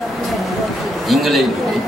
အင်္ဂလိပ်လိုလေ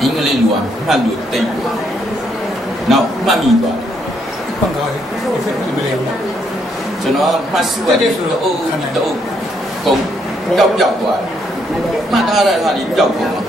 အင်္ဂလိပ်လိုကမှတ်လို့တိတ်တယ်နောက်မှတ်မိသွားတယ်ပန်ကားလေးကျွန်တော်မှတ်စုရတယ်ဆိုတော့အုပ်တအုပ်ကုန်းပျောက်ပျောက်သွားတယ်မှတ်ထားတဲ့ဟာကြီးပျောက်သွားတယ်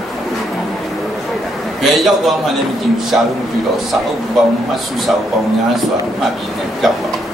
ဘယ်ရောက်သွားမှလည်းမကြည့်ရှာလို့မကြည့်တော့စာအုပ်ပေါင်းမှတ်စုစာအုပ်ပေါင်းများစွာမှတ်ပြီးနဲ့ပျောက်သွားတယ်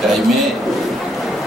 ဒါပေမဲ့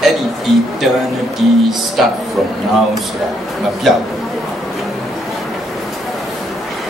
အဲ့ဒီ eternity start from now ဆိုတာမပြောက်ဘူး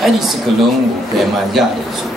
အဲ့ဒီစကလုံးကိုဘယ်မှာရလဲဆို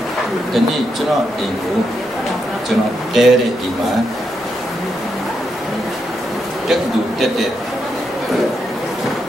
ဒီနေ့ကျွန်တော်အိမ်ကိုကျွန်တော်တဲတဲ့အိမ်မှာတက်ကတူတက်တဲ့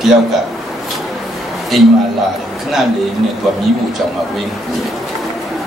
တယောက်ကအိမ်မှာလာတယ်ခဏလေးနဲ့သူကမိဖို့ကြောင့်မဝင်းဘူး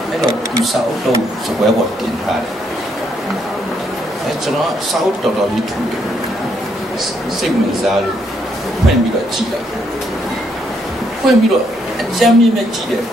အဲ့တော့သူစာအုပ်တော့စပွဲပေါ်တင်ထားတယ်အဲ့ ကျွန်တော်စာအုပ်တော်တော်လေးထူတယ်စိတ်ဝင်စားလို့ဖွင့်ပြီးတော့ကြည့်လိုက်ဖွင့်ပြီးတော့အကြမ်းမြင့်မဲ့ကြည့်တယ်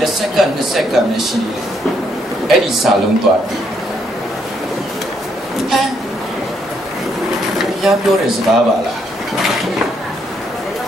တစ်စက္ကန့်နှစ်စက္ကန့်နဲ့ရှိတယ်အဲ့ဒီစာလုံးသွားတယ်ဟမ်ဘုရားပြောတဲ့စကားပါလား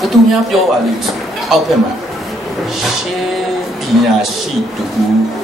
ဘသူများပြောပါလိမ့်ဆိုအောက်ဖက်မှာရှင်းပညာရှိတူ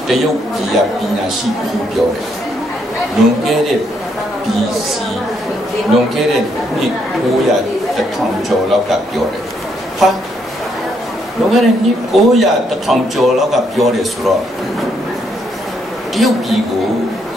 တရုတ်ပြည်ကပညာရှိတူပြောတယ် လွန်ခဲ့တဲ့ BC လွန်ခဲ့တဲ့နှစ်900တထောင်ကျော်လောက်ကပြောတယ်ဟာလွန်ခဲ့တဲ့နှစ်900တထောင်ကျော်လောက်ကပြောတယ်ဆိုတော့တရုတ်ပြည်ကို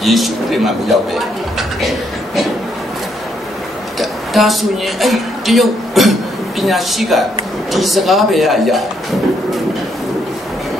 ယေရှုခရစ်မှာမရောက်ပဲဒါဆိုရင်အဲ့တရုတ်ပညာရှိကဒီစကားပဲရရ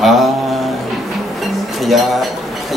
အာဖ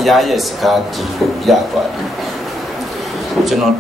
ယားဖယားရဲ့စကားဒီကိုရသွားတယ်ကျွန်တော်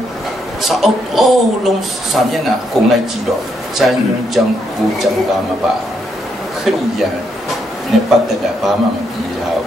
စာအုပ်အိုးလုံးစာမျက်နှာကုန်လိုက်ကြည့်တော့ကျမ်းရင်းကြောင့်ကိုကြောင့်ကမပါခရိယာနဲ့ပတ်သက်တာဘာမှမပြီးတော့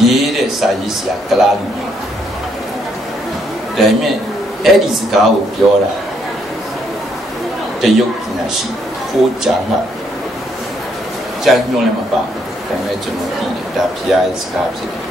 ရေးတဲ့စာရေးဆရာကလာလူမျိုးဒါပေမဲ့အဲ့ဒီစကားကိုပြောတာတရုတ်ပညာရှိဖိုးကြံကကြံညွှန်လည်းမပါ ဒါပေမဲ့ကျွန်တော်ဒီဒါဖျားရဲ့စကားဖြစ်တယ်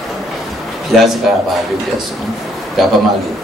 ဖျားစကားဘာလို့လဲဆိုဒါပမာလို့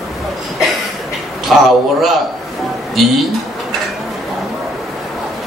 ထာဝရဒီ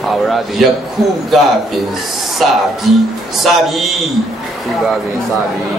ဟာဝရသည်ယခုကပင်စပြီးစပြီးခုကပင်စသည်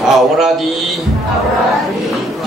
ထာဝရဒီ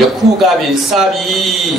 ယခုကပင်စပြီး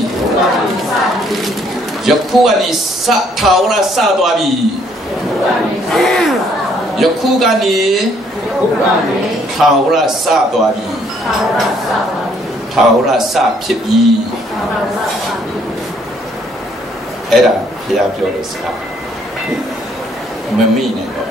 ယခုကနေစထာဝရစသွားပြီ ယခုကနေထာဝရစသွားပြီထာဝရစဖြစ်ပြီအဲ့ဒါဘုရားပြောတဲ့စကားမမိနဲ့တော့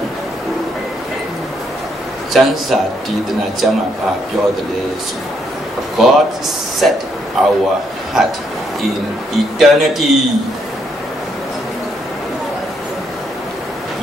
ကျမ်းစာဒီဒနာကျမ်းမှာဘာပြောတယ်လဲဆို God set our heart in eternity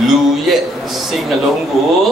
လူရဲ့စိတ်နှလုံးကို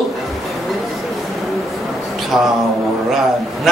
ထာဝရ၌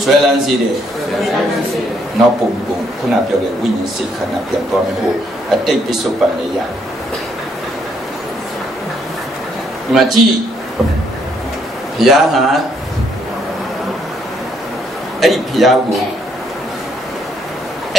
ဆွဲလန်းစေတယ်နောက်ပုံပုံခုနပြောတဲ့ဝိညာဉ်စိတ်ခန္ဓာပြန်သွားမယ်ဟိုအတိတ်ပစ္စုပန်လေးရတယ်ဒီမှာကြည့်ဘုရားဟာအဲ့ဒီဘုရားကို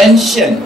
ancient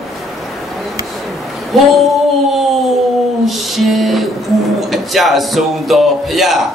ဟိုးရှေးဦးအကြဆုံးသောဘုရား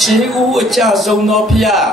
ရှေးဦးအကြဆုံးသောဘုရား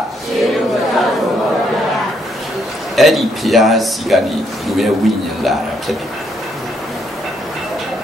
အဲ့ဒီဘုရားစီကနေလူရဲ့ဝိညာဉ်လာတာဖြစ်တယ်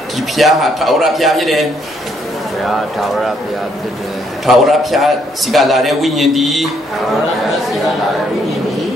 ဒီဘုရားဟာထာဝရဘုရားဖြစ်တယ်ဘုရားထာဝရဘုရားဖြစ်တယ်ထာဝရဘုရားစီကလာတဲ့ဝိညာဉ်ဒီထာဝရဘုရားစီကလာတဲ့ဝိညာဉ်သည်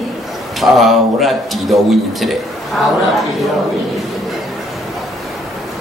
ထာဝရတည်တော်ဝိညာဉ်ဖြစ်တယ် ထာဝရတည်တော်ဝိညာဉ်ဖြစ်တယ်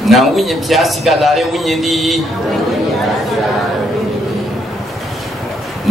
။နာဝိညာဉ်ဘုရားစီကလာတဲ့ဝိညာဉ်ဒီ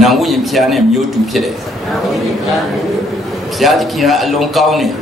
နာဝိညာဉ်ဘုရားနဲ့မျိုးတူဖြစ်တယ်။ဘုရားသခင်ကအလွန်ကောင်းတယ်။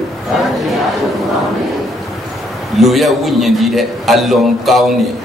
လူရဲ့ဝိညာဉ်ဒီတဲ့အလွန်ကောင်းတယ်။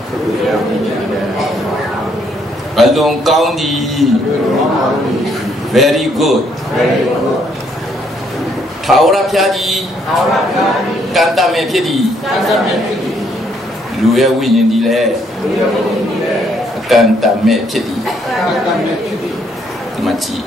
အလွန်ကောင်းသည် very good ထာဝရဘုရားကြီးကံတမဲဖြစ်သည်လူရဲ့ဝိညာဉ်ဒီလည်းအကံတမဲဖြစ်သည်ဒီမှာကြည့်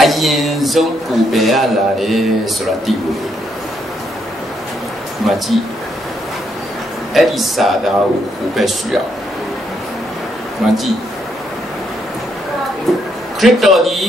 အရင်ဆုံးကိုယ်ပဲရလာတယ်ဆိုတာသိဖို့မကြည့်အဲ့ဒီစာသားကိုကိုယ်ပဲရှိရအောင်မကြည့်ခရစ်တော်ဒီ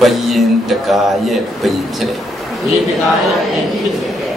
ဘယင်တကာရဲ့ဘယင်ဖြစ်တယ်ဒီဒီကာရဲ့အင်းဖြစ်တယ်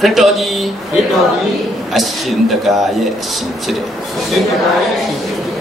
ခရစ်တော်ဒီဒီတော်ဒီအရှင်တကာရဲ့အရှင်ဖြစ်တယ်ဒီဒီကာရဲ့အင်းဖြစ်တယ်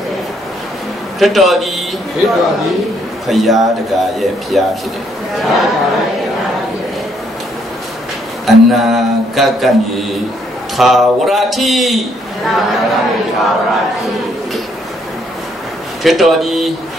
ခရစ်တော်ဒီဒီတော်ဒီဖယားတကာရဲ့ဖယားဖြစ်တယ်သာကာရဲ့အနာဂတ်ကနေသာဝရတိသာကာရဲ့သာဝရတိခရစ်တော်ဒီ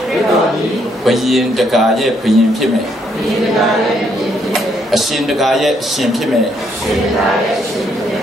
ဒီတော်ဒီ ဘယင်တကာရဲ့ဘယင်ဖြစ်မယ်ဒီဒီကာရဲ့အင်းဖြစ်တယ်အရှင်တကာရဲ့အရှင်ဖြစ်မယ်ရှင်ကာရဲ့ရှင်ဖြစ်တယ်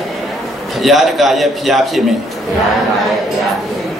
ဖယားတကာရဲ့ဖယားဖြစ်မယ်သာကာရဲ့သာဖြစ်တယ်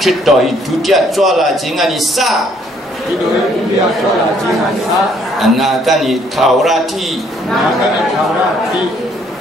ခရစ်တော်ဤဒုတိယကြွလာခြင်းကနေစဒီလိုရဲ့ဒီပြောဆောလာခြင်းကနေအာအနာဂတ်နေသာဝရတိနာကရဲ့သာဝရတိ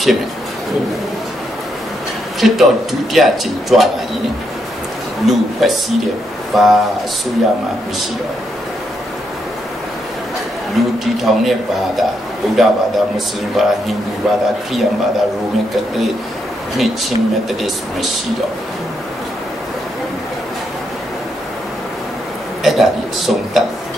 ဖြစ်မယ်ခရစ်တော်ဒုတိယကျင့်ကြွလာရင်လူပဲစီးတယ် ဘာအဆူရမှာမရှိတော့လူတီထောင်တဲ့ဘာသာဗုဒ္ဓဘာသာမွတ်စလင်ဘာသာဟိန္ဒူဘာသာခရစ်ယာန်ဘာသာရိုမန်ကက်သလစ်နှစ်ချင်းမက်သဒစ်မရှိတော့အဲ့ဒါဒီဆုံးတတ်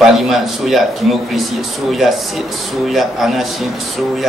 ပါလီမန်အစိုးရဒီမိုကရေစီအစိုးရစစ်အစိုးရအာဏာရှင်အစိုးရ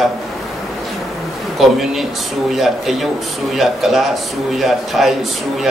ကွန်မြူနစ်အစိုးရတရုတ်အစိုးရကလာအစိုးရထိုင်းအစိုးရ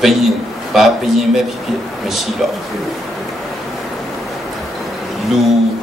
ဘယင်ဘာဘယင်ပဲဖြစ်ဖြစ်မရှိတော့လူ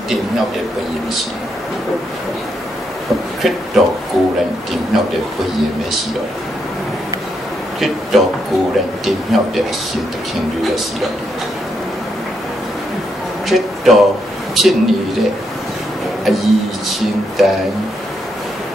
တင်မြောက်တဲ့ဘယင်မရှိခရစ်တော်ကိုယ်တိုင်တင်မြောက်တဲ့ဘယင်ပဲရှိတော့ခရစ်တော်ကိုယ်တိုင်တင်မြောက်တဲ့အရှင်သခင်တွေလည်းရှိတော့ခရစ်တော်ဖြစ်နေတဲ့အည်ချင်းတိုင်း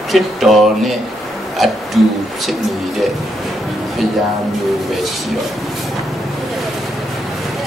ခရစ်တော်နဲ့အတူဖြစ်နေတဲ့ ဖယားမျိုးပဲရှိတော့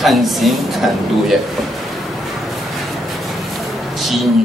ခံစင်ခံတို့ရဲ့ချင်း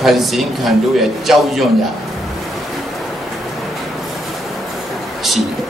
ခံစင်ခံတို့ရဲ့ကြောက်ရွံ့ရရှိတယ်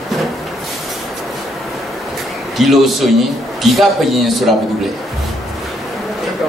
ဒီလိုဆိုရင်ဒီကဘယင်ဆိုတာဘာလို့လဲ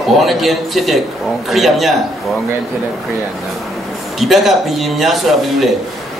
born again ဖြစ်တဲ့ခရိယာများဘောငယ်ဖြစ်တဲ့ခရိယာများဒီဘက်ကဘယင်များဆိုတာဘယ်လိုလဲ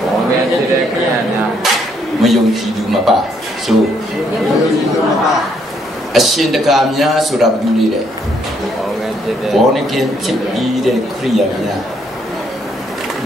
ဘောငယ်ဖြစ်တဲ့ခရိယာများ မယုံကြည်သူမပါဆိုအရှင်တကာများဆိုတာဘယ်လိုလဲတဲ့ဘောငယ်ဖြစ်တဲ့ born again ဖြစ်ပြီးတဲ့ခရိယာများ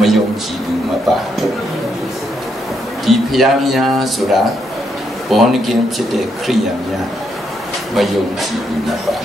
မယုံကြည်သူမပါဒီဖျားများဆိုတာ born again ဖြစ်တဲ့ခရိယာများမယုံကြည်သူမပါ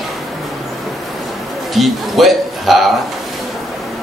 ဒီဝက်ဟာ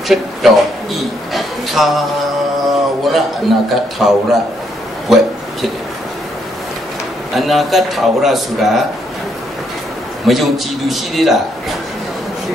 ခရစ်တော်ဤသာဝရအနာဂတ်သာဝရဝက် ဖြစ်တယ်အနာဂတ်သာဝရဆိုတာမယုံကြည်သူရှိသေးလား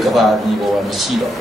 ကဘာဒီဘောမရှိတော့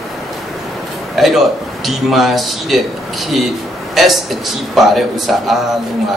အဲ့တော့ဒီမှာရှိတဲ့ KS အကြီးပါတဲ့ဥစ္စာအားလုံးက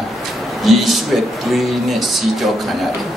ယေရှုရဲ့သွေးနဲ့စီကြောခံရတယ်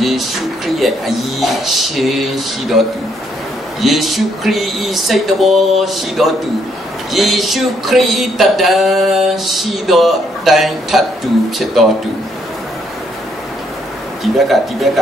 ယေရှုခရစ်ရဲ့အရေးချင်းရှိတော်သူယေရှုခရစ်ဤစိတ်တော်ရှိတော်သူ ယေရှုခရစ်ဤတတန်ရှိတော်တိုင်ထတ်သူဖြစ်တော်သူဒီဘက်ကဒီဘက်က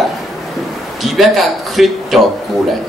ဒီဘက်ကခရစ်တော်ကိုယ်တိုင်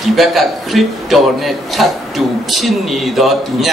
ဒီဘက်ကခရစ်တော်နဲ့ထတ်သူဖြစ်နေတော်သူည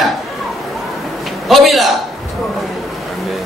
ဟုတ်ပြီလားအာမင်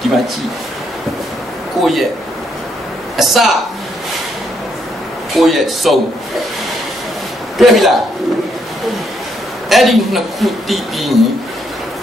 ဒီမှာကြည့်ကိုယ့်ရဲ့အစကိုယ့်ရဲ့ဆုံးတွေ့ပြီလား အဲ့ဒီနှစ်ခုတည်ပြီးရင်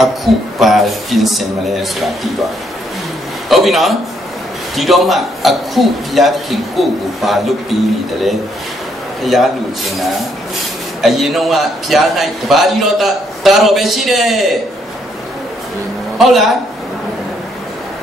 အခုပါပြင်ဆင်မလဲဆိုတာတည်သွားဟုတ်ပြီနော်ဒီတော့မှအခုဘုရားသခင်ကိုယ့်ကိုပါလုပ်ပြီးနေတယ်လေဘုရားလူချင်းတာအရင်တော့ကဘုရား၌တပါးကြီးတော့တာတော်ပဲရှိတယ်ဟုတ်လား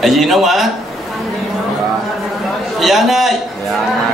အရင်တော့က ဘုရား၌ဘုရားနာ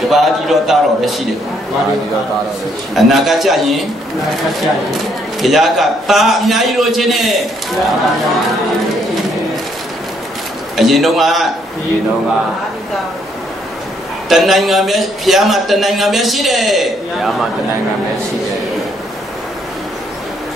တပါးကြီးတော့တာတော်ပဲရှိတယ်ပါဠိတော်သားတော်ရှိအနာကကြရင်နာခကြရင်ဘုရားကတာအများကြီးလိုချင်တယ်အရင်တော့ကဒီတော့ကတနိုင်ငံပဲဘုရားမှာတနိုင်ငံပဲရှိတယ်ဘုရားမှာတနိုင်ငံပဲရှိတယ်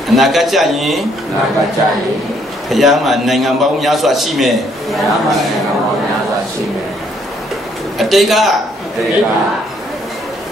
အနာကကြရင်နာကကြရင်ဘု ရားမှာနိုင်ငံပေါင်းများစွာရှိမယ်ဘုရားမှာနိုင်ငံပေါင်းများစွာရှိမယ်အတိတ်ကအတေက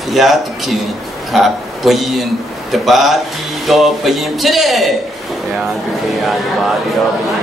ဘုရားသခင်ဟာဘုရင်တပါးတီတော်ဘုရင်ဖြစ်တဲ့ဘုရားသခင်အားဒီပါဒီတော်ဘုရား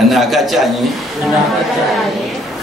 အနာဂတ်ကြရင်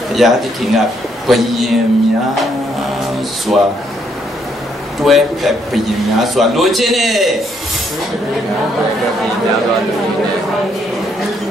ဘုရားသခင်ကဘုရင်များစွာတွဲဖက်ဘုရင်များစွာလိုချင်တဲ့များစွာလူကြီးနဲ့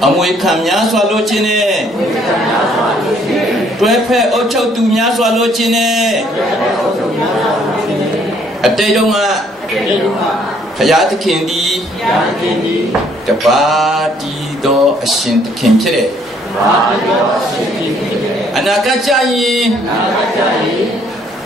အမွေခံများစွာလိုချင်တဲ့တွဲဖက်အုပ်ချုပ်သူများစွာလိုချင်တဲ့အတိတ်တုန်းကဘုရားသခင်ဒီတပါးတီတော်အရှင်သခင်ဖြစ်တဲ့အနာဂတ်ကြရင်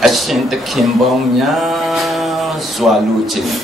အရှင်သခင်ပေါင်းများစွာလူချင်း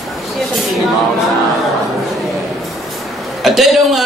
အတိတ်တုန်းက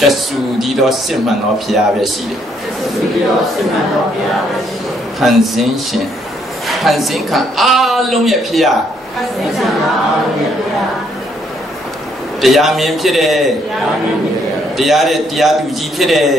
တဆူဒီတော်စစ်မှန်တော်ဖျားပဲရှိတယ်ဖန်ဆင်းရှင်ဖန်ဆင်းခံအားလုံးရဲ့ဖျားတရားမြင်ဖြစ်တဲ့တရားတဲ့တရားသူကြီးဖြစ်တဲ့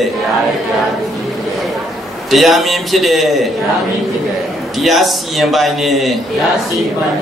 တရားမြင်ဖြစ်တဲ့တရားစီရင်ပိုင်နဲ့ဖန်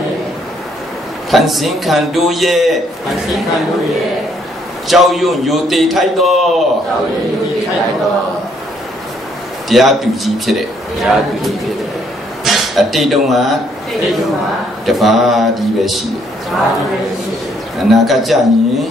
ဆင်းခံတို့ရဲ့ကြောက်ရွံ့ယိုတိထိုက်တော့တရားသူကြီးဖြစ်တဲ့ဘုရားသူကြီးဖြစ်တယ်အတိတ်တုန်းကတပါးဒီပဲရှိတယ်အနာဂတ်ကြရင်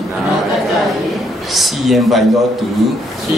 စီရင်ပိုင်တော့သူစီ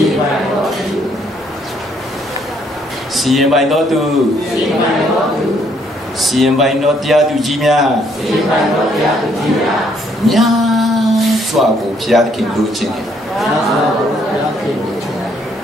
ရင်ပိုင်တော့သူစီရင်ပိုင်တော့တ ရားသူကြီးများများစွာကိုဘုရားသခင်လိုချင်တယ်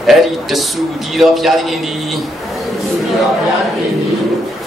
အဲ့ဒီတဆူဒီတော့ဘုရားသခင်ဒီ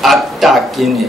အတ္တကင်းနေ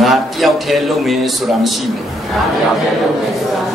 ငါတယောက်တည်းလုံးမယ်ဆိုတာမရှိဘူး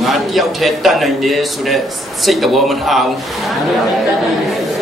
ငါတယောက်တည်းတတ်နိုင်တယ်ဆိုတဲ့စိတ်တော်မထားအောင်ငါတယောက်တည်း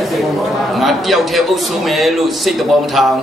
အုပ်စိုးမယ်လို့စိတ်တော်မထားအောင်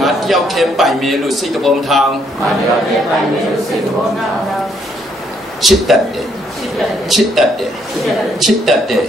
ငါတယောက်တည်းပိုင်မယ်လို့စိတ်တော်မထားအောင်ချစ်တတ်တယ်ချစ်တတ်တယ်ချစ်တတ်တယ်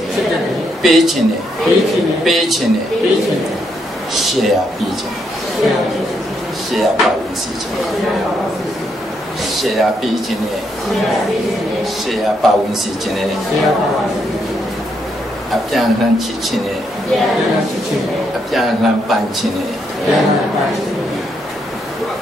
ပေးခြင်းတယ်ပေးခြင်းတယ်ရှယ်ယာပေးခြင်းရှယ်ယာပါဝင်စီခြင်းရှယ်ယာပေးခြင်းနဲ့ရှယ်ယာပါဝင်စီခြင်းနဲ့ အပြန်လှန်ချစ်ခြင်းနဲ့အပြန်လှန်ပန်ခြင်းနဲ့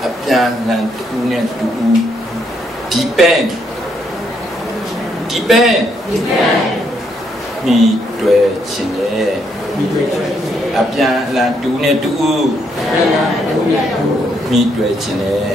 အပြန်လှန်တူနဲ့တူ depend depend မိတွေ့ခြင်းနဲ့အပြန်အလှန်တူနဲ့တူမိတွေ့ခြင်းနဲ့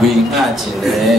ဝေငှခြင်းနဲ့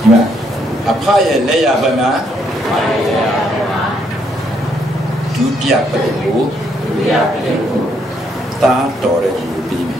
ဒီမှာ အဖရဲ့လက်ရပါမှာဒုတိယပဒကိုဒုတိယပဒကိုတာတော်ရည်ပြီးပြီ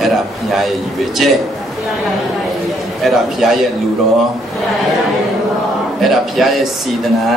အဲ့ဒါဖရားရဲ့ရည်ပဲချက်အဲ့ဒါဖရားရဲ့လူတော်အဲ့ဒါဖရားရဲ့စေတနာ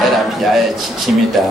အဲ့ဒါဖရားရဲ့ချစ်ချင်းမေတ္တာ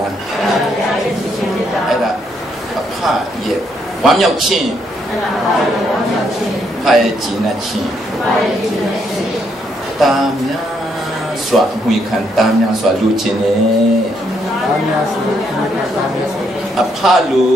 အဲ့ဒါအဖရဲ့ဝမ်းမြောက်ခြင်းဖရဲ့ဂျင်း နာခြင်းတာများစွာအမှုခံတာများစွာလူချင်းနဲ့အားများစုအားများသားများစုအဖလို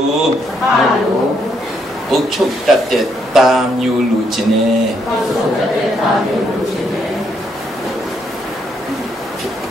အုတ်ချုပ်တတ်တဲ့တာမျိုးလူချင်းနဲ့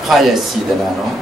ဖာရဲ့စီဒနာနော်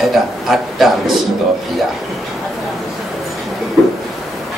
အဲ့ဒါအတ္တမရှိတော့ဘုရား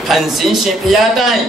ဖန်ဆင်းရှင်ဘုရားတိုင်း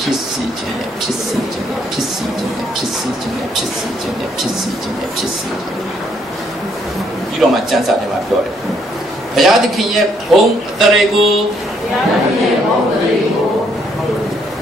ဖြစ်စီခြင်းနဲ့ဖြစ်စီခြင်းနဲ့ဖြစ်စီခြင်းနဲ့ဖြစ်စီခြင်းနဲ့ဖြစ်စီခြင်းနဲ့ဖြစ်စီခြင်းနဲ့ဖြစ်စီခြင်းနဲ့ပြီးတော့မှကျမ်းစာထဲမှာပြောတယ်ဘုရားသခင်ရဲ့ဘုံအတရေကို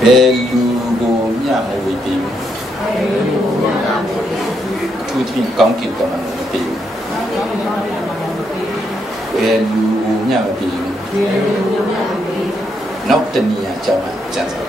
ဘယ်လူကိုမျှမဝေပေးဘူးသူချင်းကောင်းကင်ကမှမပေးဘူးဘယ်လူကိုမျှမပေးဘူး နောက်တနည်းအားကြောင့်ကျမ်းစာ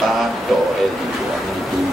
ပါတော်ရဲ့လူကိုမပေးဘူး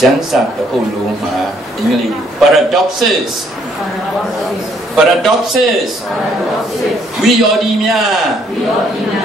ကျမ်းစာတစ်ခုလုံးမှာအင်္ဂလိပ် paradoxes paradoxes ဝိယောဒီမြဝိယောဒီမြ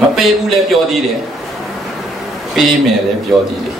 မပေးဘူးလည်းပြောသေးတယ်ပေးမယ်လည်းပြောသေးတယ်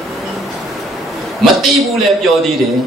မတိဘူးလည်းပြောသေးတယ်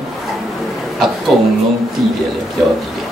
အကုန်လုံး တည်တယ်လည်းပြောသေးတယ်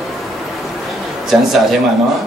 ကျမ်းစာထဲမှာနော်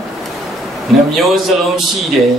နှမျိုးစလုံးရှိတယ်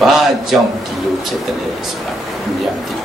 ဘာကြောင့်ဒီလိုဖြစ်တယ်လဲဆိုတာလူရမသိ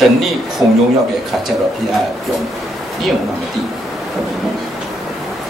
တနေ့ခုံရုံရောက်တဲ့အခါကျတော့ဘုရားပြောနေအောင်မသိ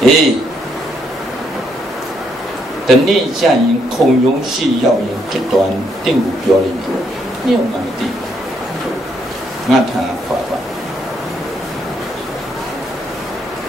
အေးတနေ့ကျရင်ခုံရုံရှိရောက်ရင်ဖြစ်တော်တင့်ကိုပြောလိမ့်မယ်နေအောင်မသိငါထာခွာပါ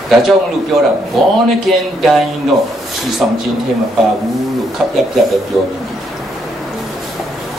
ဒါကြောင့်မလို့ပြောတာ born again တိုင်းတော့စီဆောင်ခြင်းထဲမှာပါဘူးလို့ခပ်ပြပြပဲပြောနေတယ်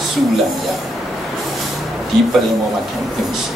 ဆူလံရဒီပလင်ပေါ်မှာထင်သိရှိ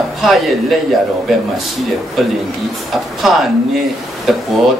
အဖရဲ့လက်ရတော်ဘက်မှာရှိတဲ့ပလင်ဒီအဖနဲ့တဘော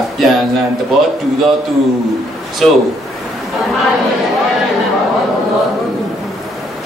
အပြန်လန်တဘောတူသောသူဆို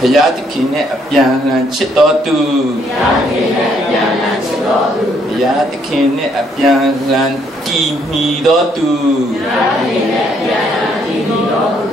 ဘုရားသခင်နဲ့အပြန်လန်ချစ်တော်သူဘုရားသခင်နဲ့အပြန်လန်ချစ်တော်သူဘုရားသခင်နဲ့အပြန်လန်တည်မီတော်သူဘုရားသခင်နဲ့အပြန်လန်တည်မီတော်သူ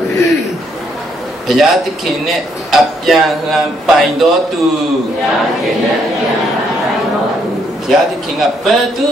ဘုရားသခင်နဲ့အပြန်လန်ပိုင်တော်သူဘုရားသခင်နဲ့အပြန်လန်ပိုင်တော်သူဘုရားသခင်ကဘယ်သူ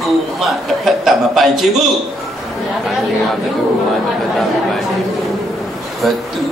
ကိုမှတစ်ဖက်တမပိုင်ချဘူးအရင်ကဘယ်သူမှတစ်ဖက်သားမပိုင်ဘူးဘယ်သူ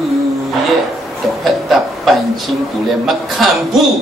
ရဲ့တစ် ဖက်တပိုင်ချင်းကိုလည်းမခံဘူး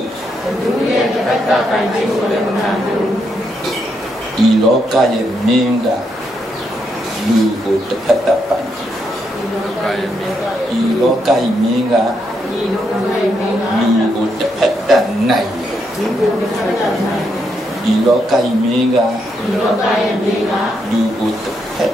တစ်ဖက်သားပိုင်ခြင်းကိုလည်းမခံဘူးဒီလောကရဲ့မင်းကလူကိုတစ်ဖက်တပိုင်ခြင်းဘာရမလဲဒီလောကရဲ့မင်းကလူကိုတစ်ဖက်တနိုင်တယ်ဒီလောကရဲ့မင်းကလူကိုတစ်ဖက်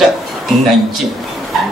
တနိုင်ခြင်း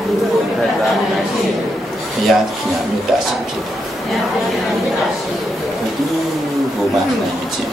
တစ်ဖက်သားပိုင်ခြင်း ဘုရားသခင်အမြတ်တာရှိဖြစ်တယ်ဘယ်သူကိုမှနိုင်မခြင်း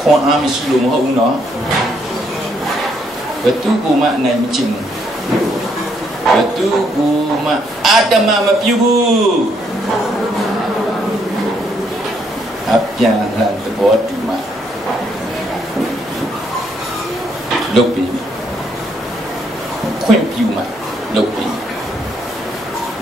ခွန်အားမရှိလို့မဟုတ်ဘူးနော်ဘယ်သူကိုမှနိုင်မခြင်းဘူးဘယ်သူကိုမှအာတမမပြုဘူးအပြန်လန်တဘောတူမှာလုတ်ပြီး ခွင့်ပြုမှလုပ်ပြီး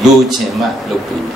လိုချင်မှလုပ်ပြီး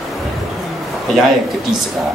ဘုရားရဲ့ဂတိစကား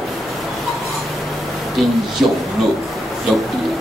တင်ယုံလို့လုပ်ပြီး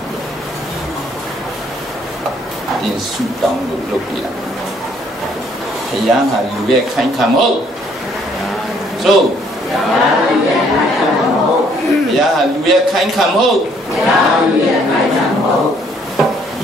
တင်ဆုတောင်းလို့လုပ်ပြီးဘုရားဟာလူရဲ့ခိုင်ခံမဟုတ်ဆိုဘုရားဟာလူရဲ့ခိုင်ခံမဟုတ်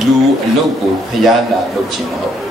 လူအလုပ်ကိုဘုရားလာလုပ်ခြင်းမဟုတ်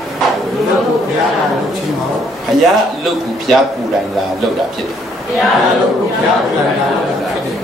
ဘုရားလာလို့ချင်းမဟုတ်ဘုရားအလုပ်ကိုဘုရားကိုယ်တိုင်လာလုပ်တာဖြစ်တယ်ဘုရားလို့ဘုရားပြန်လာလို့ဖြစ်တယ်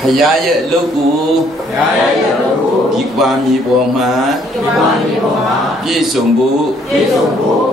ဘုရားရဲ့အလုပ်ကိုဘုရားရဲ့လို့ကိုဒီကွာမြေပေါ်မှာဒီမှာဒီပေါ်မှာပြည့်စုံဖို့ပြည့်စုံဖို့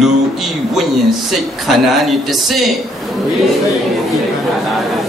လူဤဝိညာဉ်စိတ်ခန္ဓာนี่တစ်စင်းဝိသေကိခန္ဓာနဲ့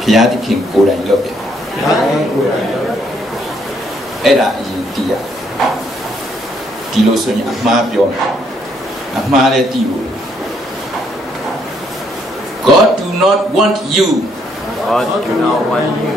ဘုရားသခင်ကိုယ်တိုင်လုပ်တယ်ဘုရားကိုယ်တိုင်လို့အဲ့ဒါအရင်တည်ရ ဒီလိုဆိုရင်အမှားပြောတယ်အမှားလည်းတည်ဖို့ God do not want you God do not want you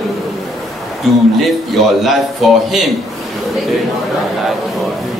to live your life for him to live your life for him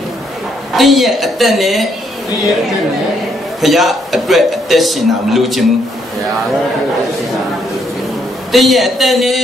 တင်းရဲ့အသက်နဲ့ဒီရဲ့တဲ့နဲ့ဘုရားအတွက်အသက်ရှင်တာမလို့ခြင်းဘူးဘုရားရဲ့စိတ်ဆန္ဒကိုခြင်းတင်းရဲ့အသက်နဲ့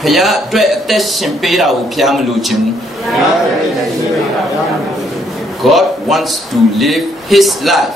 ဘုရားအတွက်အသက်ရှင်ပေးတာကိုဘုရားမလို့ခြင်းဘူးဘုရားရဲ့ရှိတာဘုရားကို God wants to live his life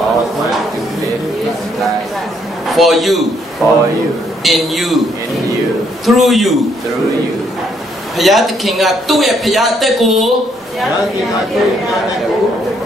God wants to live his life for you for you in you in you through you through you ဘုရားသခင်ကသူ့ရဲ့ဘုရားအသက်ကို ဘုရားကငါတို့ရဲ့ကို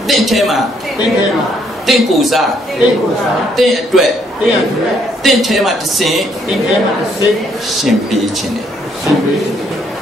တင့်ထဲမှာ တင်းထဲမှာ တင့်ကိုယ်စား တင်းကိုစား တင့်အတွက် တင်းအတွက် တင့်ထဲမှာတစ်စင် တင်းထဲမှာစိတ် ရှင်ပေးခြင်းတယ် ရှင်ပြီး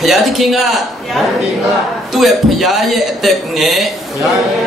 ဘုရားသခင်ကဘုရားကသူ့ရဲ့ဘုရားရဲ့အသက်နဲ့ဘုရားရဲ့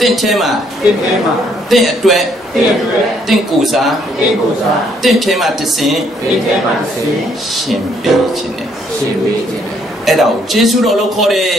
တင့်ထဲမှာတင်းထဲမှာတင့်အတွက်တင်းအတွက်တင့်ကိုယ်စားတင်းကိုစားတင့်ထဲမှာတစ်စင်တင်းထဲမှာစိတ်ရှင်ပေးခြင်းတယ်ရှင်ပေးခြင်းနဲ့အဲ့ဒါကိုယေရှုတော်လို့ခေါ်တယ်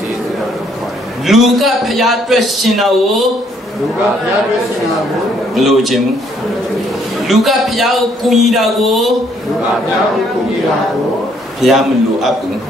ကျေးဇူးတော်ကိုခေါ်တယ်လူကဘုရားအတွက်ရှင်တာကိုလူကဘုရားရဲ့ရှင်လာဖို့မလိုခြင်းဘူးလူကဖျားကိုကူညီတာကိုလူကပြောင်းကိုကြီးတာကို ဖျားမလိုအပ်ဘူး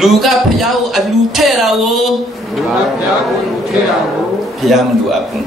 လူကဖျားကိုအလူထဲ့တာကိုလူကပြောင်းကိုလူထဲတာကိုဖျားမလိုအပ်ဘူး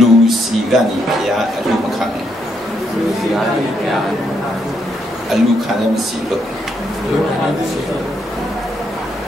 လူစီကနေဖျားအလူမခံဘူးလူစီအားဖြင့်ပြောင်းအလူခံလည်းမရှိလို့လူနိုင်တဲ့စိတ်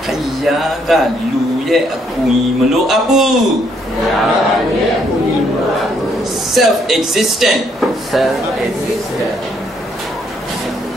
ဖျားကလူရဲ့အကူအညီမလိုအပ်ဘူး self existent self existent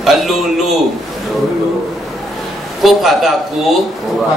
အလိုလိုကိုယ့်ဘာသာကိုကိုယ်ပါ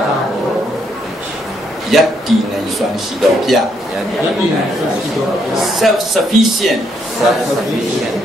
ယက်တည်နိုင်စွမ်းရှိတော်ဖျားယန္တယတိနိုင်ဆိုရှိတော့ self sufficient self sufficient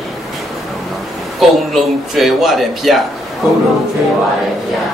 ကုံလုံးကျွယ်ဝတဲ့ဖျားကိုယ်လုံးချွေပါရဲ့ဗျာ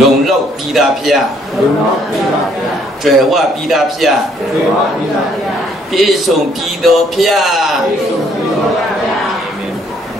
လုံလောက်ပြီးသားဖျားလူတော့ပြပါဗျာကျွယ်ဝပြီးသားဖျားချွေပါပြီလားဗျာပြည့်စုံပြီးတော်ဖျား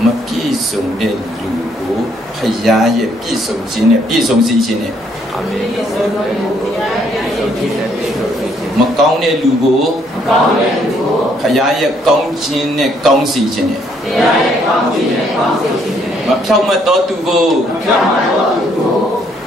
မပြည့်စုံတဲ့လူကိုဖျားရဲ့ပြည့်စုံခြင်းနဲ့ပြည့်စုံစေခြင်းနဲ့အာမင်ယေရှုခရစ်ကိုဘုရားရဲ့ယုံကြည်တဲ့ပိတ်တော်ဖြစ်ခြင်းမကောင်းတဲ့လူကိုကောင်းတဲ့လူကိုဖျားရဲ့ကောင်းခြင်းနဲ့ကောင်းစေခြင်းနဲ့ဖျားရဲ့ကောင်းခြင်းနဲ့ကောင်းစေခြင်းနဲ့မဖြောက်မတ်တော်သူကိုမဖြောက်မတ်တော်သူကို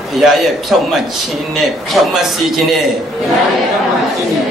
ဖျားရဲ့ဖြောက်မတ်ခြင်းနဲ့ဖြောက်မတ်စေခြင်းနဲ့ဖျားရဲ့ဖြောက်မတ်ခြင်းနဲ့ဖြောက်မတ်စေခြင်းနဲ့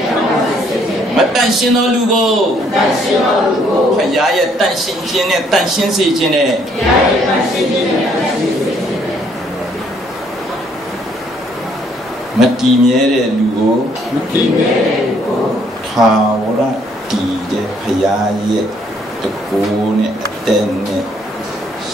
မတန်ရှင်းသောလူကိုတန်ရှင်းသောလူကိုဖျားရဲ့တန်ရှင်းခြင်းနဲ့တန်ရှင်းစေခြင်းနဲ့ဖျားရဲ့တန်ရှင်းခြင်းနဲ့တန်ရှင်းစေခြင်းနဲ့မတည်မြဲတဲ့လူကိုမတိမဲတဲ့ကိုထာဝရတည်တဲ့ဖရာရဲ့တကူနဲ့အတဲ့နဲ့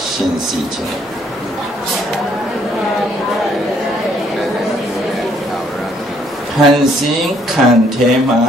ရှင်စီခြင်း ဖန်ဆင်းခံထဲမှာ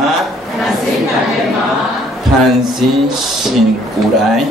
ဖန်ဆင်းခံထဲမှာဖန်ဆင်းရှင်ကိုယ်တိုင်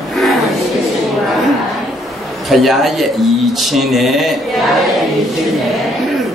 ဖရာရဲ့အည်ချင်းနဲ့ဖရာရဲ့အည်ချင်းနဲ့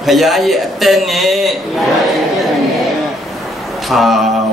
ဖရာရဲ့အသက်နဲ့ဖရာရဲ့အသက်နဲ့သာ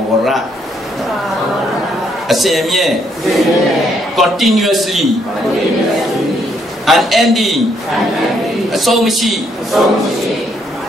ဝရအစင်အမြဲ continuously unending အဆုံးမရှိအဆုံးမရှိ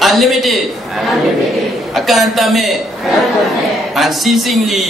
unlimited အကန့်အသတ်မဲ့ unceasingly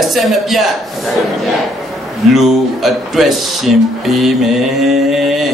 အစက်မပြတ်လူအတွက်ရှင်ပေးမယ်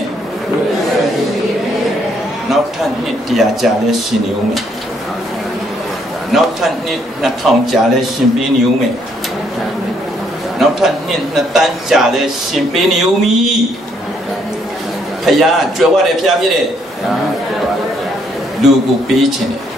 နောက်ထပ်နှစ်တရားကြာလဲရှင်နေဦးမယ်နောက်ထပ်နှစ်နှစ်ထောင်ကြာလဲရှင်ပေးနေဦးမယ်နောက်ထပ်နှစ်နှစ်တန်းကြာလဲရှင်ပေးနေဦးမီဖယားကြွယ်ဝတဲ့ဖယားဖြစ်တဲ့လူကိုပေးခြင်းတယ်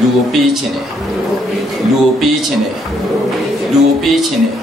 လူကိုပေးခြင်းတယ်လူကိုပေးခြင်းတယ်လူကိုပေးခြင်းတယ်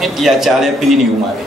နှစ်တရားကြာလဲပေးနေဦးမှာပဲ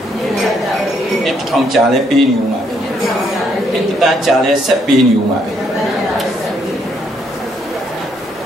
နှစ်တစ်ထောင်ကြာလဲပေးနေဦးမှာပဲနှစ်တစ်တန်းကြာလဲဆက်ပေးနေဦးမှာပဲ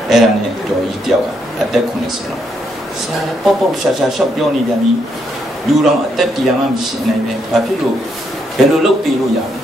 အဲ့ဒါနဲ့တော်ကြီးတယောက်ကအသက်90လောက်ဆရာလည်းပေါ့ပေါ့ရှာရှာရှောက်ပြောနေပြန်ပြီလူတော်အသက်တရားမှမရှိနိုင်ပဲဘာဖြစ်လို့ဘယ်လိုလုပ်ပေးလို့ရလဲ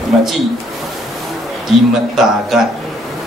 ဒီမှာကြည့်ဒီမတာက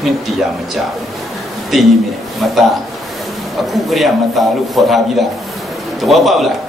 နှစ်တရားမကြဘူးတည်မြဲမတာအခုကလေးကမတာလို့ခေါ်ထားပြီးသားတဘောပေါက်လား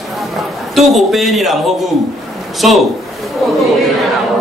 သူ့ကိုပေးနေတာမဟုတ်ဘူးဆို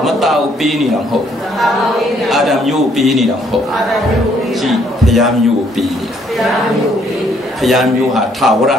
မတာကိုပေးနေတာမဟုတ်အာဒမ်မျိုးကိုပေးနေတာမဟုတ်ကြည့်ဖယားမျိုးကိုပေးနေတာဖယားမျိုးဟာထာဝရ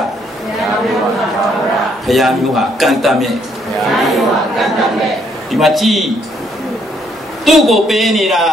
ဖယားမျိုးဟာကံတမဲ့ဒီမှာကြည့်သူ့ကိုပေးနေတာ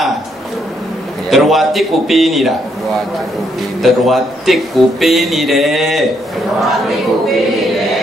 တရဝတစ်ကိုပေးနေတာဘဝတူပြီးတရဝတစ်ကိုပေးနေတယ်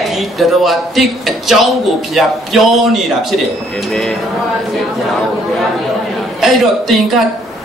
ဒီတရဝတစ်အကြောင်းကိုဖျားပြောနေတာဖြစ်တယ်အာမင်ကြောင်းဘုရားရဲ့အဲ့တော့တင်က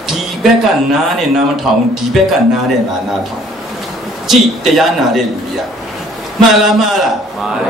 ဒီဘက်ကနားနဲ့နားမထောင်ဒီဘက်ကနားနဲ့နားနားထောင်ကြည်တရားနာတဲ့လူကြီးကမှန်လားမှားလားမာရ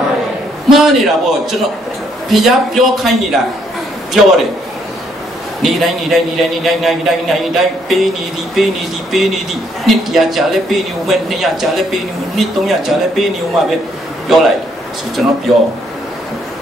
မှားနေတာပေါ့ကျွန်တော်ဖျားပြောခိုင်းနေတာပြောတယ် နေတိုင်းနေတိုင်းနေတိုင်းနေတိုင်းနေတိုင်းနေတိုင်းပေးနေသည်ပေးနေသည်ပေးနေသည်နှစ်တရားကြာလဲပေးနေဦးမယ်နှစ်ရကြာလဲပေးနေဦးနှစ်သုံးရကြာလဲပေးနေဦးမှာပဲပြောလိုက်ဆိုကျွန်တော်ပြော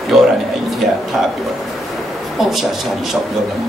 ပြောတာ ਨੇ အဲ့ဒီထက်ထားပြောတယ်အောက်ရှာရှာကြီးရှောက်ပြောတယ်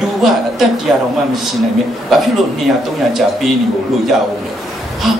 လူကအသက်တရားတော်မှမရှိနိုင်မြဲဘာဖြစ်လို့200 300ကြာပေးနေလို့လို့ရအောင်လဲဟာ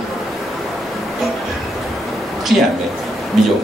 ကြည့်ရမယ်မယုံ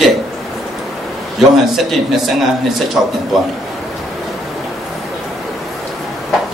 ကဲ ယောဟန်7 25 26ပြန်သွားမယ်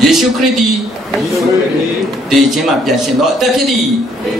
ယေရှုခရစ်သည်ယေရှုခရစ်သည်တည်ခြင်းမှာပြန်ရှင်သောအသက်ဖြစ်သည်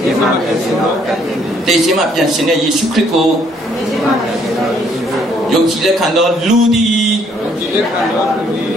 ဒီမှာဖြစ်ရှင်သောတတ်သည်တည်ခြင်းမှာပြန်ရှင်တဲ့ယေရှုခရစ်ကိုဒီမှာဖြစ်ရှင်သောယေရှုခရစ်ကိုယုံကြည်လက်ခံသောလူသည်ဒီလက်ခံတော်သူသည်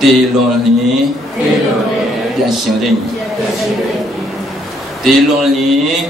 တည်လွန်လျင်ဒီလိုနဲ့ပြန်ရှင်လိမ့်မည်တည်လွန်လျင်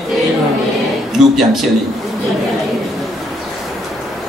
လူပြန်ဖြစ်လိမ့်မည်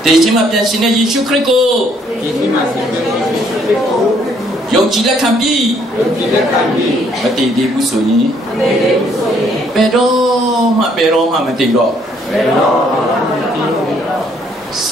တည်ခြင်းမှာပြန်ရှင်တဲ့ယေရှုခရစ်ကိုဒီဒီမှာဖြစ်တဲ့ယေရှုခရစ်ကိုယုံကြည်လက်ခံပြီးဒီလက်ခံပြီးမတည်သေးဘူးဆိုရင်ဘယ်တော့မှဘယ်တော့မှမတည်တော့ဘယ်တော့ဒီ7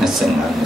25 26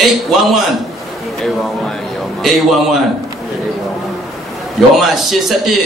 811အေဝံဝံယောမ811ယောမ81ဘောမစစ်စစ်ဒီ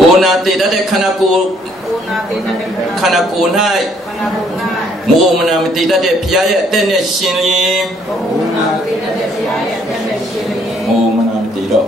အိုနာတည်တတ်တဲ့ခန္ဓာကိုယ်ကိုနာတေတဲ့ ခခန္ဓာကိုယ်၌န္ဓာကိုယ်၌မိုးမနာမတည်တတ်တဲ့ဘုရားရဲ့အသက်နဲ့ရှင်လျင်ဘုနာတေတဲ့ဘုရားရဲ့အသက်နဲ့ရှင်လျင်မိုးမနာမတည်တော့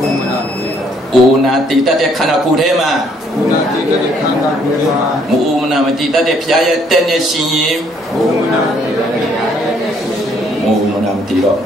ဘုနာဒီတော့အိုနာတည်တတ်တဲ့ခန္ဓာကိုယ်ထဲမှာဘုနာဒီတဲ့ခန္ဓာကိုယ်မှာမိုးမနာမတည်တတ်တဲ့ဘုရားရဲ့အသက်နဲ့ရှင်ရင်ဘုနာဒီတဲ့မိုးမနာမတည်တော့ ဘုနာဒီတော့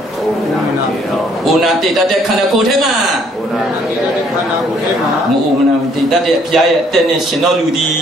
အိုနာတည်တတ်တဲ့ခန္ဓာကိုယ်ထဲမှာဘုနာဒီတဲ့ခန္ဓာကိုယ်မှာမိုးမနာမတည်တတ်တဲ့ဘုရားရဲ့အသက်နဲ့ရှင်တော်လူသည်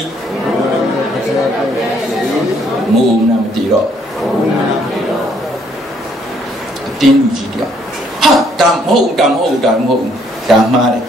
မိုးမနာမတည်တော့အတင်းလူကြီးတရားဟာဒါမဟုတ်ဒါမဟုတ်ဒါမဟုတ်ဒါမှားတယ်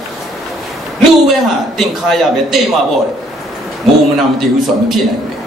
လူပဲဟာတင်ခါရပဲတိတ်မှာပေါ့တယ်မိုးမနာမတည်ဘူးဆိုတော့မဖြစ်နိုင်ဘူးလေ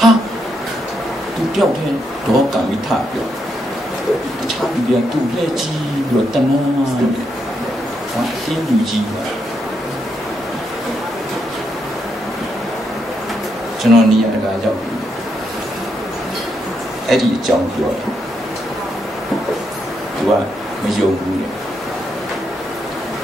ဟာသူတယောက်တည်းဒေါကံမိထပြော တခြားလူတွေကသူ့လက်ကြီးပြီးတော့တနာတယ်ဟာအတင်းလူကြီးပါကျွန်တော်နေရာတကာရောက်ပြီအဲ့ဒီအကြောင်းပြောတယ်သူကမယုံဘူးလေ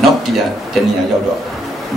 နောက်တရားတနေရာရောက်တော့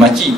မကြည့်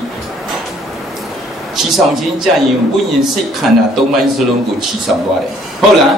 ချီဆောင်ခြင်းကြရင်ဝိညာဉ်စိတ်ခန္ဓာသုံးပိုင်းစလုံးကိုချီဆောင်သွားတယ်ဟုတ်လား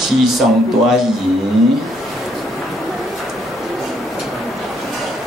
ချီဆောင်သွားရင်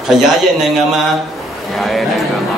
ဖရာရဲ့နိုင်ငံမှာရာရဲ့နိုင်ငံမှာ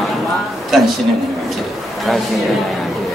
တန်ရှင်းတဲ့နိုင်ငံဖြစ်တယ်ဒါရှိတဲ့နိုင်ငံတွေ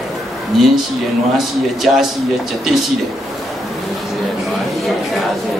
မြင်းရှိတယ်နွားရှိတယ်ကြားရှိတယ်ကြက်တစ်ရှိတယ်ဒီရဲ့မှာဒီရဲ့ရှားတဲ့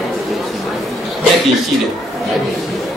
ဒီရှိတဲ့မြက်တွေရှိတယ်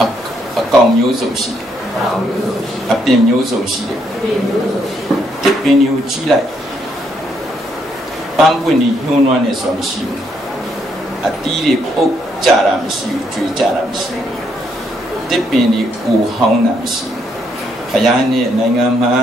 အအကောင်မျိုးစုံရှိတယ်အပင်မျိုးစုံရှိတယ်တစ်ပင်မျိုးကြီးလိုက် ပန်းပွင့်ဒီညှိုးနွမ်းနေဆိုမရှိဘူးအတီးတွေပုတ်ကြတာမရှိဘူးကျွေးကြတာမရှိဘူးတစ်ပင်တွေပူဟောင်းတာမရှိဘူးဘုရားနဲ့နိုင်ငံမှာ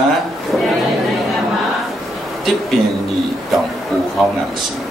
တစ်ပင်တွေတောင်ပူဟောင်းတာမရှိဘူး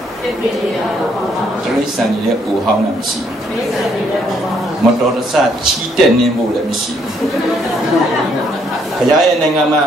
တိရစ္ဆာန်တွေလည်းပူဟောင်းတာမရှိဘူးမတော်တဆချီးတက်နေဖို့လည်းမရှိဘူး ဘုရားရဲ့နိုင်ငံမှာ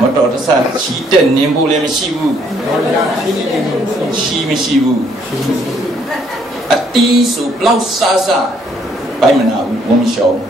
မတော်တဆချီးတက်နေဖို့လည်းမရှိဘူးတော့ရရှိနေတဲ့မှုချီးမရှိဘူးအတီးဆိုဘလောက်ဆာဆာဘိုင်မနာဘူးဝမရှောင်း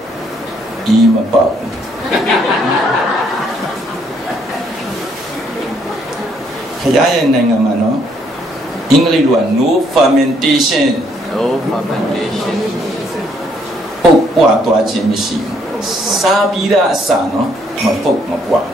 အီးမပေါ့ဘုရားရဲ့နိုင်ငံမှာနော်အင်္ဂလိပ်လိုက no fermentation no fermentation ပုတ်ပွားသွားခြင်းမရှိဘူး စားပြီးသားအစာနော်မပုတ်မပွား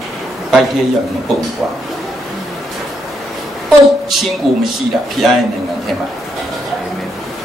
ဘိုက်ထဲရောက်မပုတ်မပွားပုတ်ချင်းကိုမရှိတာဖျားရဲ့နိုင်ငံထဲမှာ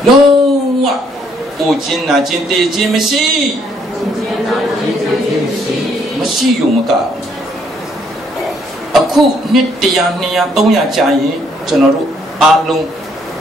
လုံးဝအိုခြင်းနာခြင်းတည်ခြင်းမရှိမရှိုံမကဘူးအခုနှစ်တရာ200 300ကြာရင်ကျွန်တော်တို့အားလုံး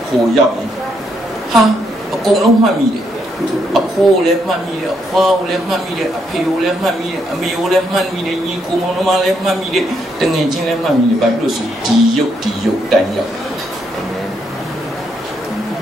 ဟိုရောက်ရင်ဟာအကုန်လုံးမှတ်မိတယ် အဖိုးလည်းမှတ်မိတယ်အဖွားလည်းမှတ်မိတယ်အဖေကိုလည်းမှတ်မိတယ်အမေကိုလည်းမှတ်မိတယ်ညီကိုမောင်နှမလည်းမှတ်မိတယ်တငယ်ချင်းလည်းမှတ်မိတယ်ဘာဖြစ်လို့ဆိုဒီရုပ်ဒီရုပ်တိုင်းရောက်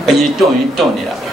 အရင်တွန့်ရင်တွန့်နေတာပဲ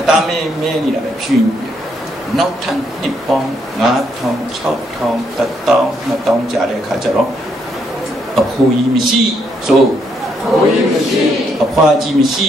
အသားမင်းမင်းနေတာပဲဖြူနောက်ထပ်နှစ်ပေါင်း9000 6000 1000 2000ကြာတဲ့အခါကျတော့အဖိုးကြီးမရှိဆိုဘုရားမရှိအဖွားကြီးမရှိ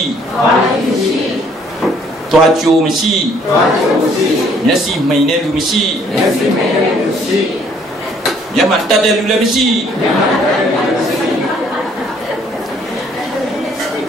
တွားကြိုးမရှိဘာလို့မရှိမျက်စိမိန်တဲ့လူမရှိမျက်စိမဲ့မရှိမျက်မှန်တက်တဲ့လူလည်းမရှိ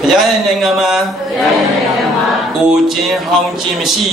ဘုရားရဲ့နိုင်ငံမှာကိုချင်းဟောင်းချင်းမရှိ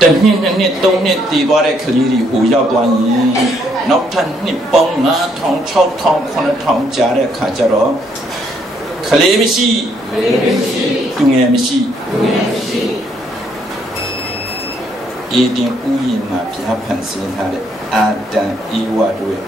တနှစ်နှစ်နှစ်သုံးနှစ်တည်သွားတဲ့ကလေးတွေဟိုရောက်သွားရင်နောက်ထပ်နှစ်ပေါင်း9000 6000 9000ကြာတဲ့ခါကျတော့ကခလေးမရှိလေးမရှိ သူငယ်မရှိသူငယ်မရှိအေဒင်ဥယျာဉ်မှာဘုရားဖန်ဆင်းထားတဲ့အာတန်ဧဝတို့ရဲ့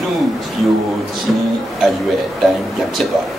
နုယိုချင်းအရွယ်အတိုင်းပြန်ဖြစ်သွားတယ်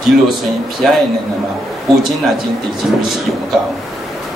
ဒီလိုဆိုရင်ဘုရားရဲ့နိုင်ငံမှာပူချင်းနာချင်းတည်ခြင်းမရှိရုံမကောင်း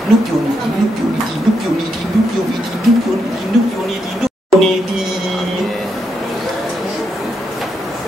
နုပြိုနေဒီနုပြိုနေဒီနုပြိုနေဒီနုပြိုနေဒီနုပြိုနေဒီနုပြိုနေဒီနုပြိုနေဒီ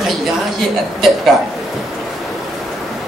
ဘုရားရဲ့အသက်က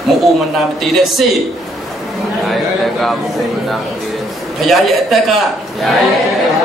မအိုမနာမတည်တဲ့စိတ်ဒါရတဲ့ကဘုရားနာတည်ဘုရားရဲ့အသက်ကရာရဲ့တဲ့က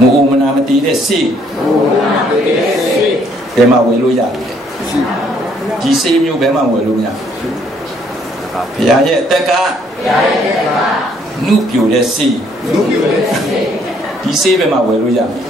မအိုမနာမတည်တဲ့စိတ်ဘုရားတည်တဲ့စိတ်ဘယ်မှာဝယ်လို့ရလဲဒီစိတ်မျိုးဘယ်မှာဝယ်လို့မရဘုရားရဲ့အသက်ကရာရဲ့တဲ့ကနုပြိုတဲ့စိတ်လူပြည့်တဲ့စိတ်ဒီစိတ်ဘယ်မှာဝယ်လို့ရမလဲ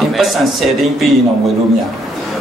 ဒီပတ်စံဆယ်သိန်းပေးရင်တော့ဝယ်လို့မရ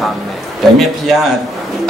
အာမင်ဒါပေမဲ့ဘုရား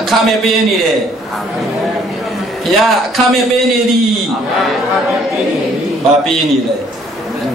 အခမဲ့ပေးနေတယ်အာမင်ဘုရားအခမဲ့ပေးနေသည်အာမင်အာမင်ပြည့်နေပြီဘာပေးနေလဲ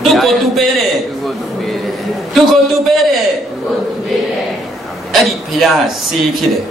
သူကိုသူပေးတယ်သူကိုသူပေးတယ်သူကိုသူပေးတယ်သူကိုသူပေးတယ်အာမင်အဲ့ဒီဘုရားစေဖြစ်တယ်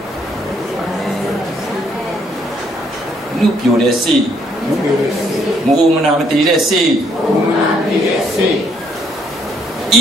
နုပြိုတဲ့စိတ်မအိုမနာမတည်တဲ့စိတ်ဘုရားတည်တဲ့စိတ်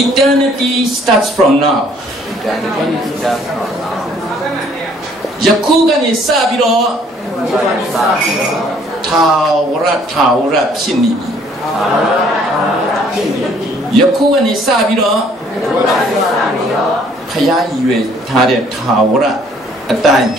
eternity starts from now ဒါနဲ့ပြန်စားဆောင်တာ ယခုကနေစပြီးတော့ဘုရားစားပြီးတော့ထာဝရထာဝရဖြစ်နေပြီယခုကနေစပြီးတော့ဖျားရည်ရွယ်ထားတဲ့ထာဝရအတိုင်း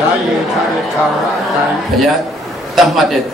ရာရဲ့ထားတဲ့ကာမအတိုင်းဖျားတတ်မှတ်တဲ့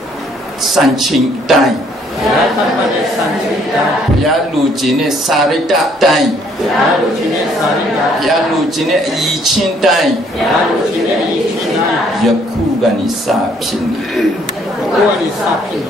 စံချိန်အတိုင်း ရာသတ်မှတ်တဲ့စံချိန်တိုင်းဖျားလူကျင်တဲ့စာရိတ္တအတိုင်းရာလိုချင်တဲ့စာရိတ္တဖျားလူကျင်တဲ့အည်ချင်းတိုင်းရာလိုချင်တဲ့အရေးချင်းတိုင်းယခုကနေစဖြစ်နေတယ်ဘုရားနိစ္စဖြစ်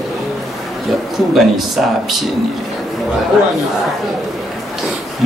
ယခုကနေစဖြစ်နေတယ်ဘုရားနိစ္စဖြစ်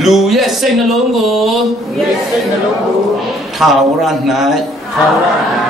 လူရဲ့စိတ်နှလုံးကိုဒီစိတ်နှလုံးကိုထာဝရ၌ထာဝရနာ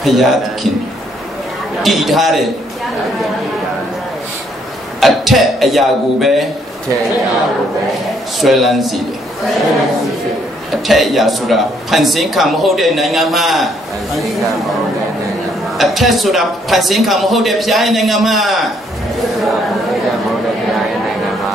ဖျားသခင်တည်ထားတဲ့ အထက်အရာကိုပဲထေရကိုပဲဆွဲလန်းစီတယ်အထက်အရာဆိုတာဖန်ဆင်းခံမဟုတ်တဲ့နိုင်ငံမှာအသိကမောင်းတဲ့နိုင်ငံမှာအထက်ဆိုတာဖန်ဆင်းခံမဟုတ်တဲ့ဘုရားရဲ့နိုင်ငံမှာအသိကမောင်းတဲ့နိုင်ငံမှာ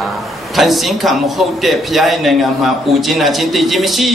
ဖန်ဆင်းခံမဟုတ်တဲ့ဘုရားရဲ့နိုင်ငံမှာဦးကျင်းနာချင်းတည်ခြင်းမရှိ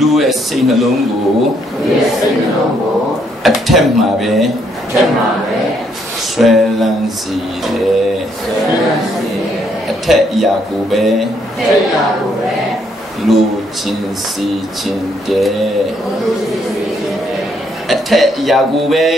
လူရဲ့စိတ်နှလုံးကိုဒီစိတ်နှလုံးကိုအထက်မှာပဲ ထက်မှာပဲဆွဲလန်းစီတယ်ဆရာစီအထက်အရာကိုပဲထေရကိုပဲလူချင်းစီချင်းတယ်အထက်အရာကိုပဲ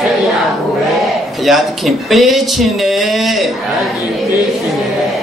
ထေရကိုပဲဘုရားသခင်ပေးခြင်းတယ်အဲဒီပေးရှင်တဲ့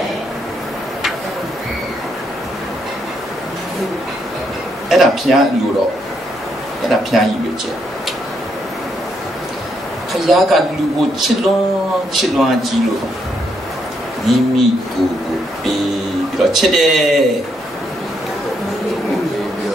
အဲ့ဒါဘုရားလူတော့အဲ့ဒါဘုရားကြီးပဲချက် ဘုရားကလူကိုချစ်လွန်ချစ်လွန်ကြီးလို့မိမိကိုယ်ကိုပေးပြီးတော့ချစ်တယ်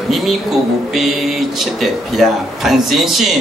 မိမိကိုယ်ကိုပေးချစ်တဲ့ဘုရားဖန်ဆင်းရှင်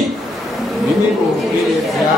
မိမိကိုပေးတဲ့ဆရာ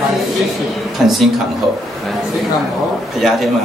ဖန်ဆင်းရှင်ဖန်ဆင်းခံဟုတ်ဖန်ဆင်းကမောဘုရားထဲမှာ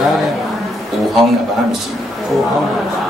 ရာတဲ့မှာအိုဟောင်းတာဘာမှမရှိဘူးကိုဟောင်းတာ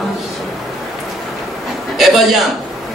ever young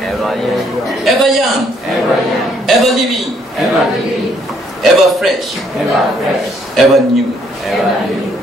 ever young ever young ever young ever living ever living ever fresh ever fresh ever new ever new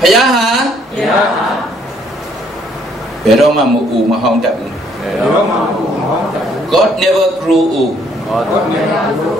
ဘုရားဟာဘုရားဟာဘယ်တော့မှမအိုမဟောင်းတတ်ဘူးဘယ်တော့မှကိုဟောင်းတာ God never grow old ဟောတော်နေပါလို့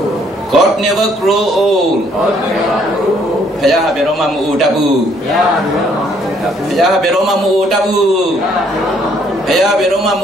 God never grow old ဟောတော်နေပါလို့ဘုရားဟာဘယ်တော့မှမအိုတတ်ဘူးဘုရားပြောမှာတာဘုရားဟာဘယ်တော့မှမအိုတတ်ဘူးဘုရားဟာဘယ်တော့မှမ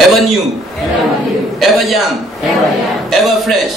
အိုမဟောင်းဘူး ever new ever young ever fresh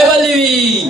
ever living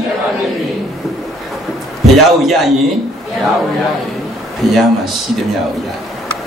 ဘုရားကိုရရင်ဘုရားကိုရရင်ဘုရားမှာရှိသမျှကိုရ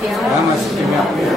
တယ်ဘာမှရှိတယ်များဘုရား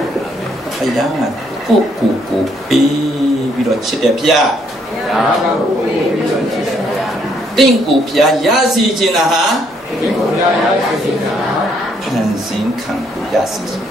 ဘုရားကကိုယ့်ကိုယ်ကိုပေးပြီးတော့ချစ်တယ်ဘုရားကကိုပေးပြီးတော့ချစ်တယ်ဘုရားတင့်ကိုဘုရားရစီခြင်းတာဟာဒီကိုဘုရားရရှိနေတာဖန်ဆင်းခံကိုရစီခြင်းဖန်ဆင်းဟုတ်ဖန်ဆင်းခံကိုဖန်ဆင်းရှင်ရစီခြင်း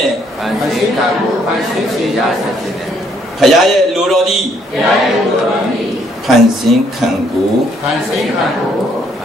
နဲ့ဖန်ဆင်းကကိုဖန်ဆင်းရှင်ရရှိတယ်ဘုရားရဲ့လိုတော်သည်ဘုရားရဲ့ကိုယ်တော်ဒီဖဖန်ဆင်းခံကိုဖန်ဆင်းခံကို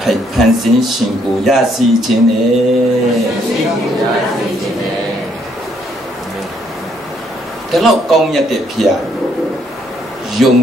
ဖိုက်ဖန်ဆင်းရှင်ကိုရစီခြင်းနဲ့သိကိုရစေခြင်းနဲ့ဒီလောက်ကောင်းမြတ်တဲ့ဖျားယုံ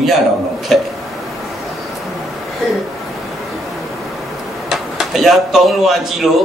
ရတော့တော့ခက်တယ်ဖျားကောင်းလွားကြည့်လို့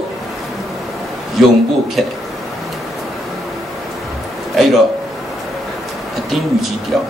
ယုံဖို့ခက်တယ်အဲ့တော့အတင်းလူကြီးတယောက်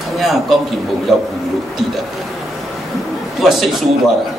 ခင်ဗျားကောင်းကင်ဘုံရောက်ဘူးလို့တည်တာသူကစိတ်ဆိုးသွားတာ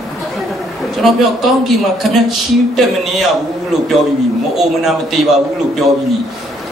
ကျွန်တော်ပြောကောင်းကင်မှာခင်ဗျားချီးတက်မနေရဘူးလို့ပြောပြီးပြီမအိုမနာမတေပါဘူးလို့ပြောပြီးပြီ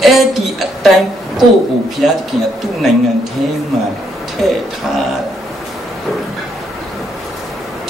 အဲ့ဒီအတိုင်းကိုယ့်ကိုဘုရားသခင်ကသူ့နိုင်ငံထဲမှာထည့်ထားတာ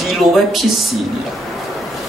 ဒီလိုပဲဖြစ်စီနေတာ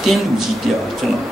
တင်းလူကြီးတယောက်ကျွန်တော်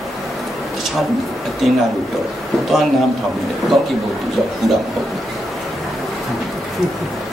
တခြားလူအတင်းကားလို့ပြောတယ်တွားနားမထောင်နေတယ်ကောင်းကင်ဘုံသူရောက်ဘူးတာမဟုတ်ဘူး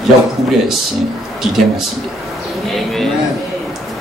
ရောက်ဘူးတဲ့အရှင်ဒီထဲမှာရှိတယ်အာမင်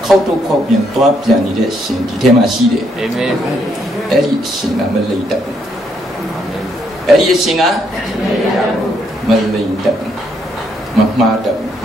ခောက်တော့ခောက်ပြန်တွားပြန်နေတဲ့ရှင်ဒီထဲမှာရှိတယ်အာမင်အဲ့ဒီအရှင်ကမလိမ့်တတ်ဘူးအာမင်အဲ့ဒီအရှင်ကမလိမ့်တတ်ဘူးမမှားတတ်ဘူး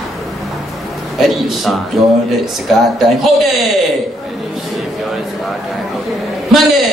အဲ့ဒီအရှင်ပြောတဲ့စကားအတိုင်းဟုတ်တယ်အဲ့ဒီရှိပြောတဲ့စကားတိုင်းဟုတ်တယ်မှန်တယ်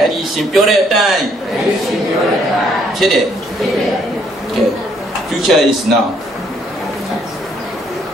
အဲ့ဒီအရှင်ပြောတဲ့အတိုင်းဖြစ်တယ်ကဲ future is now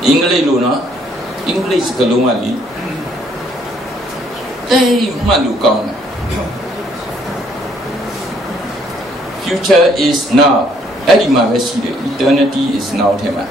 အင်္ဂလိပ်လိုနော်အင်္ဂလိပ်စကားလုံးကလေတိတ်မှတ်လို့ကောင်းတယ် future is now အဲ့ဒီမှာပဲရှိတယ် eternity is now ထဲမှာ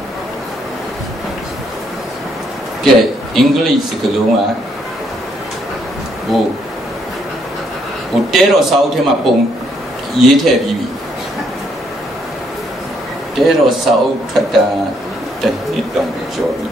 ကဲအင်္ဂလိပ်စကားလုံးကဟိုဟိုတဲတော်စာအုပ်ထဲမှာပုံရေးထည့်ပြီးပြီတဲတော်စာအုပ်ထွက်တာတစ်နှစ်တောင်ကျော်ပြီ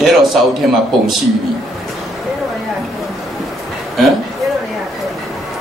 တဲတော်စာအုပ်ထဲမှာပုံရှိပြီဟမ်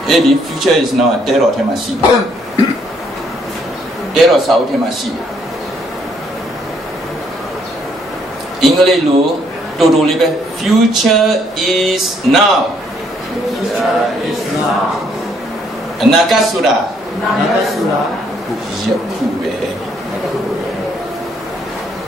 အဲ့ဒီ future is now တဲတော်ထဲမှာရှိတယ်တဲတော်စာအုပ်ထဲမှာရှိတယ် အင်္ဂလိပ်လိုတူတူလေးပဲ future is now is now အနာဂတ်ဆိုတာနာမဆိုတာယခုပဲ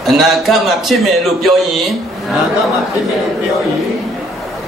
အနာဂတ်မှာဖြစ်မယ်လို့ပြောရင်နာကမဖြစ်တယ်လို့ပြောရင်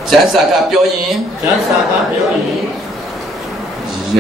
ကျမ်းစာကပြောရင်ကျမ်းစာကပြောရင်ယ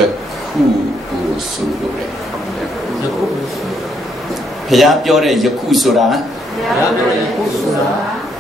ခုကိုဆိုလိုတယ်ယခုဘုရားပြောတဲ့ယခုဆိုတာ ရပြောရင်ခုဆိုတာ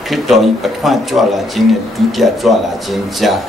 ခရစ်တော်၏ပထမကြွလာခြင်းနဲ့ဒုတိယကြွလာခြင်းကြား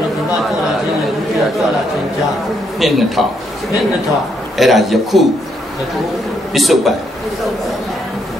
ဒီမှာတော်လာခြင်းနဲ့ဒုတိယတော်လာခြင်းကြားနှစ်နှစ်ထောင်နှစ်နှစ်ထောင်အဲ့ဒါယခုယခုပစ္စုပန်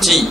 ကြည်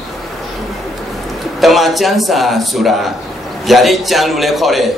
တမန်ကျမ်းစာဆိုတာဗျာဒိတ်ကျမ်းလို့လည်းခေါ်တယ်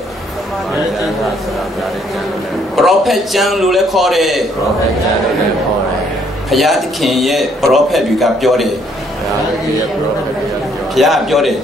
ဘယ်ကျမ်းစာဆိုတာပြတဲ့ကျမ်းလို့လည်းပရောဖက်ကျမ်းလို့လည်းခေါ်တယ်ပရောဖက်ကျမ်းလို့လည်းခေါ်တယ်ဘုရားသခင်ရဲ့ပရောဖက်တွေကပြောတယ် ဘုရားကြီးရဲ့ပရောဖက်ပြောပြောဘုရားကပြောတယ်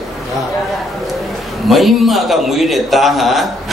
မိမကမွေးတဲ့သားဟာ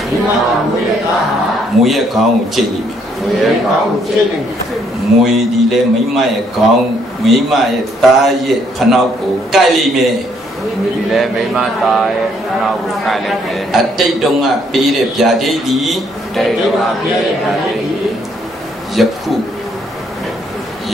ဒီမှာမွေးရတာဟာမွေးရဲ့ခေါင်းကိုကြိတ်လိမ့်မယ်မွေးရကောင်းကိုဖြစ်နေမွေဒီလဲမိမရဲ့ခေါင်းမိမရဲ့သားရဲ့ဖနှောက်ကိုကိုက်လိမ့်မယ်ဒီလေမိမသားရဲ့နောက်ကိုကိုက်လိုက်တယ်အတိတ်တုန်းကပေးတဲ့ဗျာဒိတ်ဒီတိတ်တော့ပြည့်တယ်ပြည့်တယ်ယခု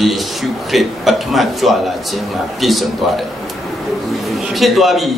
ယေရှုခရစ်ပထမကြွလာခြင်းမှာပြည့်စုံသွားတယ်ဖြစ်သွားပြီ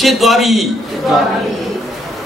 ဖြစ်သွားပြီ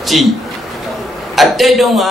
ကြည်အတိတ်တုန်းက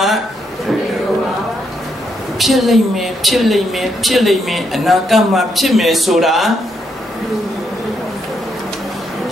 ဖြစ်လိမ့်မယ်ဖြစ်လိမ့်မယ်ဖြစ်လိမ့်မယ်အနာဂတ်မှာဖြစ်မယ်ဆိုတာ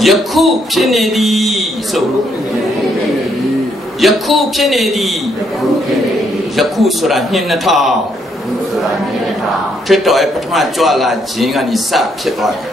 ယခုဖြစ်နေသည်ဆိုယခုဖြစ်နေသည်ယခုဆိုတာ နှစ်နှစ်ထောင်ခရစ်တော်ရဲ့ပထမကြွလာခြင်းကနေစဖြစ်သွားတယ်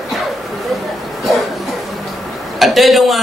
အတိတ်တုန်းက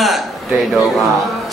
တိတ်တော့က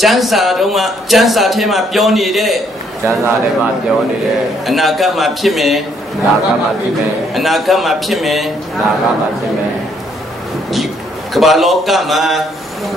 ကျမ်းစာတုန်းကကျမ်းစာထဲမှာပြောနေတဲ့ကျမ်းစာထဲမှာပြောနေတယ်အနာဂတ်မှာဖြစ်မယ်နာဂမှာဖြစ်မယ်အနာဂတ်မှာဖြစ်မယ်နာဂမှာဖြစ်မယ်ဒီကမ္ဘာလောကမှာ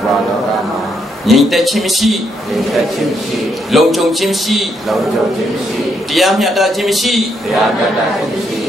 ဘာလို့ကမှာငြိမ်သက်ခြင်းမရှိဒီသက်ချင်းရှိလုံခြုံခြင်းမရှိလုံးကြုံခြင်းရှိ တရားမျှတခြင်းမရှိတရားမျှတခြင်းရှိ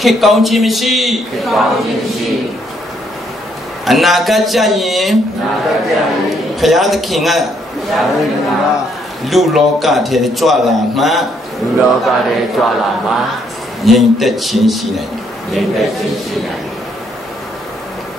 ခေတ်ကောင်းခြင်းမရှိကောင်းခြင်းရှိအနာဂတ်ကြရင်နာဂကြရင်ဘုရားသခင်ကရာဝိနာလူလောကထဲကြွလာမှလူလောကရဲ့ကြွလာမှာငြိမ်သက်ခြင်းရှိနိုင်တယ်ငြိမ်သက်ခြင်းရှိနိုင်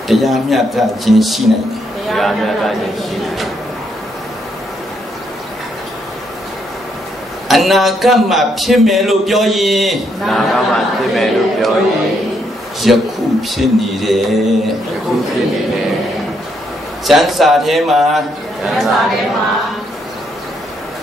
တရားမျှတခြင်းရှိနိုင်တယ်တရားမြတ်တာခြင်းရှိနိုင် အနာဂတ်မှာဖြစ်မယ်လို့ပြောရင်နာဂမှာဖြစ်မယ်လို့ပြောရင်ယခုဖြစ်နေတယ်ယခုဖြစ်နေတဲ့ကျမ်းစာထဲမှာဉာဏ်စာထဲမှာ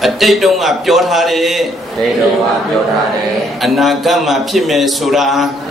အတိတ်တုန်းကပြောထားတဲ့ဒေတော်ကပြောထားတယ်အနာဂတ်မှာဖြစ်မယ်ဆိုတာ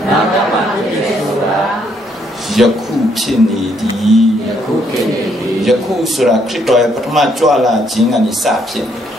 နာဂမှာဖြစ်မယ်ဆိုတာယခုဖြစ်နေသည်ယခုဖြစ်နေပြီယခုဆိုတာခရစ်တော်ရဲ့ပထမကြွလာခြင်းကနေစဖြစ်နေ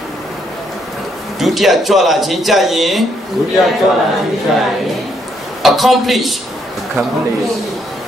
ဒုတိယကြွလာခြင်းကြရင်ဒုတိယကြောလာခြင်းရှိရင် accomplish complete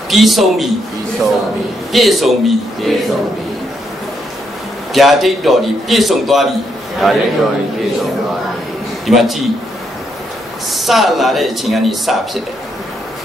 ပြီးဆုံးပြီပြီးဆုံးပြီပြည့်စုံပြီပြည့်စုံပြီဗျာဒိတ်တော်ဒီပြည့်စုံသွားပြီဒါလည်းတော်ရင်ပြည့်စုံသွားပြီဒီမှာကြည့်စလာတဲ့အချိန်ကနေစဖြစ်တယ်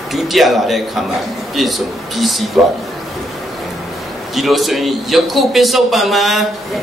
ဒုတိယလာတဲ့အခါမှာပြည့်စုံပြီးစီးသွားပြီ ဒီလိုဆိုရင်ယခုပစ္စုပန်မှာ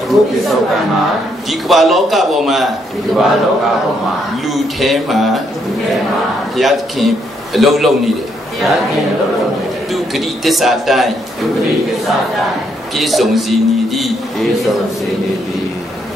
အခုပြစ္ဆုတ်ကံမှာဒီကမ္ဘာလောကပေါ်မှာဒီကမ္ဘာလောကပေါ်မှာလူထဲမှာဒီထဲမှာဘုရားသခင်အလုံးလုံးနေတယ်ဘုရားခင်တော်တော်နေတဲ့သူဂတိတစ္ဆာတိုင်းဒုတိယကိစ္စတိုင်းပြည့်စုံစီနေသည်ပြည့်စုံစေနေသည်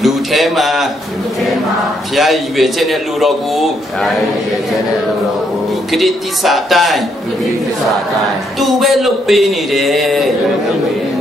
လူထဲမှာဒီထဲမှာဘုရားရည်ရွယ်ချက်နဲ့လူတော်ကိုဒါရဲ့ကျတဲ့လူတော်ကိုဂတိတစ္ဆာတိုင်းဒုတိယကိစ္စတိုင်းသူပဲလုပ်ပေးနေတယ်ဒီလိုလုပ်နေတယ်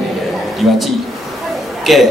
ဒီမှာကြည့်ကဲ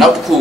နောက်တစ်ခု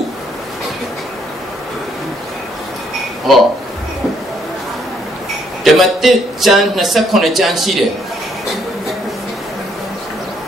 ဟောဓမ္မတိကျမ်း29ကျမ်းရှိတယ်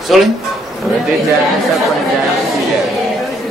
ဆိုရင်ဒီတေချာဆက်ပွင့်ကြရှိတယ်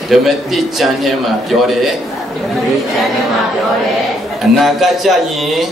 ဓမ္မတိကျမ်းထဲမှာပြောတယ်ဒီချမ်းထဲမှာပြောတယ်အနာဂတ်ကြရင်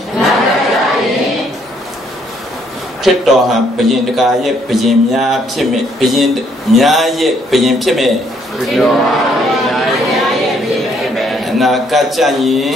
ခရစ်တော်ဟာဘယင်တကာရဲ့ဘယင်များဖြစ်မယ်ဘယင်များရဲ့ဘယင်ဖြစ်မယ်ဒီတော်ဟာနိုင်ရဲ့ဖြစ်ဖြစ်မယ်အနာဂတ်ကြရင်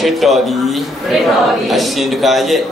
ခရစ်တော်ဒီအရှင်တကာရဲ့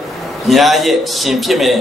များရဲ့ရှင်ဖြစ်မယ်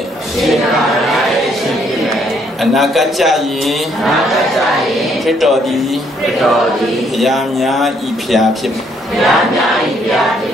အနာဂတ်ကြရင်ခရစ်တော်ဒီဒီတော်ဒီဘုရားများဤဖျားဖြစ်မယ်ဘုရားများဤပြဖြစ်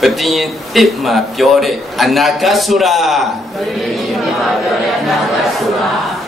မယ်ပတိယတစ်မှာပြောတဲ့အနာဂတ်ဆိုတာ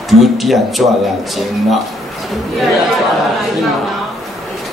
ဒုတိယကြွလာခြင်းနောက်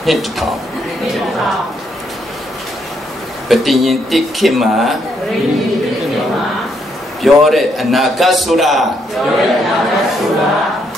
နှစ်ထောင်ပတိယတစ်ခေတ်မှာပြောတဲ့အနာဂတ်ဆိုတာ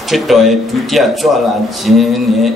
ခရစ်တော်ရဲ့ဒုတိယကြွလာခြင်းနဲ့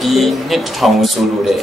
ဒီနှစ်ထောင်ဆိုလိုတဲ့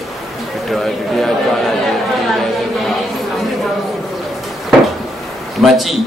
ဒီတော်ဒီတရားကြွလာတဲ့ဒီလည်းဒီမှာ ဒီ မှာကြည့်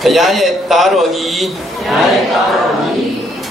ဖခင်ရဲ့သားတော်ကြီး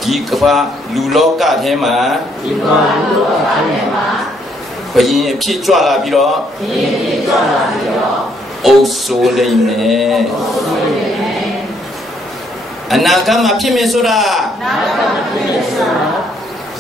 ဒီကမ္ဘာလူလောကထဲမှာဒီကမ္ဘာလူလောကထဲမှာဘယင်အဖြစ်ကြွလာပြီးတော့ဘယင်အဖြစ်ကြွလာပြီးတော့အုပ်ဆိုးလိမ့်မယ်အနာဂတ်မှာဖြစ်မယ်ဆိုတာအနာဂတ်မှာဖြစ်မယ်ဆိုတာ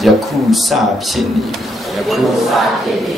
ယခုစဖြစ်နေပြီယခုစဖြစ်နေ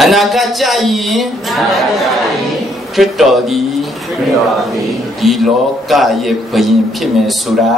အနာဂတ်ကြရင်အနာဂတ်ကြရင်ခ ရစ်တော်ဒီပြီးတော့ဒီဒီလောကရဲ့ဘယင်ဖြစ်မယ်ဆိုတာ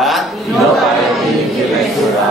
လောကရဲ့ဒီဖြစ်မယ်ဆိုတာ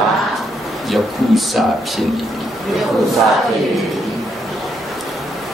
ယခုစဖြစ်နေပြီယခုစဖြစ်နေ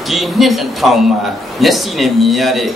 ဒီနှစ်တစ်ထောင်မှာမျက်စိနဲ့မြင်ရတဲ့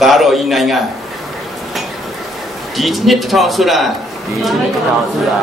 သားတော်ဤနိုင်ငံဒီနှစ်တစ်ထောင်ဆိုတာဒီနေ့တောင်ဆိုတာ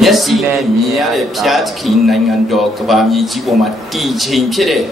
မျက်စိနဲ့မြင်ရတဲ့ဖျားသခင်နိုင်ငံတော်ကဘာမြေကြီးပေါ်မှာတည်ချိန်ဖြစ်တဲ့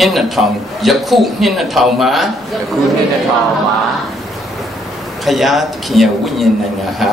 နှစ်နှစ်ထောင်ယခုနှစ်နှစ်ထောင်မှာယခုနေ့တောင်မှာဖျားသခင်ရဲ့ဝိညာဉ်နိုင်ငံဟာ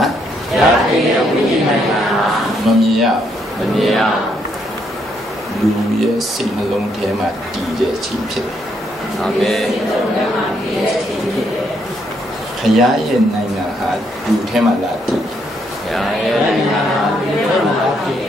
ရာသီရဲ့ဝိညာဉ်နိုင်ငံဟာမမြင်ရမမြင်ရလူရဲ့စိတ်နှလုံးထဲမှာတည်တဲ့အချိန်ဖြစ်တယ်အာမင်ဖယားရဲ့နိုင်ငံဟာလူထဲမှာလာတည်ရာရဲ့နိုင်ငံဟာဒီလိုလာဖြစ်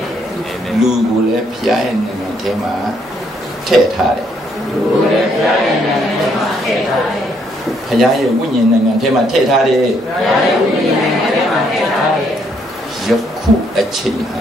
နေလူကိုလည်းဖယားရဲ့နိုင်ငံထဲမှာထည့်ထားတယ် လူလည်းဘုရားရဲ့နိုင်ငံမှာထည့်ထားတယ်ဖယားရဲ့ဝိညာဉ်နိုင်ငံထဲမှာထည့်ထားတယ်ဘုရားရဲ့ဝိညာဉ်နိုင်ငံထဲမှာထည့်ထားတယ်ယခုအချိန်ဟာ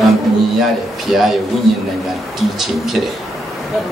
မမြင်ရတဲ့ဖယားရဲ့ဝိညာဉ်နိုင်ငံတည်ချိန်ဖြစ်တယ်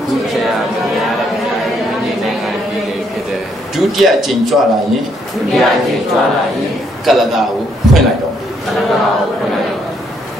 ဘုရားဘုရားရဲ့ဘုရားရဲ့ဝိညာဉ်နိုင်ငံပြည်နေဖြစ်တယ်ဒုတိယအချိန်ကြွလာရင်ဘုရားရဲ့ကြွလာရင်ကလကာကိုဖွင့်လိုက်တော့မယ်ကအနာဂတ်ကိုဖွင့်လိုက်တော်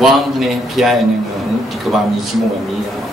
ဝမ်းနဲ့ဖျားရတဲ့နိုင်ငံကိုဒီကဘာမြေကြီးပေါ်မှာမြင်ရအောင်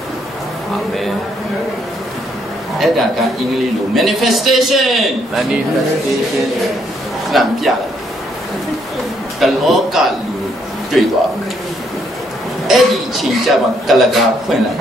အာမင် အဲ့ဒါကအင်္ဂလိပ်လို manifestation manifestation လမ်းပြလိုက်တလောကလူတွေ့သွားတယ်အဲ့ဒီအချိန်ကျမှကလကာဖွင့်လိုက်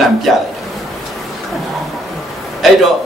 လမ်းပြလိုက်တယ်အဲ့တော့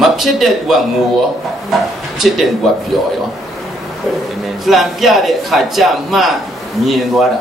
မဖြစ်တဲ့လူကငိုရောဖြစ်တဲ့လူကပျော်ရောအာမင်လမ်းပြတဲ့အခါကျမှမြင်သွားတာ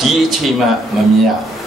ဒီအချိန်မှမမြင်ရဘူး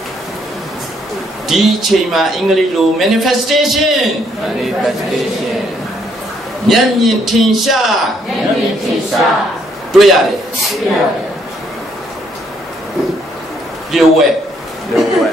ဒီအချိန်မှာအင်္ဂလိပ်လို manifestation manifestation မျက်မြင်ထင်ရှားမျက်မြင်ထင်ရှားတွေ့ရတယ်တွေ့ရတယ်လျှို့ဝဲလိုဝဲ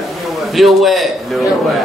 လျှို့ဝဲလိုဝဲ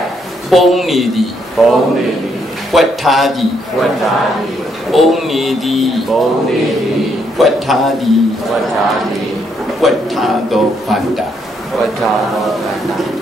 ပုံနေသည်ပုံနေသည်ွက်ထားသည်ဝတ်သားသည်ပုံနေသည်ပုံနေသည်ွက်ထားသည်ဝတ်သားသည်ွက်ထားသောဖန္တာဝတ်သားသောကံတာ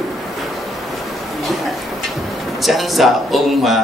ကျမ်းစာအုံးမှာ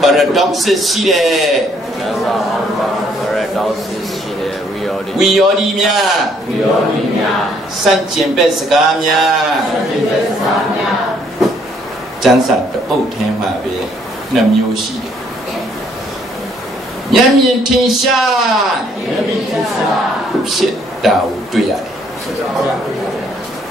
paradox ရှိတဲ့သစ္စာအောင်ပါ paradox ရှိတဲ့ဝီယောဒီဝီယောဒီများဝီယောဒီများစန့်ကျင်ဘက်စကားများဒီသက်စာများကျမ်းစာတပုတ်ထဲမှာပဲနှစ်မျိုးရှိတယ်မျက်မြင်ထင်ရှားဖြစ်တာကိုတွေ့ရတယ်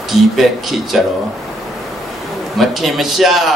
ဒီဘက်ခေတ်ကြတော့ မထင်မရှား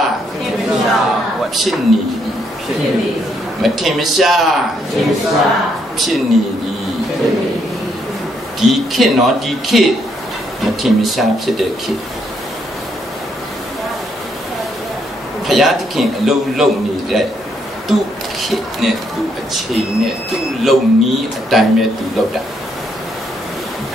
ရှာဝတ်ဖြစ်နေသည်ဖြစ်နေသည်မထင်မရှားထင်ရှားဖြစ်နေသည်ဒီခေတ်နော်ဒီခေတ်မထင်မရှားဖြစ်တဲ့ခေတ်ဖယားသခင်အလုံးလုံးနေတဲ့သူ့ခေတ်နဲ့သူ့အချိန်နဲ့သူ့လုံနီးအတိုင်းပဲသူလုပ်တာ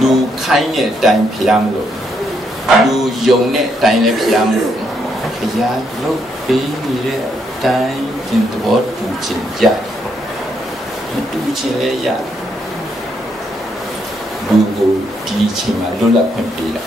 လူခိုင်းတဲ့အတိုင်းဖယားမလို့ လူယုံတဲ့အတိုင်းလည်းဖယားမလို့ဖယားလုပ်ပေးနေတဲ့အတိုင်းကျင်သဘောတူချင်ကြတယ်မတူချင်လည်းရလူကိုဒီအချိန်မှာလွတ်လပ်ခွင့်ပေးတာ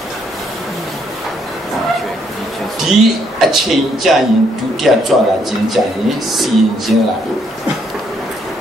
ချွေဒီချွေဒီအချိန်ကြရင်ဒုတိယကြွလာခြင်းကြရင်စီရင်ခြင်းလာ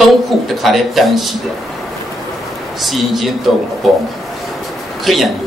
သုံးခုတခါတည်းတန်းရှိတယ်စီရင်ခြင်းသုံးအပေါ်မှာခရိယန်လူ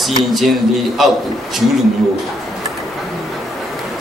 စီရင်ခြင်းလေးအောက်ကိုဂျူးလူမျိုး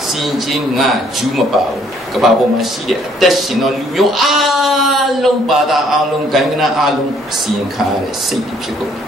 စီရင်ခြင်းငါဂျူးမပါဘူးကဘာပေါ်မှာရှိတဲ့အသက်ရှင်သောလူမျိုးအားလုံးဘာသာအားလုံးဂိုင်းကနာအားလုံးစီရင်ခါရတဲ့စိတ်တွေဖြစ်ကုန်တယ်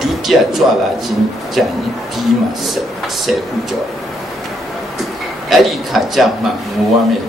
ဒုတိယကြွလာခြင်းကြံရင်ပြီးမှဆက်ဆက်ခုကြော်တယ်အဲ့ဒီခါကြမှငိုရမယ်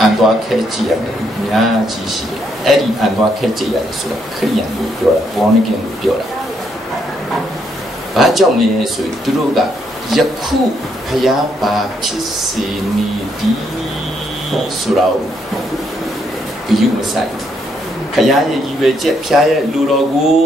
အန်သွားခဲကြည့်ရမယ်အများကြီးရှိတယ် အဲ့ဒီအန်သွားခဲကြည့်ရတယ်ဆိုတော့ခရိယန်ကိုပြောတာဘောနကင်ကိုပြောတာဘာကြောင့်လဲဆိုရင်သူတို့ကယခုဖျားပါဖြစ်စေနေသည်ဆိုတော့ဘယူမဆိုင်ဘူးခရရဲ့ရည်ရွယ်ချက်ဖျားရဲ့လူတော်ကို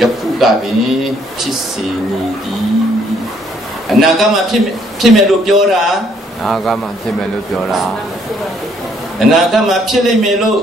ယခုကပင်ဖြစ်စေနေသည်အနာဂတ်မှာဖြစ်မယ်ဖြစ်မယ်လို့ပြောတာနာဂမဖြစ်မယ်လို့ပြောတာ အနာဂတ်မှာဖြစ်လိမ့်မယ်လို့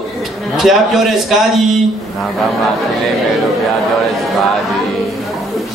ဖျားပြောတဲ့စကားကြီးနာဂမဖြစ်လိမ့်မယ်လို့ဘုရားပြောတဲ့စကားဒီ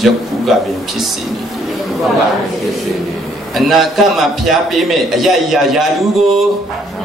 ယခုကပင်ဖြစ်စေနေသည်ဘုရားဖြစ်စေတယ်အနာဂတ်မှာဖျားပေးမယ်အယရာယာလူကို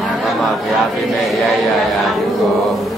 နာဂမဘုရားပြမယ်ရရရလူကို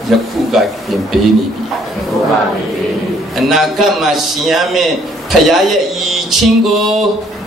ယခုကပင်ပေးနေပြီဘုရားပြည့်အနာဂတ်မှာရှင်ရမယ်ဖျားရဲ့ဤချင်းကို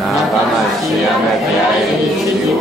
နာဂမရှင်ရမယ်ဘုရားရဲ့ရှိကို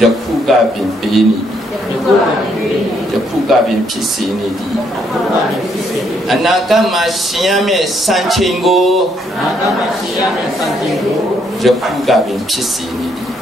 ယခုကပင်ပေးနေပြီ ယခုကပင်ဖြစ်စေနေသည်အနာဂတ်မှာရှင်ရမယ့်စံချိန်ကိုအနာဂတ်မှာရှင်ရမယ့်စံချိန်ကိုယခုကပင်ဖြစ်စီနေသည်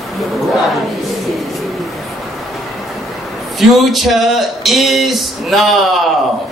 Future is now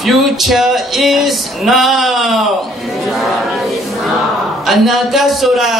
Future is now အနာဂတ်ဆိုတာ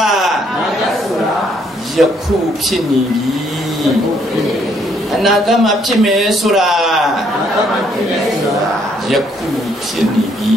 ယခုဖြစ်နေပြီ အနာဂတ်မှာဖြစ်မယ်ဆိုတာယခုဖြစ်နေပြီ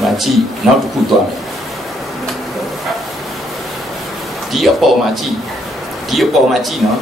မကြည့်နောက်တစ်ခုသွားမယ်ဒီအပေါ်မှာကြည့်ဒီအပေါ်မှာကြည့်နော်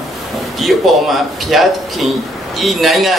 ဒီအပေါ်မှာဖျားခင်ဤနိုင်ငံ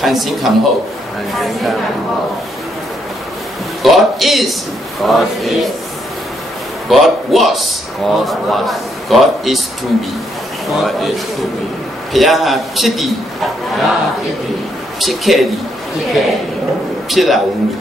ခံစင်ခံဟုတ်အန်သင်္ကံ God is God is God was God was God is to be for it to be ဘုရားဟာဖြစ်သည်ရာဖြစ်ပြီးဖြစ်ခဲ့သည်ဖြစ်ခဲ့ဖြစ်လာဦးမည်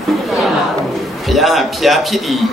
ဘုရားဟာဖျားဖြစ်သည်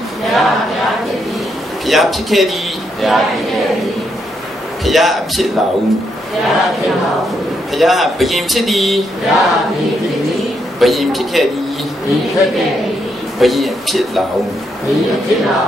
ဘုရားဖြစ်ခဲ့သည်ရာဖြစ်ခဲ့ပြီးဘုရားအဖြစ်လာဦးမည်ဘုရားဘယင်ဖြစ်သည်ဘယင်ဖြစ်ခဲ့သည်ဒီဖြစ်ခဲ့ဘယင်ဖြစ်လာဦးမည်ဒီဖြစ်လာ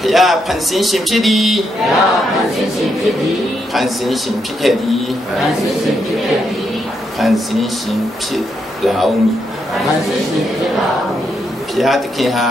ဘုရားဖန်ဆင်းရှင်ဖြစ်သည်ရာဖန်ဆင်းခြင်းဖြစ်ပြီးဖန်ဆင်းရှင်ဖြစ်ခဲ့သည်ဖန်ဆင်းခြင်းဖြစ်ခဲ့ပြီးဖန်ဆင်းရှင်ဖြစ်လာဦးမည်ဖန်ဆင်းခြင်းဖြစ်လာဘုရားသခင်ဟာ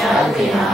ရာခင်ဟာ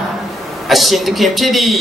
အရှင်သခင်ဖြစ်သည်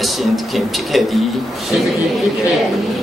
အရှင်သခင်ဖြစ်ခဲ့သည်ရှင်ဖြစ်ဖြစ်ခဲ့ပြီး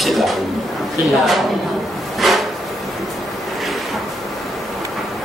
ဖြစ်လာဦးမည်ဖြစ်လာ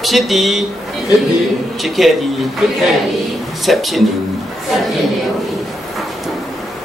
ဖြစ်သည်ဖြစ်ပြီးဖြစ်ခဲ့သည်ဖြစ်ခဲ့ပြီးဆက်ဖြစ်နေဦးမည်ဆက်ဖြစ်နေပြီ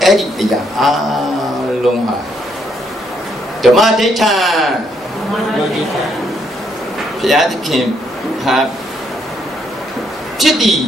အဲ့ဒီအရာအလုံးဟာဓမ္မဒိဋ္ဌံဘုရားကဘုရားသခင်ဟာဖြစ်သည်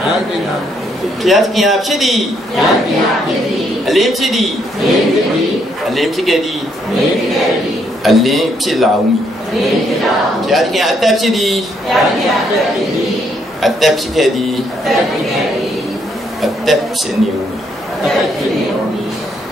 ရာခင်ဟာဘုရားသခင်ဟာဖြစ်သည်ရာခင်ဟာဖြစ်ပြီးအလင်းဖြစ်သည်နေဖြစ်ပြီးအလင်းဖြစ်ခဲ့သည်နေဖြစ်ခဲ့ပြီးအလင်းဖြစ်လာဦးမည် နေဖြစ်လာဘုရားသခင်အသက်ဖြစ်သည်ရာခင်ဟာဖြစ်ပြီးအသက်ဖြစ်ခဲ့သည်ဆက်ဖြစ်ခဲ့ပြီးအသက်ဖြစ်နေဦးမည်ဆက်ဖြစ်နေပြီ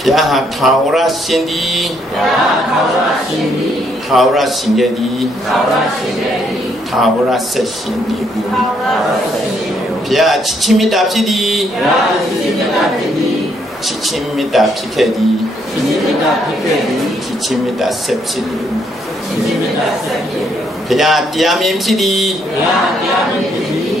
ဘုရားဟာထာဝရရှင်သည်ရာထာဝရရှင်ပြီးထာဝရရှင်ခဲ့သည်ထာဝရရှင်ရဲ့ဒီထာဝရဆက်ရှင်နေဦးမည်ထာဝရရှင်ရဲ့ဘုရားချစ်ချင်းမေတ္တာဖြစ်သည်ရာရှင်မြတ်ဖြစ်ပြီးချစ်ချင်းမေတ္တာဖြစ်ခဲ့သည်ရှင်မြတ်ဖြစ်ခဲ့ပြီးချစ်ချင်းမေတ္တာဆက်ဖြစ်နေဦး မည်ရှင်မြတ်ဆက်ဖြစ်ပြီးဘုရားတရားမင်းဖြစ်သည်ရာတရားမြင့်ဖြစ်ပြီး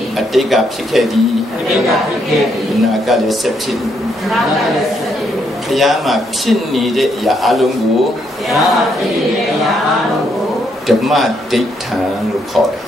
အတိတ်ကဖြစ်ခဲ့သည်အတိတ်ကဖြစ်ခဲ့ပြီးအနာကလည်းဆက်ဖြစ်နေဦးနာလည်းဆက်ဖြစ်ပြီးဘုရားမှာဖြစ်နေတဲ့အရာအလုံးကိုရာဖြစ်နေတဲ့အရာအလုံးကိုဓမ္မဒိဋ္ဌံလို့ခေါ်တယ်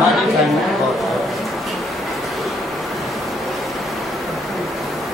မတ္တန်ကို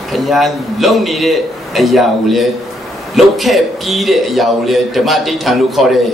ဘုရားလုံနေတဲ့အရာကိုလည်းလုတ်ခဲ့ပြီးတဲ့အရာကိုလည်းဓမ္မဒိဋ္ဌံလို့ခေါ်တယ်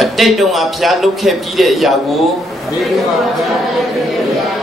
အတိတ်တုန်းကဘုရားလုတ်ခဲ့ပြီးတဲ့အရာကိုဒီလိုပါဘုရား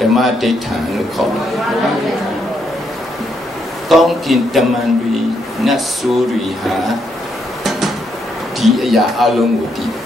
ဓမ္မဒိဋ္ဌံလို့ခေါ်တယ်ကောင်းကင်တမန်တွေနတ်ဆိုးတွေဟာဒီအရာအလုံးကိုတည်တယ်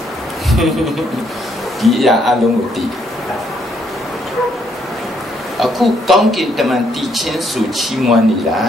ဒီအရာအလုံးကိုတည်တယ်အခုကောင်းကင်တမန်တည်ခြင်းဆိုချီးမွမ်းနေတာ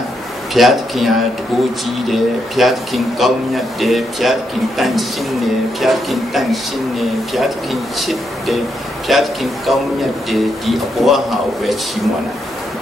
ဘုရားသခင်ဟာတကူကြီးတယ်ဘုရားသခင်ကောင်းမြတ်တယ်ဘုရားသခင်တန်ရှင်းတယ်ဘုရားသခင်တန်ရှင်းတယ်ဘုရားသခင်ချစ်တယ်ဘုရားသခင်ကောင်းမြတ်တယ်ဒီအပေါ်ဟာကိုပဲချီးမွမ်းတာ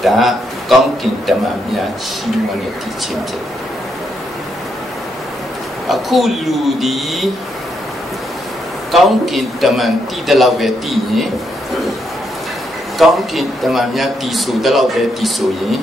ဒါကောင်းကင်တမန်များချီးမွမ်းတဲ့တည်ခြင်းဖြစ်တယ်အခုလူဒီကောင်းကင်တမန်တည်တယ်လို့ပဲတည်ရင်ကောင်းကင်တမန်များတီဆိုတဲ့လောက်ပဲတီဆိုရင်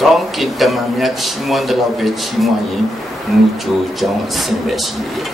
ကောင်းကင်တမန်များချီးမွမ်းတဲ့လောက်ပဲချီးမွမ်းရင်မူကြိုကြောင်းအဆင့်ပဲရှိတယ်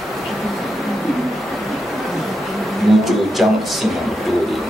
မူကြိုကြောင်းအဆင့်ကမတိုးတယ်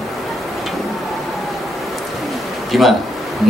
ဒီမှာ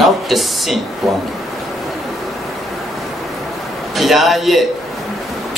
နောက်တစ်ဆင့်ပွားမယ်ဘုရားရဲ့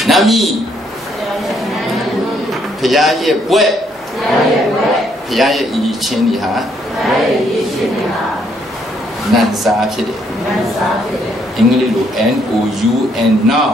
နာမည်ဘုရားရဲ့ဘွဲ့ဘုရားရဲ့ဤချင်းတွေဟာနန်စာဖြစ်တယ် အင်္ဂလိပ်လို N O U N now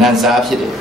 နန်စာဖြစ်တယ်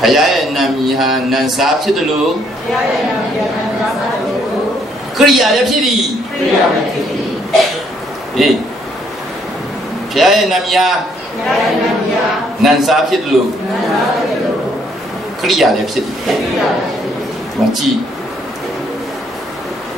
ဘုရားရဲ့နာမည်ဟာနန်စာဖြစ်တယ်လို့ကရိယာလည်းဖြစ်သည်ပြရမယ်ဖြစ်ပြီးဟေးဘုရားရဲ့နာမည်ဟာနန်စာဖြစ်တယ်လို့ကရိယာလည်းဖြစ်သည်မကြည့်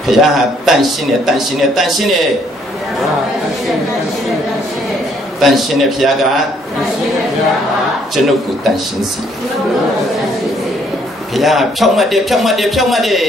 ဘုရားဟာတန်ရှင်းတယ်တန်ရှင်းတယ်တန်ရှင်းတယ်ရာအရှင်အရှင်အရှင်တန်ရှင်းတဲ့ဘုရားကအရှင်ဘုရားဟာကျွန်ုပ်ကိုတန်ရှင်းစီဘုရားဖြောက်မှတ်တယ်ဖြောက်မှတ်တယ်ဖြောက်မှတ်တယ်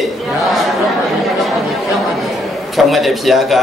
ဖြောက်မှတ်တယ်ဘုရားက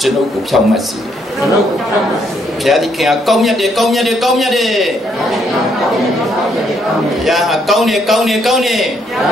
ကျွန်ုပ်ကိုဖြောက်မှတ်စီတယ်ကျွန်တော်ကိုပြောပါစေဘုရားဒီခင်ကကောင်းမြတ်တယ်ကောင်းမြတ်တယ်ကောင်းမြတ်တယ်ဘုရားဟာကောင်းတယ်ကောင်းတယ်ကောင်းတယ်ကော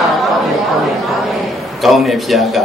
င်းတယ်ဘုရား က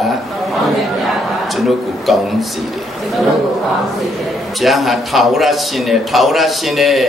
ကျွန်ုပ်ကိုကောင်းစီတယ်ကျွန်တော်ကိုပါစေတယ်ဘုရားဟာထာဝရရှင်တယ်ထာဝရရှင်တယ်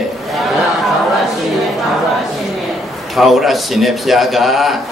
ရာထာဝရရှင်ရဲ့ထာဝရရှင်ရဲ့ထာထာဝရရှင်တဲ့ဘုရားက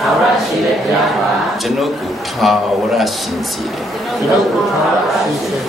ထာဝရရှင်တဲ့ဘုရားကကျွန်ုပ်ကိုထာဝရရှင်စီတယ်ကျွန်ုပ်ကိုထာဝရရှင်စီတယ်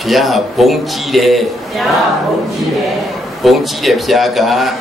ဘုရားဘုံကြီးတယ်ဘုရားဘုံကြီးတယ်ဘုံကြီးတဲ့ဘုရားက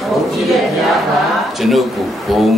ဘုံကြီးတဲ့ဘုရားကကျွန်ုပ်ကိုဘုံ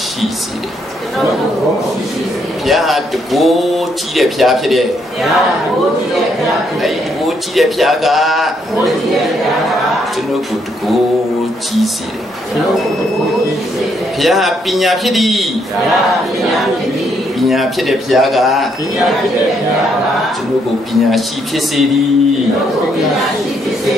ရှိစီတယ်ကျွန်ုပ်ကို ဘုံရှိစီတယ်ဘုရားဟာတကိုးကြီးတဲ့ဘုရားဖြစ်တဲ့ဘုရားတကိုးကြီးတဲ့ဘုရားဖြစ်တဲ့အဲတကိုးကြီးတဲ့ဘုရားကတကိုးကြီးတဲ့ဘုရားကကျွန်ုပ်ကိုတကိုးကြီးစေတယ်ကျွန်ုပ်ကိုတကိုးကြီးစေတယ်ဘုရားပညာဖြစ်သည်ဘုရားပညာဖြစ်သည်ပညာဖြစ်တဲ့ဘုရားကပညာဖြစ်တဲ့ဘုရားကကျွန်ုပ်ကိုပညာရှိဖြစ်စေသည်ကျွန်ုပ်ကိုပညာရှိဖြစ်စေ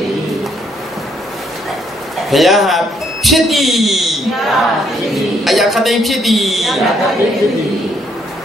သည်ဘုရားဟာ ဖြစ်သည်ဘုရားဖြစ်သည်အရာခတိဖြစ်သည်အရာခတိဖြစ်သည်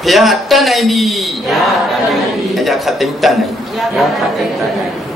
ဘုရားတတ်နိုင်သည်ဘုရားတတ်နိုင်သည်အရာခတိတတ်နိုင်သည်အရာခတိတတ်နိုင်သည်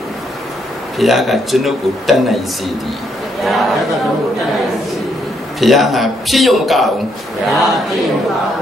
ဘုရားကကျွန်ုပ်ကိုတတ်နိုင်စေသည်ဘုရားကကျွန်ုပ်ကိုတတ်နိုင်စေသည်ဘုရားဟာဖြစ်ယုံမကအောင်ဘုရားဖြစ်ယုံမကအောင်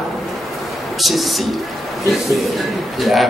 ဖြစ်စီဖြစ်စီဘုရား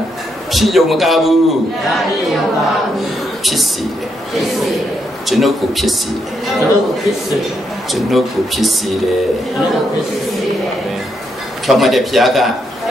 ဖြစ်ယုံမကဘူးဘုရားဖြစ်ယုံမကဘူးဖြစ်စီဖြစ်စီ ကျွန်ုပ်ကိုဖြစ်စီကျွန်ုပ်ကိုဖြစ်စီကျွန်ုပ်ကိုဖြစ်စီတယ်ကျွန်ုပ်ကိုဖြစ်စီတယ်ဖြောင်းမတဲ့ဘုရားက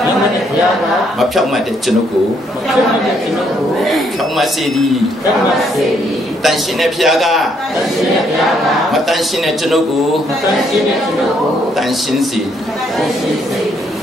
ဖြောင်းမတဲ့ဘုရားကမဖြောင်းမတဲ့ကျွန်ုပ်ကိုမဖြောင်းမတဲ့ကျွန်ုပ်ကိုဖြောင်းမစေသည်ဖြောင်းမစေသည်တန်ရှင်တဲ့ဘုရားကတန်ရှင်တဲ့ဘုရားကမတန်ရှင်တဲ့ကျွန်ုပ်ကိုမတန်ရှင်တဲ့ကျွန်ုပ်ကိုတန်ရှင်စေသည်တန်ရှင်စေသည်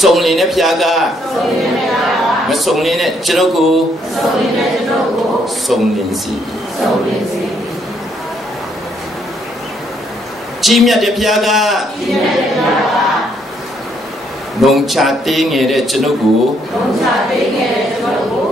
စုံလင်တဲ့ဘုရားကစုံလင်တဲ့ဘုရားကမစုံလင်တဲ့ကျွန်ုပ်ကိုစုံလင်တဲ့ကျွန်ုပ်ကိုစုံလင်စေစုံလင်စေ ကြီးမြတ်တဲ့ဘုရားကကြီးမြတ်တဲ့ဘုရားကနှုံချသေးငယ်တဲ့ကျွန်ုပ်ကိုနှုံချသေးငယ်တဲ့ကျွန်ုပ်ကို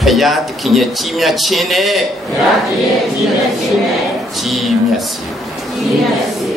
ဘုရားသခင်ရဲ့ကြီးမြတ်ခြင်းနဲ့ဘုရားသခင်ရဲ့ကြီးမြတ်ခြင်းနဲ့ကြီးမြတ်စေကြီးမြတ်စေ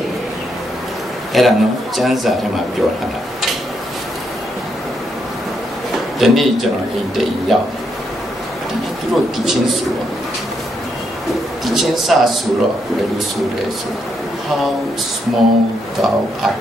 အဲ့ဒါနော်ကျမ်းစာထဲမှာပြောထားတာဒီနေ့ကျွန်တော်အိမ်တိတ်ရောက်သူတို့ဒီချင်းဆိုတော့ ဒီချင်းစာဆိုတော့ဘယ်လိုဆိုလဲဆို how small thou art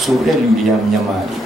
ဆိုတဲ့လူတွေကမြန်မာတွေ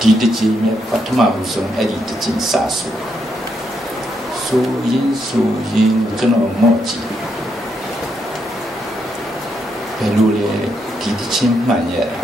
ဒီတကြီးမြတ်ပထမဆုံးအဲ့ဒီတကြီးစာဆိုဆိုရင်ဆိုရင်ကျွန်တော်မော့ကြည့်ဘယ်လိုလဲဒီတချင်းမှန်ရတာ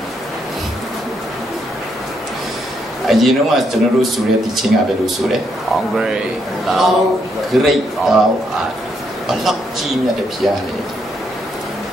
အရင်တော့ကျွန်တော်တို့ဆိုတဲ့ဒီချင်းကဘယ်လိုဆိုလဲ hungry How love great thou art ဘလောက်ကြီးမြတ်တဲ့ဖျားလေဒါ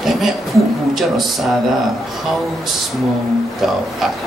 ပေမဲ့ခုခုကျတော့စာသာ how small thou art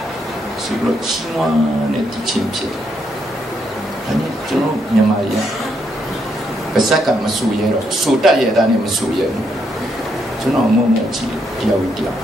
ဆိုလို့ချီးမွမ်းတဲ့ဒီချင်းဖြစ်တယ်။အဲ့ဒီကျွန်တော်မြန်မာရပါဇက်ကမဆူရတော့ဆူတတ်ရတာနဲ့မဆူရဘူး။ကျွန်တော်မုံမကြည့်တရားဝိတရား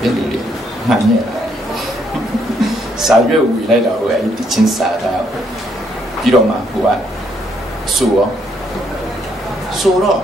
ဘယ်လိုလဲမှန်ရဲ့ စာရွက်ဝီလိုက်တော့အဲ့ဒီချင်းစာတာပြီးတော့မှဟိုကဆူရောဆိုတော့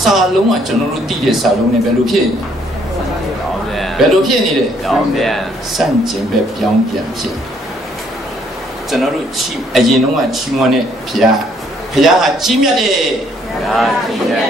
စာလုံးကကျွန်တော်တို့တည်တဲ့စာလုံးနဲ့ဘယ်လိုဖြစ်နေဘယ်လိုဖြစ်နေလဲပြောင်းပြန်စန့်ကျင်ပဲပြောင်းပြန်ဖြစ်ကျွန်တော်တို့ချီအရင်တုန်းကချီးမွမ်းတဲ့ဘုရားဘုရားဟာကြီးမြတ်တယ်ရာကြည့်တဲ့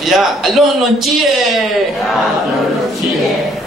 ဘုရားအလွန်အလွန်ကြီးရဲ့အလျာအန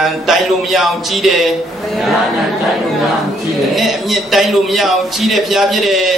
န်တိုင်းလို့မရအောင်ကြီးတယ်အလျာအနန်တိုင်းလို့မရအောင်ကြီးတယ်အဲအမြင့်တိုင်းလို့မရအောင်ကြီးတဲ့ဘုရားဖြစ်တယ်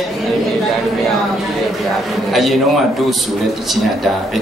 အရင်တုန်းကတို့ဆိုတဲ့ဒီချင်းကဒါပဲ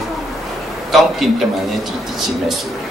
ကောင်းကင်တမန်ရဲ့ဒီဒီချင်းပဲဆိုတယ်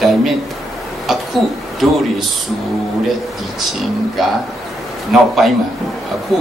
ဒါပေမဲ့အခုတို့ရီဆိုတဲ့ဒီချင်းကနောက်ပိုင်းမှာအခု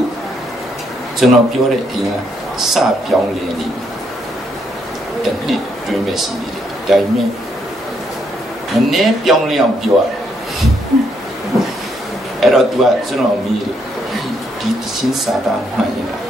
ကျွန်တော်ပြောတဲ့အင်ကစပြောင်းလဲနေပြီတနည်းတွင်ပဲရှိနေတယ်ဒါပေမဲ့ မနေ့ပြောင်းလဲအောင်ပြောရတယ်အဲ့တော့ तू ကကျွန်တော်မီးတယ်ဒီတချင်းစာတာမှန်ရင်လား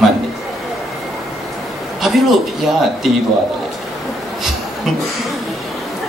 မှန်တယ်ဘာဖြစ်လို့ဘုရားတေးသွားတယ်လဲ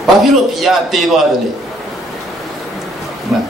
ဘာဖြစ်လို့ဘုရားတေးသွားတယ်လဲမှန်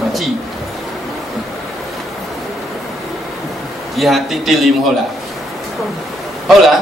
မကြည့်ဒီဟာတေးတေးလေးမဟုတ်လားဟုတ်လား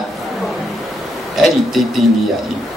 အဲ့ဒီတေးတေးလေးရည်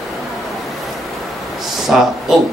စာအုပ်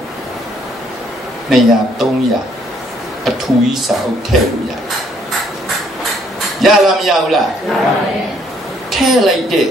200 300အထူကြီးစာအုပ်ထည့်လို့ရတယ်ရလားမရဘူးလားရပါတယ်ထည့်လိုက်တဲ့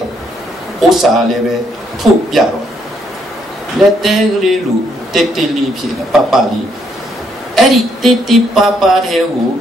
ဥစ္စာလည်းပဲထုတ်ပြတော့လက်သေးကလေးလူတက်တက်လေးဖြစ်နေပပလေးအဲ့ဒီတက်တက်ပပတဲ့ကို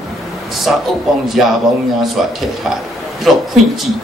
စာအုပ်ပေါင်းရာပေါင်းများစွာထည့်ထားတယ်ပြီးတော့ဖွင့်ကြည့်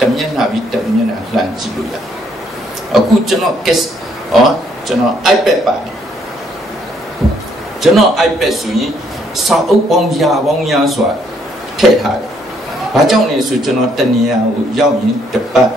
တမျက်နှာပြီးတမျက်နှာလှမ်းကြည့်လို့ရတယ်အခုကျွန်တော် guest ဟောကျွန်တော် iPad ပါတယ်ကျွန်တော် iPad ဆိုရင်စာအုပ်ပေါင်းရာပေါင်းများစွာထည့်ထားတယ်။ဘာကြောင့်လဲဆိုကျွန်တော်တနေရာကိုရောက်ရင်တစ်ပတ်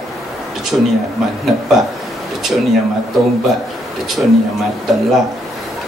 တချို့နေရာမှာနှစ်ပတ်တချို့နေရာမှာသုံးပတ်တချို့နေရာမှာတစ်လ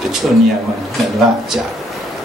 တချို့နေရာမှာနှစ်လကြာ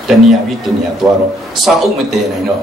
တနေရာပြီးတနေရာသွားတော့စာအုပ်မတည်နိုင်တော့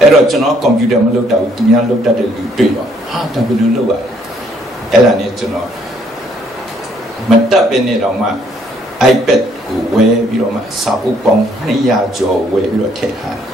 အဲ့တော့ကျွန်တော်ကွန်ပျူတာမလုပ်တော့ဘူးသူများလုပ်တတ်တဲ့လူတွေ့တော့ဟာဒါဘယ်လိုလုပ်ရလဲ အဲ့ဒါနဲ့ကျွန်တော်မတက်ပဲနေတော့မှ iPad ကိုဝယ်ပြီးတော့မှစာအုပ်ပေါင်း200ကျော်ဝယ်ပြီးတော့ထည့်ထားတယ်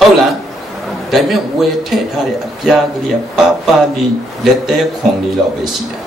ဟုတ်လားဒါပေမဲ့ဝယ်ထည့်ထားတဲ့အပြားကလေးကပပလေးလက်သေးခွန်လေးတော့ပဲရှိတယ်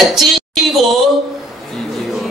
အကြီးကိုဒီကြီးကို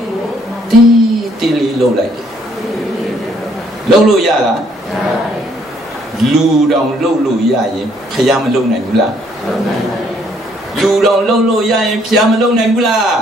တီးတီးလေးလှုပ်လိုက်တယ်လှုပ်လို့ရလား လူတောင်လှုပ်လို့ရရင်ဖះမလှုပ်နိုင်ဘူးလားလူတောင်လှုပ်လို့ရရင်ဖះမလှုပ်နိုင်ဘူးလား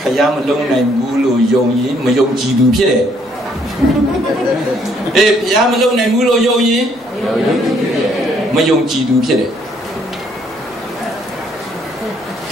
ဖះမလှုပ်နိုင်ဘူးလို့ယုံရင်မယုံကြည်သူဖြစ်တယ်အေးဖះမလှုပ်နိုင်ဘူးလို့ယုံရင်မယုံကြည်သူဖြစ်တယ်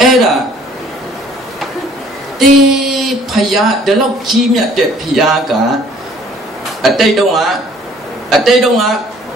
အဲ့ဒါတေးဖះဒီလောက်ကြီးမြတ်တဲ့ဖះကအတိတ်တုန်းကအတိတ်တုန်းက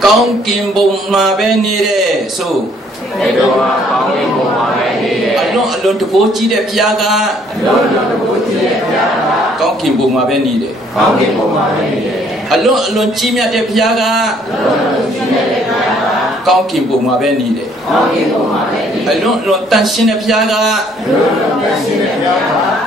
ကောင်းကင်ဘုံမှာပဲနေတဲ့ဆိုဒီတော့ကောင်းကင်ဘုံမှာပဲနေတယ်အလွန်အလွန်တကိုးကြီးတဲ့ဖះကလုံးလုံးတကူကြီးရဲ့ပြားကကောင်းကင်ဘုံမှာပဲနေတယ်ကောင်းကင်ဘုံမှာပဲနေတယ်အလွန်အလွန်ကြီးမြတ်တဲ့ဖះကကောင်းကင်ဘုံမှာပဲနေတယ်ကောင်းကင်ဘုံမှာပဲနေအလွန်အလွန်တန်ရှင်းတဲ့ဖះက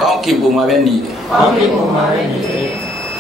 ကောင်းကင်ဘုံမှာပဲနေတယ်ကောင်းကင်ဘုံမှာပဲနေတယ်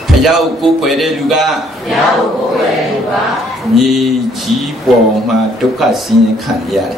ဖះကိုကိုယ်ွယ်တဲ့လူကဘုရားကိုကိုယ်ရဲ့လူက မြေကြီးပေါ်မှာဒုက္ခဆင်းရဲခံရတယ်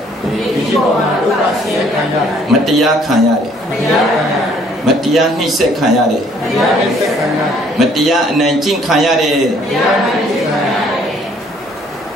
ဒီပေါ်မှာဒုက္ခဆင်းရဲခံရတယ်မတရားခံရတယ်ဘုရားခံရတယ်မတရားနှိပ်စက်ခံရတယ်ဘုရားရဲ့ဆက်ခံရတယ်မတရားအနိုင်ကျင့်ခံရတယ်ဘုရားရဲ့ဆက်ခံရတယ်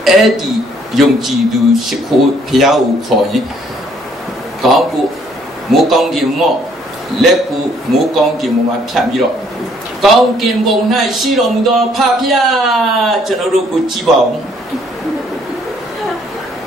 အဲ့ဒီယုံကြည်သူရှိခိုးဖះကိုခေါ်ရင်ကောင်းဖို့မိုးကောင်းကင်မော့လက်ကိုမိုးကောင်းကင်မော့မှာဖြတ်ပြီးတော့ ကောင်းကင်ဘုံ၌ရှိတော်မူသောဖဖះကျွန်တော်တို့ကိုကြည်ပါဦး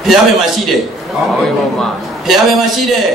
ဖះဘယ်မှာရှိတယ်ကောင်းကင်ဘုံမှာဖះဘယ်မှာရှိတယ်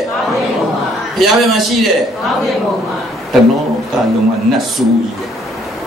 ဖះဘယ်မှာရှိတယ်ကောင်းကင်ဘုံမှာတလောကလုံးကနတ်ဆူကြီး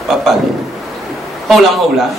ပဲပပလေးဟုတ်လားမဟုတ်လား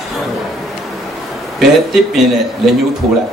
ဘယ်တစ်ပင်လဲလက်ညှိုးထိုးလိုက်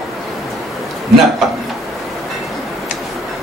နတ်ပတ်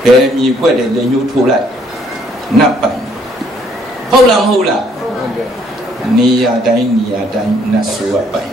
ဘယ်မြေခွက်တယ်လက်ညှိုးထိုးလိုက်နတ်ပတ်ဟုတ်လားမဟုတ်လားဟုတ်ကဲ့ နေရာတိုင်းနေရာတိုင်းနတ်ဆိုရပိုင်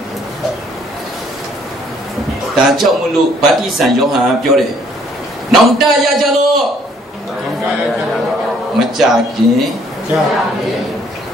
ဒါကြောင့်မလို့ဗတ္တိဆန်ယောဟန်ကပြောတယ်နောင်တရကြလို့ကောင်းကင်ရဲ့မကြခင်ကြာ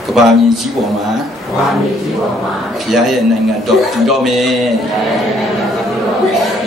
ကဘာမြေကြီးပေါ်မှာဘာမီကြီးပေါ်မှာဘုရားရဲ့နိုင်ငံတော်တည်တော်မယ်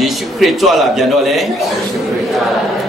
ယေရှုခရစ်ကြွလာပြန်တော့လေရှုခရစ်ကြာလာ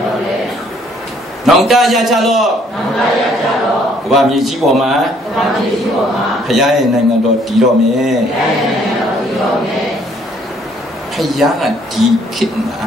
တယ်တော့လေနောင်တရကြလို့ကဘာမြေကြီးပေါ်မှာဘုရားရဲ့နိုင်ငံတော်တည်တော်မယ်ဘုရားကဒီခေတ်မှာ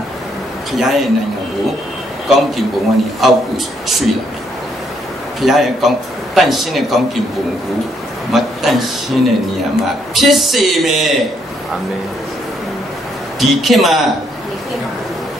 ဘုရားရဲ့နိုင်ငံကိုကောင်းကင်ဘုံကနေအောက်ကိုရွှေ့လာတယ်ဘုရားရဲ့ကောင်းတန့်ရှင်းတဲ့ကောင်းကင်ဘုံကိုမတန့်ရှင်းတဲ့နေရာမှာဖြစ်စေမယ်အာမင်ဒီခေတ်မှာ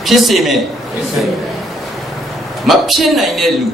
ဖြစ်စေမယ်ယေရှုမ ဖြစ်နိုင်တဲ့လူ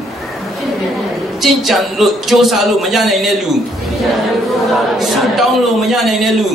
ကြင်ကြံလို့ကြိုးစားလို့မရနိုင်တဲ့လူဆူတောင်းလို့မရနိုင်တဲ့လူ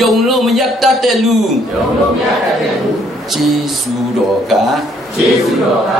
ယုံလို့မရတတ်တဲ့လူဂျေဇူးတော်ကယေရှုတော်က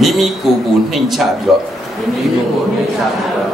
မိမိကိုယ်ကိုနှိမ်ချပြီးတော့မိမိကိုယ်ကိုနှိမ့်ချပြီးတော့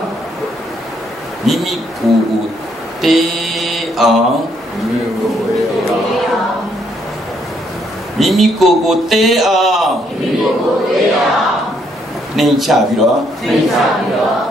မိမိကိုယ်ကိုတေးအောင်မိမိကိုယ်ကိုတေးအောင် မိမိကိုယ်ကိုတေးအောင်မိမိကိုယ်ကိုတေးအောင်နှိမ်ချပြီးတော့နှိမ့်ချပြီးတော့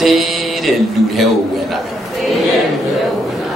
တေးတဲ့လူထဲကိုဝင်လာတယ်တေးရဲ့လူတွေကိုဝင်လာ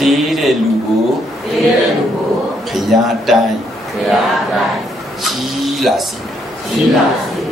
တေးတဲ့လူကိုတေးရဲ့လူကိုဖျားတိုင်းဘုရားတိုင်းကြီးလာစီမယ်ရှိလာစေ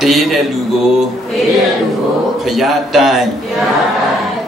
တေးတဲ့လူကိုတေးရဲ့လူကိုဖျားတိုင်းဘုရားတိုင်း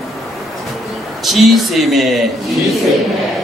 ကြီးစေမယ်ကြီးစေမယ်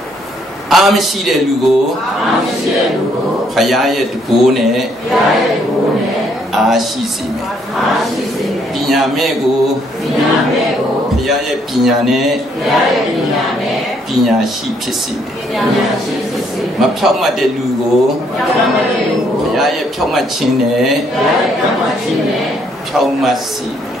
အာမရှိတဲ့လူကိုအားမရှိတဲ့လူကိုဖျားရဲ့တကိုးနဲ့ဘုရားရဲ့ကိုယ်နဲ့အားရှိစေမယ်အားရှိစေမယ်ပညာမဲ့ကိုပညာမဲ့ကိုဘုရားရဲ့ပညာနဲ့ဘုရားရဲ့ပညာနဲ့ပညာရှိဖြစ်စေမယ်ပညာရှိဖြစ်စေမဖြောက်မှတ်တဲ့လူကိုမဖြောက်မှတ်တဲ့လူကိုဘုရားရဲ့ဖြောက်မှတ်ခြင်းနဲ့ဘုရားရဲ့ဖြောက်မှတ်ခြင်းနဲ့ဖြောက်မှတ်စေမယ်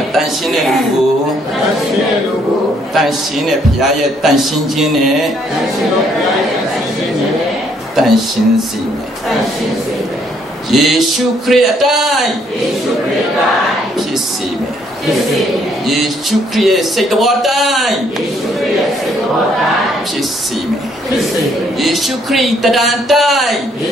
အတန်ရှင်းတဲ့လူကိုတန်ရှင်းတဲ့လူကို တန်ရှင်းတဲ့ဘုရားရဲ့တန်ရှင်းခြင်းနဲ့တန်ရှင်းတဲ့ဘုရားရဲ့တန်ရှင်းခြင်းနဲ့တန်ရှင်းစေမယ်တန်ရှင်းစေမယ်ယေရှုခရစ်အတိုင်းယေရှုခရစ်အတိုင်းဖြစ်စေမယ်ဖြစ်စေမယ်ယေရှုခရစ်ရဲ့စိတ်တော်တိုင်းယေရှုခရစ်ရဲ့စိတ်တော်တိုင်းဖြစ်စေမယ်ဖြစ်စေမယ်ယေရှုခရစ်တဒန်တိုင်းယေ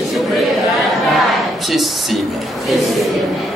ရှုခရစ်တဒန်တိုင်းဖြစ်စေမယ်ဖြစ်စေမယ်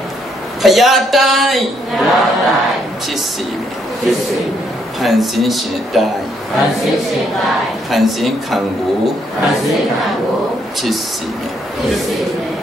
ဖယားတိုင်းဖယားတိုင်းဖြစ်စေမယ်ဖြစ်စေမယ် ဖန်ဆင်းရှင်တိုင်းဖန်ဆင်းရှင်တိုင်းဖန်ဆင်းခံကိုဖန်ဆင်းခံကိုဖြစ်စေမယ်ဖြစ်စေမယ်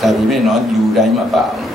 ဒါပေမဲ့နော်လူတိုင်းမှာပါအောင်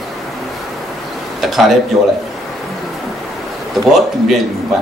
တခါလဲပြောလိုက်သဘောတူတဲ့လူမှ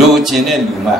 လိုချင်တဲ့လူမှ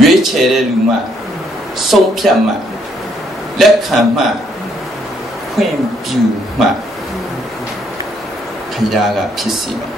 ရွေးချယ်တဲ့လူမှဆုံးဖြတ်မှလက်ခံမှခွင့်ပြုမှ ခရာကဖြစ်စီမယ်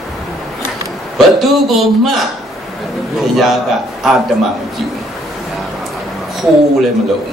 ဘသူကိုမှခရာကအာတမမပြုခိုးလည်းမလုပ်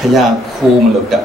ခရာခိုးမလုပ်တတ်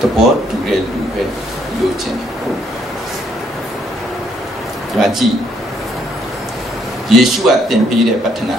တဘောတူတဲ့လူပဲလိုချင်တယ်ဒါကြည့်ယေရှုကသင်ပေးတဲ့ပတ္ထနာ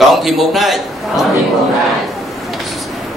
ကောင်းကင်ဘုံ၌ကောင်းကင်ဘုံ၌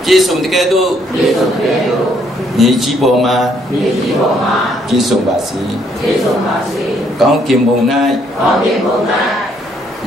ကျေးဇူးတကယ်တော့ကျေးဇူးတကယ်တော့မြေကြီးပေါ်မှာမြေကြီးပေါ်မှာကျေးဇူးပါစေကျေးဇူးပါစေကောင်းကင်ဘုံ၌ကောင်းကင်ဘုံ၌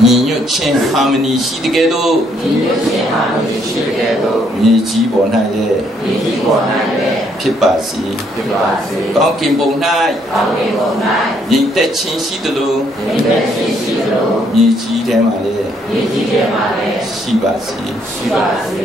ညီညွတ်ခြင်းဟာမနီရှိတကယ်တော့ညီညွတ်ခြင်းဟာမနီရှိတကယ်တော့မြေကြီးပေါ်၌လည်းမြေကြီးပေါ်၌လည်းဖြစ်ပါစေဖြစ်ပါစေကောင်းကင်ဘုံ၌ကောင်းကင်ဘုံ၌ညီသက်ခြင်းရှိသလိုညီသက်ခြင်းရှိသလိုမြေကြီးထဲမှာလည်းမြေကြီးထဲမှာလည်းရှိပါစေရှိပါစေ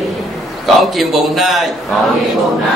ကောင်းကင်ဘုံ၌ကောင်းကင်ဘုံ၌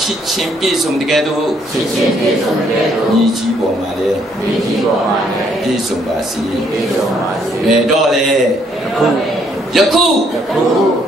ရှိခြင်းပြည့်စုံတကယ်တော့ရှိခြင်းပြည့်စုံတကယ်တော့မြေကြီးပေါ်မှာလည်းမြေကြီးပေါ်မှာလည်းပြည့်စုံပါစေပြည့်စုံပါစေဘယ်တော့လဲယခုယခု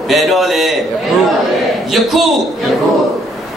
ဘယ်တော့လဲယခုယခု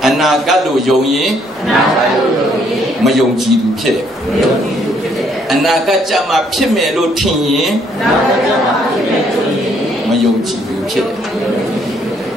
အနာဂတ်လို့ယုံရင်အနာဂတ်လို့ယုံရင်မယုံကြည်သူဖြစ်တယ်မယုံကြည်သူဖြစ်တယ်အနာဂတ်ကြမှာဖြစ်မယ်လို့ထင်ရင်အနာဂတ်ကြမှာဖြစ်မယ်လို့ထင်ရင်မယုံကြည်သူဖြစ်တယ်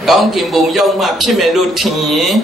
ကောင်းကင်ဘုံရောက်မှဖြစ်မယ်လို့ထင်ရင်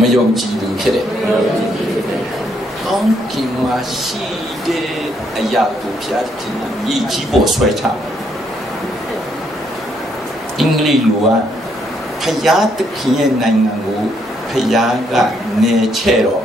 မယုံကြည်သူဖြစ်တယ်ကောင်းကင်မှာရှိတဲ့အရာကိုဖျားတင်မြည်ကြီးပေါ်ဆွဲချအင်္ဂလိပ်လိုကဖျားသခင်ရဲ့နိုင်ငံကိုဖျားကနေချဲ့တော့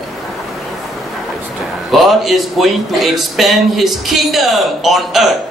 God is going to expand his kingdom on earth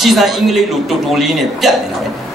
ကြည်စံအင်္ဂလိပ်လိုတူတူလေးနဲ့ပြတ်နေတာပဲ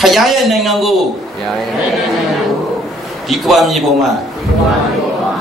ဖျားရဲ့နိုင်ငံကိုဖျားရဲ့နိုင်ငံကိုဒီကမ္ဘာမြေပေါ်မှာဒီကမ္ဘာမြေပေါ်မှာ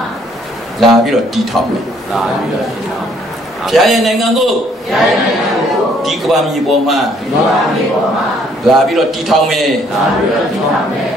လာပြီးတော့တည်ထောင်မယ်လာပြီးတော့တည်ထောင်ဘုရားရဲ့နိုင်ငံကိုဘုရားရဲ့နိုင်ငံကိုဒီကမ္ဘာမြေပေါ်မှာဒီကမ္ဘာမြေပေါ်မှာလာပြီးတော့တည်ထောင်မယ်လာပြီးတော့တည်ထောင်မယ်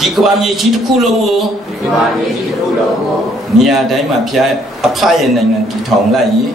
ဒီကမ္ဘာမြေကြီးတစ်ခုလုံးကိုဒီကမ္ဘာမြေကြီးတစ်ခုလုံးကိုနေရာတိုင်းမှာဘုရားအဖရဲ့နိုင်ငံတည်ထောင်လိုက်ရင်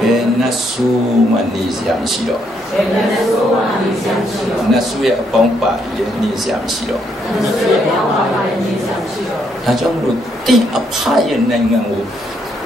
ဘယ်နှဆူမနေစရာမရှိတော့ဘယ်နှဆူမနေစရာမရှိတော့နှဆူရဲ့အပေါင်းပါလေနေစရာမရှိတော့နှဆူရဲ့အပေါင်းပါလေနေစရာမရှိတော့ဒါကြောင့်မလို့တင်းအဖရဲ့နိုင်ငံကို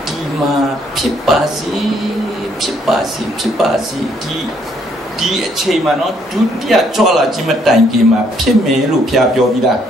ဒီမှာဖြစ်ပါစေဖြစ်ပါစေဖြစ်ပါစေဒီဒီအချိန်မှာနော်ဒုတိယကြွလာခြင်းမတိုင်ခင်မှာဖြစ်မယ်လို့ဖျားပြောပြီးသား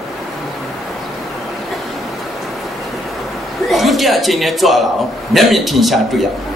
ဒုတိယအချိန်နဲ့ကြွလာအောင်မျက်မြင်ထင်ရှားတွေ့ရအာ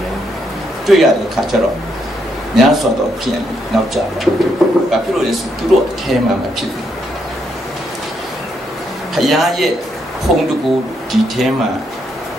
မင်တွေ့ရတဲ့ခါကျတော့များစွာသောခရင်နောက်ကြပါဘာဖြစ်လို့လဲဆိုသူတို့အထဲမှာမဖြစ်ဘူးဖယားရဲ့ဖုံတကူဒီထဲမှာ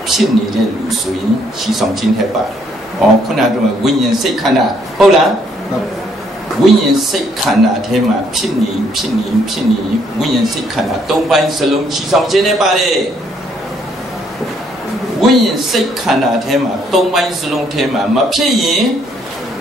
ဖြစ်နေတဲ့လူဆိုရင်ရှီဆောင်ခြင်းထဲပါတယ်။အော်ခုနကတော့ဝိညာဉ်စိတ်ခန္ဓာဟုတ်လား။ဝိညာဉ်စိတ်ခန္ဓာထဲမှာဖြစ်နေဖြစ်နေဖြစ်နေဝိညာဉ်စိတ်ခန္ဓာ၃ပိုင်းစလုံးရှီဆောင်ခြင်းထဲပါတယ်။ ဝိညာဉ်စိတ်ခန္ဓာထဲမှာ၃ပိုင်းစလုံးထဲမှာမဖြစ်ရင်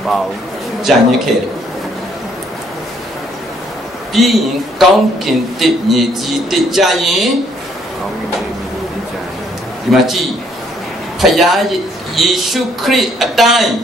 ပေါ့ကြံ့ရခဲ့တယ်ပြီးရင်ကောင်းကင်တစ်မြေကြီးတစ်ကြရင်ကောင်းကင်တစ်မြေကြီးတစ်ကြရင်ဒီမှာကြည့်ဖယားယေရှုခရစ်အတိုင်း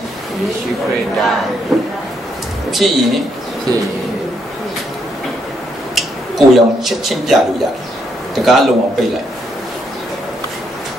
ယေရှုခရစ်တိုင်းဖြစ်ရင်ဖြစ်ရင်ကိုယ်ရောင်ချက်ချင်းပြလို့ရတယ်တကားလုံးအောင်ပိတ်လိုက်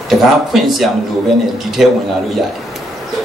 တကားဖွင့်စရာမလိုပဲနဲ့ဒီထဲဝင်လာလို့ရတယ်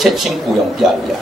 ချက်ချင်းကိုယ်ရောင်ပြလို့ရတယ်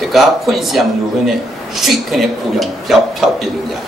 တကားဖွင့်စရာမလိုပဲနဲ့ရွှိခနဲ့ကိုယ်ရောင်ပျောက်ဖြောက်ပြလို့ရတယ်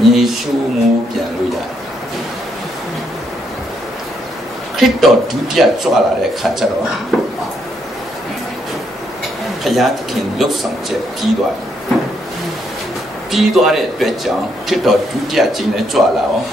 မြေရှုမှုပြန်လို့ရတယ်ခရစ်တော်ဒုတိယကြွလာတဲ့ခါကျတော့ဖယားသခင်လှုပ်ဆောင်ချက်ပြီးသွားတယ်ပြီးသွားတဲ့အတွက်ကြောင့်ခရစ်တော်ဒုတိယကျင်းနဲ့ကြွလာအောင်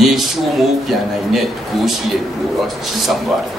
ယေရှုမိုးပြန်နိုင်တဲ့ကိုရှိတဲ့လူကိုတော့ချီဆောင်သွားတယ်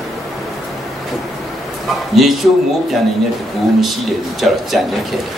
ယေရှုမိုးပြန်နိုင်တဲ့ကိုမရှိတဲ့လူကြတော့ကြံ့ရက်ခဲ့တယ်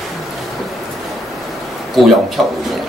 ကိုရောင်ဖြောက်လို့ရတယ်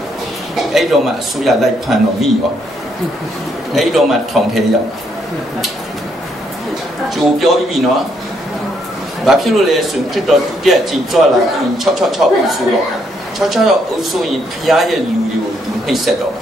အဲ့တော့မှအစိုးရလိုက်ဖမ်းတော့မိရောအဲ့တော့မှထောင်ထဲရောက်ကြိုပြောပြီးပြီနော်ဘာဖြစ်လို့လဲဆိုရင်ခရစ်တော်ဒုတိယကျင်းကြွလာရင်666အုပ်စုတော့666အုပ်စုရင်ဖရားရဲ့လူတွေကိုသူနှိပ်စက်တော့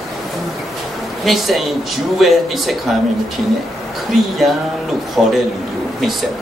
နှိပ်စက်ရင်ဂျူးပဲနှိပ်စက်ခံမယ်မထင်နဲ့ခရိယန်လို့ခေါ်တဲ့လူတွေကိုနှိပ်စက်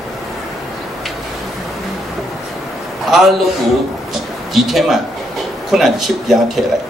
အားလုံးကိုဒီထဲမှာခုနချစ်ပြားထည့်လိုက်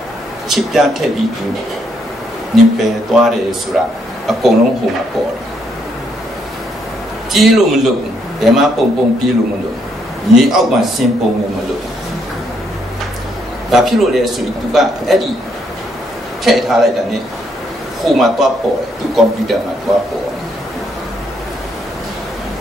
ချစ်ပြားထည့်ပြီးသူနင်ပယ်သွားတယ်ဆိုတာအကုန်လုံးဟိုမှာပေါ်တယ်ပြေးလို့မလို့ဘယ်မှာပုံပုံပြေးလို့မလို့ရေအောက်မှာဆင်းပုံလည်းမလို့ဒါဖြစ်လို့လဲဆိုရင်သူကအဲ့ဒီထည့်ထားလိုက်တာ ਨੇ ဟိုမှာတော့ပေါ်တယ်သူကွန်ပျူတာမှာတော့ပေါ်တယ်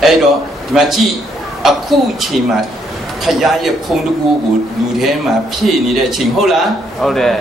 အဲ့တော့ဒီမှာကြည့်အခုချိန်မှာခရရဲ့ဖုံတကူကိုလူထဲမှာဖြည့်နေတဲ့ချိန်ဟုတ်လားဟုတ်တယ်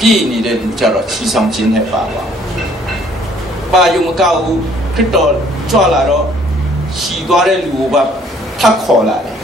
ပြည့်နေတဲ့လူကြတော့ချီဆောင်ခြင်းနဲ့ပါပါပါယုံမကောက်ဘူးခရစ်တော်ကြွလာတော့ရှီသွားတဲ့လူကိုပါထပ်ခေါ်လာတယ်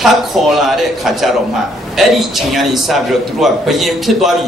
ထပ်ခေါ်လာတဲ့ခါကျတော့မှအဲ့ဒီချိန်ကနေစပြီးတော့သူတို့ကဘယင်ဖြစ်သွားပြီ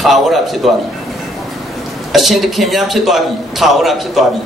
ထာဝရဖြစ်သွားပြီအရှင်တခင်များဖြစ်သွားပြီထာဝရဖြစ်သွားပြီ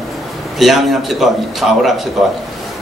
ဘုရားများဖြစ်သွားပြီထာဝရဖြစ်သွားပြီ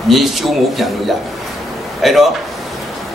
မြေရှုံးမှုပြန်လို့ရတယ်အဲ့တော့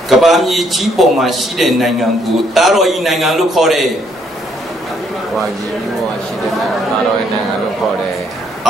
ကပ္ပမြေကြီးပေါ်မှာရှိတဲ့နိုင်ငံကိုတာတော်ဤနိုင်ငံလို့ခေါ်တယ်ဝါကြီးဘဝရှိတဲ့နိုင်ငံတော်ရဲ့နိုင်ငံလို့ခေါ်တယ်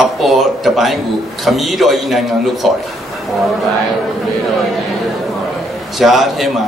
အပေါ်တပိုင်းကိုခမည်းတော်ဤနိုင်ငံလို့ခေါ်တယ်ဘောတိုင်းပြည်တော်ရဲ့နိုင်ငံလို့ခေါ်တယ်။ဈာထဲမှာ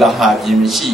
လဟာပြင်မရှိ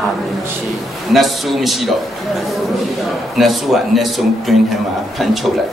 အာမင်ရှိ နတ်ဆူမရှိတော့နတ်ဆူကနတ်ဆုံတွင်ထဲမှာဖန်ချုပ်လိုက်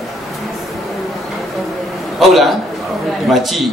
ဟုတ်လားဒီမှာကြည့်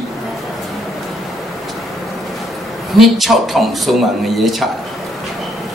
နှစ်6000ဆုံးမှငရဲချတယ်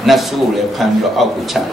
နတ်ဆူကိုလည်းဖန်ပြီးတော့အောက်ကိုချတယ်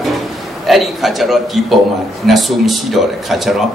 အဲ့ဒီခါကျတော့ဒီပုံမှာနတ်ဆူမရှိတော့တဲ့ခါကျတော့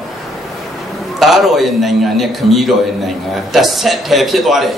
သားတော်ရဲ့နိုင်ငံနဲ့ခမည်းတော်ရဲ့နိုင်ငံတစ်ဆက်တည်းဖြစ်သွားတယ်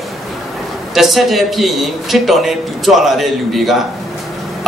တစ်ဆက်တည်းဖြစ်ရင်ခရစ်တော်နဲ့တူကြွလာတဲ့လူတွေက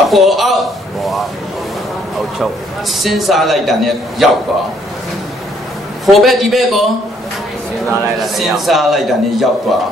အပေါ်အောက်ဘောအောက်ချုပ်စဉ်းစားလိုက်တာနဲ့ရောက်သွားဟိုဘက်ဒီဘက်ကောစဉ်းစားလိုက်တာစဉ်းစားလိုက်တာနဲ့ရောက်သွား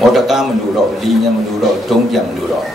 မော်တကားမလို့တော့လီညံမလို့တော့ဒုံးပြန်မလို့တော့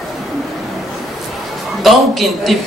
တောင်းကင်တစ်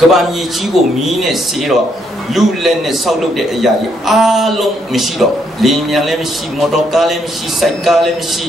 ကဘာမြေကြီးကိုမီးနဲ့ဆေးတော့လူလက်နဲ့ဆောက်လုပ်တဲ့အရာကြီးအားလုံးမရှိတော့လင်းမြန်လည်းမရှိမော်တော်ကားလည်းမရှိစိုက်ကားလည်းမရှိ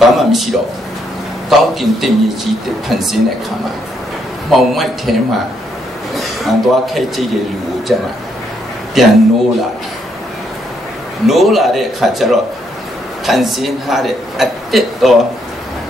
ဘာမှမရှိတော့ တောင်းကင်တစ်မြေကြီးတစ်ဖန်ဆင်းတဲ့အခါမှာမောင်မိုက်ထဲမှာအန်တော့ခဲကြည့်တဲ့လူကိုကြက်မှာပြန်နိုးလာတယ်နိုးလာတဲ့အခါကျတော့ဖန်ဆင်းထားတဲ့အတစ်တော်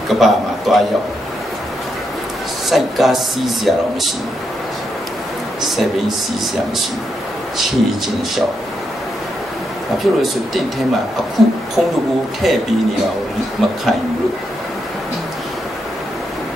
ကဘာမှာတွားရောက်စိုက်ကားစီးစရာတော့မရှိဘူးဆေဘင်းစီးစရာမရှိဘူးခြေချင်းလျှောက်ဘာဖြစ်လို့လဲဆိုတင့်ထဲမှာအခုဖုံးတကူထည့်ပြီးနေတာကိုမခိုင်ဘူးလို့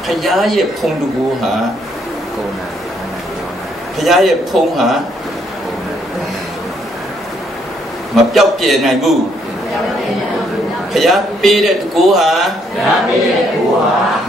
ဖယားရဲ့ဖုံးတကူဟာကိုယ်နာနာပြောနာဖယားရဲ့ဖုံးဟာကိုယ်နာမပြောက်ပြဲနိုင်ဘူးဖယားပေးတဲ့တကူဟာ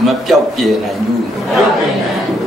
မပြောက်ပြဲနိုင်ဘူး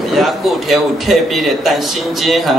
ဖယားကိုယ်ထဲကိုထည့်ပေးတဲ့တန်ရှင်းခြင်းဟာ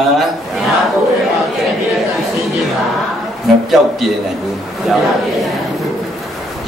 မပြောက်ပြဲနိုင်ဘူးရောက်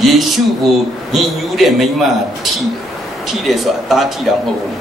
ယေရှုကိုညင်ညူးတဲ့မိန်းမထိ ထိတယ်ဆိုတာအသားထိတာမဟုတ်ဘူး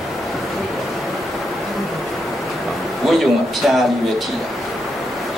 ဝိယုံအဖျားလေးပဲထိတာ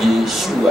ယေရှုက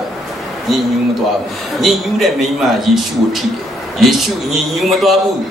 ညင်ညူးမသွားဘူးညင်ညူးတဲ့မိန်းမယေရှုကိုထိတယ်ယေရှုညင်ညူးမသွားဘူး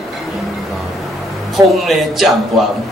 ဖုံးလဲကြံ့သွားဘူး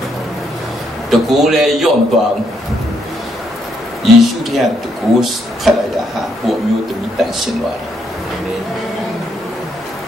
တကိုးလဲယော့မသွားဘူးယေရှုထက်တကူဖတ်လိုက်တာဟာဟိုအမျိုးသမီးတန်ရှင်းသွားတယ်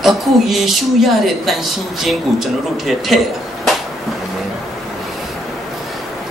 အခုယေရှုရတဲ့တန်ရှင်းခြင်းကိုကျွန်တော်တို့ထဲထည့်တာ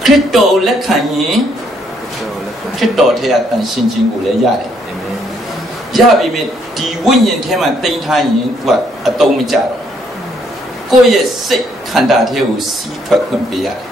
ခရစ်တော်လက်ခံရင်ခရစ်တော်ထဲကတန်ရှင်းခြင်းကိုလည်းရတယ်ရပြီမြဒီဝိညာဉ်ထဲမှာတင်ထားရင်သူကအတုံးမကြတော့ကိုယ့်ရဲ့စိတ်ခန္ဓာထဲကိုစီးထွက်ခွင့်ပေးရတယ်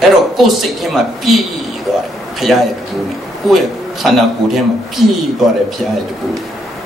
အဲ့တော့ကိုယ်စိတ်ထဲမှာပြည့်သွားတယ်ဖရားရဲ့တကူနဲ့ကိုယ့်ရဲ့ခန္ဓာကိုယ်ထဲမှာပြည့်သွားတယ်ဖရားရဲ့တကူ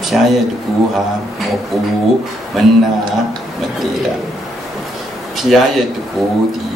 ဖရားရဲ့တကူဟာမပူမနာမတေတာဖရားရဲ့တကူဒီနု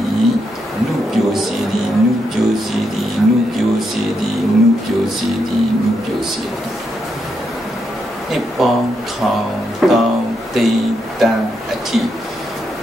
ပြိုစီဒီနုပြိုစီဒီနုပြိုစီဒီနုပြိုစီဒီနုပြိုစီဒီနှစ်ပေါင်းထောင်တောင်းတိမ်တန်အထိ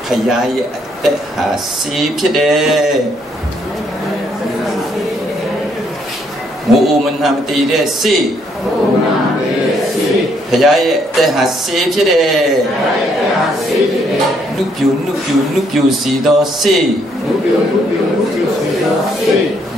ဖရားရဲ့အသက်ဟာစီးဖြစ်တယ်မူမနာမတည်တဲ့စေမူမနာမတည်တဲ့စေဘုရားရဲ့အသက်ဟာစေဖြစ်တယ်ဘုရားရဲ့အသက်ဟာစေဖြစ်တယ်နုပြူနုပြူနုပြူစီသောစေနုပြူနုပြူနုပြူစီသောစေ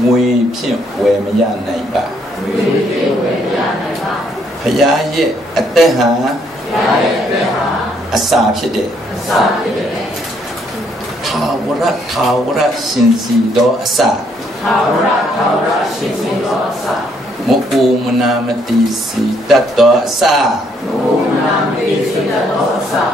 ငွေဖြင့်ဝယ်မရနိုင်ပါငွေဖြင့်ဝယ်မရနိုင်ပါဘုရားရဲ့အသက်ဟာဘုရားရဲ့အသက်ဟာအစာဖြစ်တယ်အစာဖြစ်တယ်ထာဝရထာဝရရှင်စီသောအစာထာဝရထာဝရရှင်စီသောအစာမအိုမနာမတိစီတတ်သောအစာမအိုမနာမတိစီတတ်သောအစာ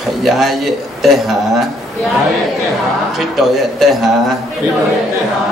ဖယားရဲ့အသက်ဟာဖ ယားရဲ့အသက်ဟာခရစ်တော်ရဲ့အသက်ဟာခရစ်တော်ရဲ့အသက်ဟာ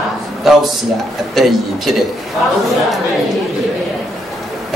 တောက်ဆရာအသက်ရည်ဖြစ်တဲ့တောက်ဆရာအသက်ရည်ဖြစ်တဲ့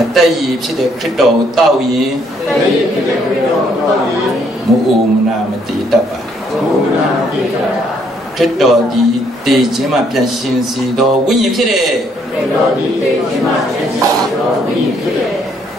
အသက်ရည်ဖြစ်တဲ့ခရစ်တော်ကိုတောက်ရင်အသက်ရည်ဖြစ်တဲ့ခရစ်တော်ကိုတောက်ရင်မအိုမနာမတိတတ်ပါမအိုမနာမတိတတ်ပါခရစ်တော်ဒီတည်ခြင်းမှာပြန်ရှင်စီသောဝိညာဉ်ဖြစ်တဲ့ခရစ်တော်ဒီတည်ခြင်းမှာပြန်ရှင်စီသောဝိညာဉ်ဖြစ်တဲ့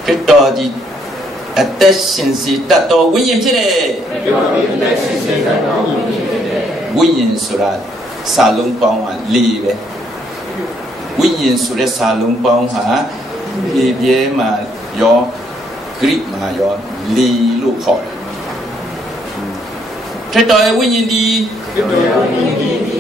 ခရစ်တော်ဒီ အသက်ရှင်စီတတ်သောဝိညာဉ်ဖြစ်တဲ့ခရစ်တော်ဒီအသက်ရှင်စီတတ်သောဝိညာဉ်ဖြစ်တဲ့ဝိညာဉ်ဆိုတာစာလုံးပေါင်းဟာ၄ပဲဝိညာဉ်ဆိုတဲ့စာလုံးပေါင်းဟာဒီပြဲမှာရောဂရိမှာရောလီလို့ခေါ်တယ်ခရစ်တော်ရဲ့ဝိညာဉ်ဒီခရစ်တော်ရဲ့ဝိညာဉ်ဒီ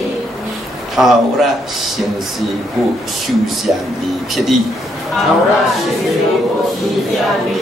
ထာဝရရှင်စီကိုရှုစံဒီဖြစ်သည် ထာဝရရှင်စီကိုရှုစံဒီ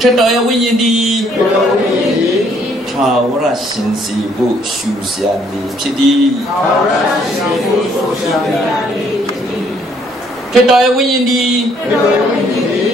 ခရစ်တော်ရဲ့ဝိညာဉ်ဒီခရစ်တော်ဝိညာဉ်ဒီထာဝရရှင်စီကိုရှုစံဒီဖြစ်သည်ထာဝရရှင်စီကိုရှုစံဒီခရစ်တော်ရဲ့ဝိညာဉ်ဒီခရစ်တော်ရဲ့ဝိညာဉ်ဒီ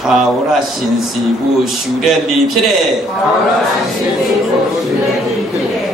ထာဝရရှင်စီကိုရှုတဲ့လေဖြစ်တဲ့ထာဝရရှင်စီကိုရှုတဲ့လေဖြစ်တဲ့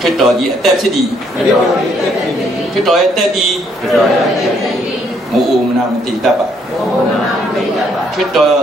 ခရစ်တော်ကြီးအသက်ဖြစ်သည်ခရစ်တော်ကြီးအသက်ဖြစ်သည်ခရစ်တော်ရဲ့အသက်သည်ခရစ်တော်ရဲ့အသက်ဖြစ်သည် မူအမနာမတိတတ်ပါမူအမနာမတိတတ်ပါခရစ်တော်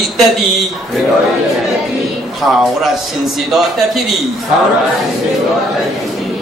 ဤအသက်သည်ခရစ်တော်ရဲ့အသက်သည်ထာဝရရှင်စီတော်အသက်ဖြစ်သည်ထာဝရရှင်စီတော်အသက်ဖြစ်သည်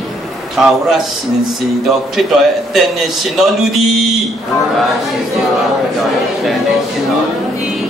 ထာဝရရှင်စီတော်ခရစ်တော်ရဲ့အသက်နှင့်ရှင်တော်လူသည်ထာဝရရှင်စီတော်ခရစ်တော်ရဲ့အသက်နှင့်ရှင်တော်လူသည်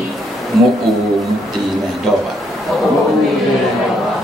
မူအမတည်နိုင်တော့ပါမူအမတည်နိုင်တော့ပါ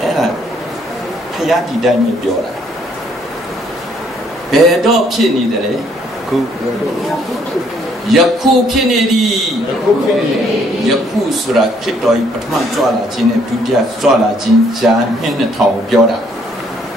အဲ့ဒါဖယားဒီတိုင်းမျိုးပြောတာ ဘယ်တော့ဖြစ်နေတယ်လဲခုယခုဖြစ်နေသည်ယခုဖြစ်နေသည်ယခုဆိုတာခရစ်တော်၏ပထမကြွလာခြင်းနဲ့ဒုတိယကြွလာခြင်းကြာနှစ်နှစ်ထောင်ပြောတာ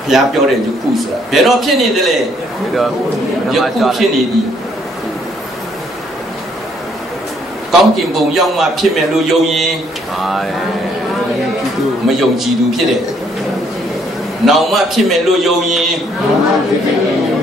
ဘုရားပြောတဲ့ယခုဆိုတာဘယ်တော့ဖြစ်နေတယ်လဲယခုဖြစ်နေသည်ကောင်းကင်ဘုံရောက်မှဖြစ်မယ်လို့ယုံရင်မယုံကြည်သူဖြစ်တယ်။နောင်မှဖြစ်မယ်လို့ယုံရင်မ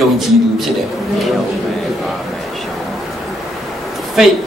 ယုံကြည်သူဖြစ်တယ်။ Faith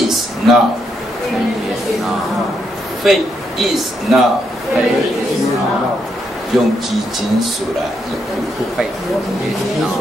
is now. Faith is now. ယုံကြည်ခြင်းဆိုတာယခု Faith is now.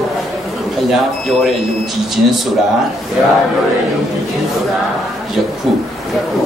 ဘုရားပြောတဲ့ယုံကြည်ခြင်းဆိုတာဘုရားပြောတဲ့ယုံကြည်ခြင်းဆိုတာယခုယခု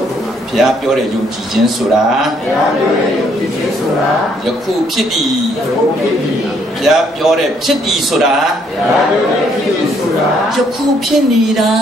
ဘုရားပြောတဲ့ယုံကြည်ခြင်းဆိုတာဘုရားပြောတဲ့ယုံကြည်ခြင်းဆိုတာယခုဖြစ်သည်ယခုဖြစ်သည်ဘုရားပြောတဲ့ဖြစ်သည်ဆိုတာဘုရားပြောတဲ့ဖြစ်သည်ဆိုတာယခုဖြစ်နေတာ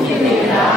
ဖြစ်နေတာ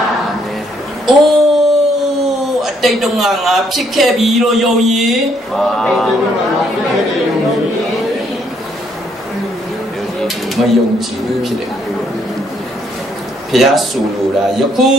အိုးအတိတ်တုန်းကငါဖြစ်ခဲ့ပြီလို့ယုံရင်မယုံကြည်ဘူးဖြစ်တယ်ဖះဆိုလိုတာယခု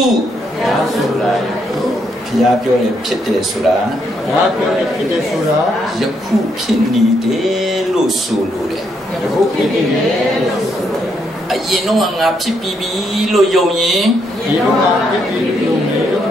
ဖះဆိုလာယခု ဖះပြောတယ်ဖြစ်တယ်ဆိုတာဖះပြောတယ်ဖြစ်တယ်ဆိုတာယခုဖြစ်နေတယ်လို့ဆိုလိုတယ်ယခုဖြစ်နေတယ်လို့ဆိုလိုတယ်အရင်တော့ငါဖြစ်ပြီးပြီလို့ယုံရင်ဒီလိုမှဖြစ်ပြီးပြုံးနေလို့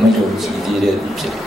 မယုံကြည်သေးတဲ့လူဖြစ်တယ်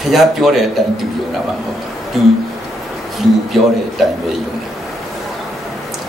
ဖះပြောတဲ့အတိုင်းသူယုံတာပါဟုတ်သူလူပြောတဲ့အတိုင်းပဲယုံတယ်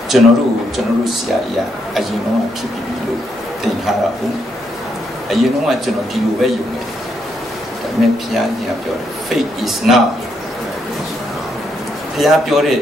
ကျွန်တော်တို့ကျွန်တော်တို့ဆရာကြီးကအရင်တော့ဖြစ်ပြီးပြီလို့သင်ထားတာဟုတ် အရင်တော့ကျွန်တော်ဒီလိုပဲယုံတယ်ဒါပေမဲ့ဖះကြီးကပြောတယ် faith is now ဖះပြောတဲ့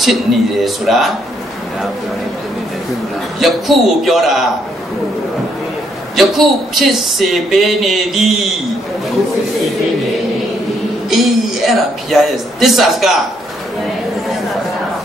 ဖြစ်နေတယ်ဆိုတာဒါပြောနေဖြစ်နေတဲ့သူလားယခုကိုပြောတာယခုဖြစ်စေပေးနေသည်အေးအဲ့ဒါဖျားရဲ့သစ္စာစကား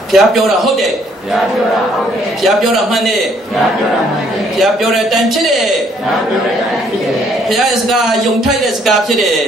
ဖျားပြောတာဟုတ်တယ် ဘုရားပြောတာဟုတ်တယ်ဖျားပြောတာမှန်တယ်ဘုရားပြောတာမှန်တယ်ဖျားပြောတဲ့အတိုင်းဖြစ်တယ်ဘုရားပြောတဲ့အတိုင်းဖြစ်တယ်ဖျားရဲ့စကားယုံထိုက်တဲ့စကားဖြစ်တယ်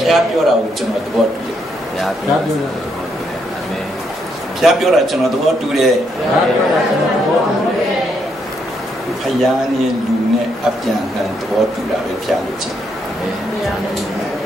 ဖျားပြောတာကိုကျွန်တော်သဘောတူတယ်ဘုရားပြောတာဟုတ်တယ်အာမင်ဖျားပြောတာကျွန်တော်သဘောတူတယ်ဘုရားပြောတာကျွန်တော်ဘောတူတယ်ဖျားနဲ့လူနဲ့အပြန်အလှန်သဘောတူတာပဲဖျားလို့ချင်တယ်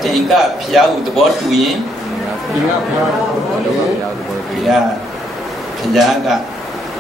တိန်ကဖျားကိုသဘောတူရင်ဒီကဘု ရားဘောတူတယ်ဘုရားဘုရားက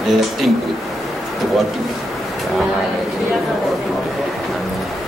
လည်းတင့်ကိုသဘောတူတယ်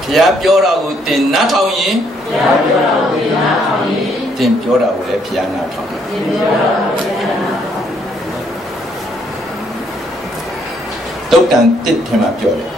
ဘုရားပြောတာကိုသင်နားထောင်ရင်ဘုရားပြောတာကိုနားထောင်ရင်သင်ပြောတာကိုလည်းဘုရားနားထောင်တယ်သင်ပြောတာကိုဘုရားနားထောင်တုတ်တန်တစ်ထဲမှာပြောတယ်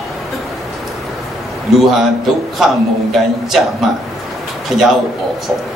လူဟာဒုက္ခမုန်တိုင်းကြမှဘုရားကိုအော်ခေါ်တယ်ဘု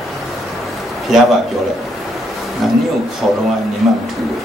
ရားကပြောတယ်ငါနင့်ကိုခေါ်တော့နေမှမထူဘူး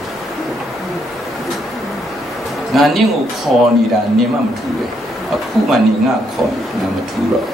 ငါနင့်ကိုခေါ်နေတာနေမှမထူဘူးအခုမှနေငါခေါ်ငါမထူတော့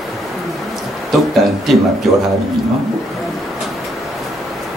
တုတ်တန်တစ်မှာပြောထားပြီနော်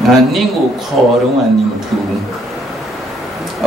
ငါနင့်ကိုခေါ်တော့နေမထူဘူး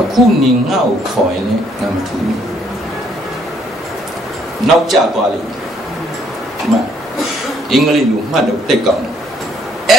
အခုနေငါ့ကိုခေါ်ရင်လည်းငါမထူဘူးနောက်ကျသွားလိမ့်မယ်ဒီမှာအင်္ဂလိပ်လိုမှတ်တော့တိတ်ကောင်းတယ်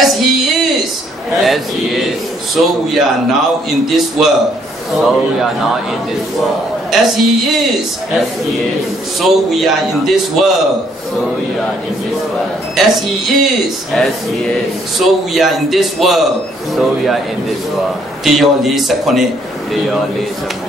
as he is As he is so we are now in this world so we are not in this world as he is as he is so we are in this world so we are in this world as he is as he is so we are in this world so we are in this world တရောလေးစခုနှစ် တေယောလေးစမှု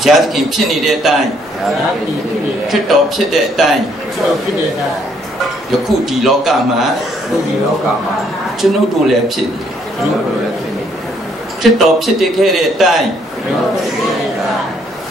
ဘုရားသခင်ဖြစ်နေတဲ့အတိုင်း ဘုရားဖြစ်နေတဲ့ ခရစ်တော်ဖြစ်တဲ့အတိုင်း ကျွန်တော်ဖြစ်တဲ့တိုင်း ယခုဒီလောကမှာလူဒီလောကမှာကျွန်ုပ်တို့လည်းဖြစ်နေတယ်ကျွန်တော်တို့လည်းဖြစ်နေတယ်ခရစ်တော်ဖြစ်တဲ့ခဲ့တဲ့အတိုင်းကျွန်တော်ဖြစ်နေတဲ့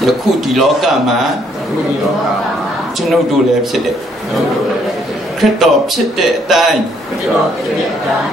ကယခုဒီလောကမှာလူဒီလောကမှာကျွန်ုပ်တို့လည်းဖြစ်တယ်ကျွန်တော်တို့လည်းဖြစ်တယ်ခရစ်တော်ဖြစ်တဲ့အတိုင်းကျွန်တော်ဖြစ်တဲ့အတိုင်း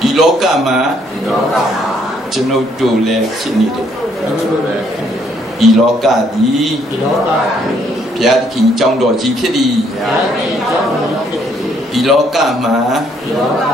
ဒီလောကမှာဒီလောကမှာကျွန်ုပ်တို့လည်းဖြစ်နေတယ်ကျွန်တော်တို့လည်းဖြစ်နေတယ်ဒီလောကသည်ဒီလောကကြီး ဘုရားသခင်ကြောင်းတော်ကြီးဖြစ်သည်ဘုရားရှင်ကြောင့်လို့ဖြစ်တယ်ဒီလောကမှာဒီလောကမှာ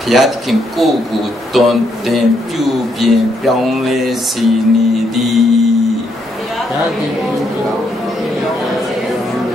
ဘုရားသခင်ကိုယ်ကိုတွန်တင်ပြုပြင်ပြောင်းလဲစီနေသည်ဘုရားဒီလို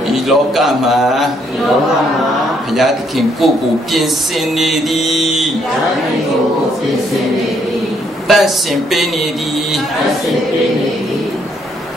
ဒီလောကမှာဒီလောကမှာဘုရားသခင်ကိုယ်ကိုပြင်ဆင်နေသည်ဘုရားဒီလိုကိုသိစေနေသည်တန့်စင်ပေးနေသည်အစိတ်ပေးနေသည်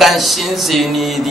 တန့်ရှင်းစေနေသည်အစိတ်စေနေသည်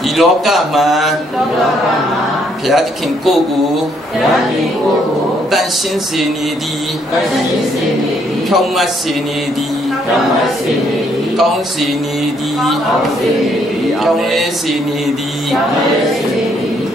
ဒီလောကမှာဒီလောကမှာဘုရားသခင်ကိုယ်ကိုဘုရားဒီကိုကိုတန့်ရှင်းစေနေသည်အစိတ်စေနေသည်ဖြောင်းမတ်စေနေသည်ဓမ္မစေနေသည်ကောင်းစေနေသည်အောက်စေနေသည်ပြောင်းလဲစေနေသည်အမေစေနေသည်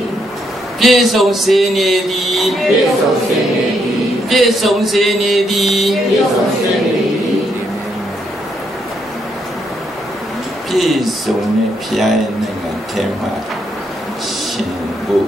ပြည့်စုံစေနေသည်ပြေဆုံးစေနေသည်ပြည့်စုံစေနေသည် ပြေဆုံးစေနေသည်ပြည့်စုံတဲ့ဖျားရဲ့နိုင်ငံထဲမှာရှင်ဖို့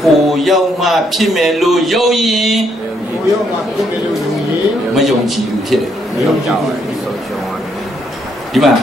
ဟိုရောက်မှဖြစ်မယ်လို့ယုံရင်ဘုရားမှာပြည့်ပြည့်လို့ယူရင်မယုံကြည်ဘူးဖြစ်တယ်ဒီလောကမှာဒီဆုံးရှုံးရတယ်ဒီမှာ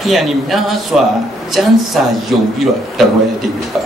ခရိယန်ဒီများစွာစံစာယုံပြီးတော့တလွဲအတိတ်ပဲပါ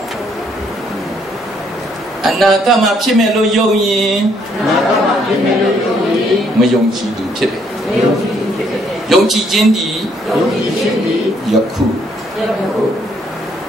အနာဂတ်မှာဖြစ်မယ်လို့ယုံရင်နာဂမှာပြည့်ပြည့်လို့ယူရင်မယုံကြည်သူဖြစ်တယ်ယုံကြည်ဖြစ်တယ် ယုံကြည်ခြင်းဒီယုံကြည်ခြင်းသည်ယခု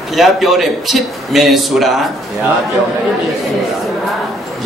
ဘုရားပြောတဲ့ဖြစ်မယ်ဆိုတာဘုရားပြောတဲ့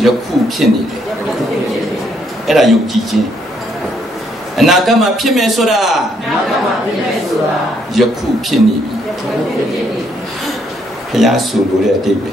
ယခုဖြစ်နေတယ်အဲ့ဒါယုံကြည်ခြင်းအနာဂတ်မှာဖြစ်မယ်ဆိုတာနာဂမှာပြည့်ပြည့်ဆိုတာယခုဖြစ်နေပြီဘုရားဆိုလိုတဲ့အတိတ်ပဲ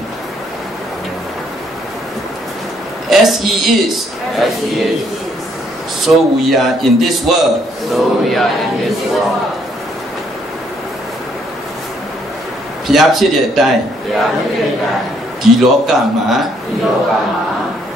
as he is as he is, so we are in this world so we are in this world. ဖျားဖြစ်တဲ့အတိုင်း We are in this time. ဒီလောကမှာဒီလောကမှာ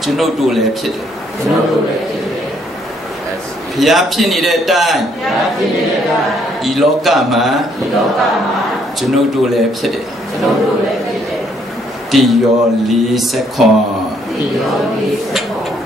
ကျွန်ုပ်တို့လည်းဖြစ်တယ်ကျွန်တော်တို့လည်းဖြစ်တယ် as ဖျားဖြစ်နေတဲ့အတိုင်းဘုရားဖြစ်နေတဲ့ကဒီလောကမှာဒီလောကမှာကျွန်ုပ်တို့လည်းဖြစ်တယ်ကျွန်တော်တို့လည်းဖြစ်တယ်တီရော40ခွန်ဒီလောလေးဆက်ပေါ်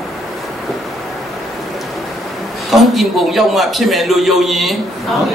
ကောင်းကင်ဘုံရောက်မှဖြစ်မယ်လို့ယုံရင်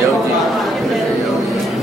ရုပ်တည်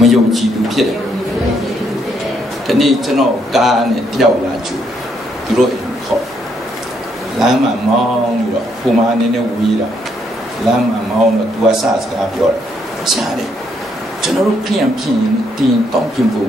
မယုံကြည်ဘူးဖြစ်တယ်ဒီနေ့ကျွန်တော်ကားနဲ့တယောက်လာချူသူတို့အိမ်ခေါ်လမ်းမှာမောင်းပြီးတော့ပုံမှန်အနေနဲ့ဝေးတာလမ်းမှာမောင်းတော့သူကစစကားပြောတယ်ရှားတယ်ကျွန်တော်တို့ခရီးရင်ဖြစ်ရင်တင်ကောင်းကင်ဘုံ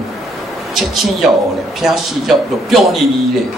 ချက်ချင်းရောက်အောင်လေဖျားရှိရောက်တော့ပျော်နေပြီတဲ့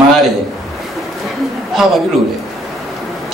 မားတယ်ဟာဘာဖြစ်လို့လဲ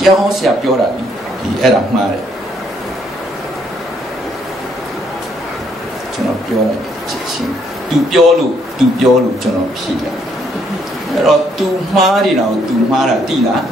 တရားဟောဆရာပြောတာလေဒီအဲ့ဒါမှားတယ် ကျွန်တော်ပြောလိုက်ချက်ချင်းသူပြောလို့သူပြောလို့ကျွန်တော်ဖြေတယ်အဲ့တော့ तू မှားနေတာကို तू မှားတာတိလား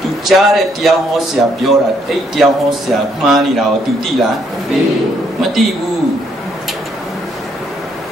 तू ကြားတဲ့တရားဟောဆရာပြောတာအဲ့တရားဟောဆရာမှားနေတာကို तू တိလားမတိဘူး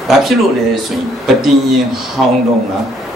ဘာဖြစ်လို့လဲဆိုရင်ပတင်ရင်ဟောင်းတော့က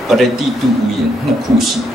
ပရတိတူဥယျာဉ်နှစ်ခုရှိ စာတာ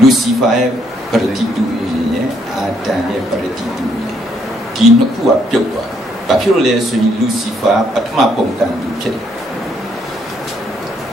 လူစီဖာရဲ့ပရတိတူဥယျာဉ်ရဲ့အာတန်ရဲ့ပရတိတူဥယျာဉ်ဒီနှစ်ခုကပြုတ်သွားတယ်ဘာဖြစ်လို့လဲဆိုရင်လူစီဖာပထမပုံကံသူဖြစ်တယ်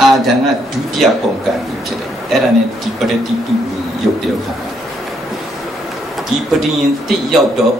အာဒံကဒုတိယပုံကံသူဖြစ်တယ်အဲ့ဒါနဲ့ဒီပရတိတူဥယျာဉ်ရုပ်တယ်ခါဒီပတိယင်တိရောက်တော့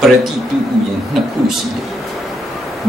ပရတိတူဥယျာဉ်နှစ်ခုရှိတယ်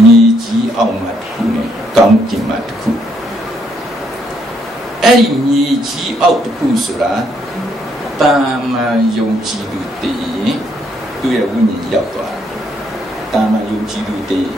မြေကြီးအောင်မှာတစ်ခုနဲ့ကောင်းကင်မှာတစ်ခု အဲ့ဒီမြေကြီးအောက်တစ်ခုဆိုတာတာမန်ယုံကြည်သူတည်ရင်သူ့ရဲ့ဝိညာဉ်ရောက်သွားတယ်တာမန်ယုံကြည်သူတည်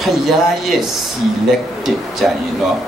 ဖယားရဲ့ selected ကြရင်တော့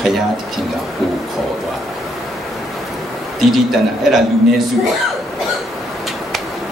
ဖယားတစ်ခင်ကဟိုခေါ်သွားဒီဒီတနာအဲ့ဒါလူနေစုပါ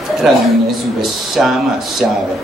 အဲ့ဒါလူနေစုပဲရှားမှရှားပဲ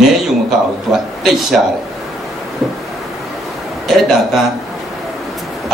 နေယုံမကောက်သူကတိတ်ရှားတယ်အဲ့ဒါက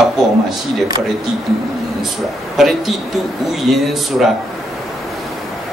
အပေါ်မှာရှိတဲ့ပရတိတုဥယျင်ဆိုတာပရတိတုဥယျင်ဆိုတာ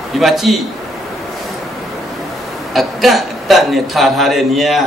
ဒီမှာကြည့်အကန့်အတတ်နဲ့ထားထားတဲ့နေရာ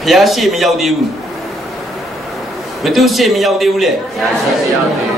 ဖျားရှိမရောက်သေးဘူးဘယ်သူရှိမရောက်သေးဘူးလဲဘုရားရှိခိုးရောက်တယ်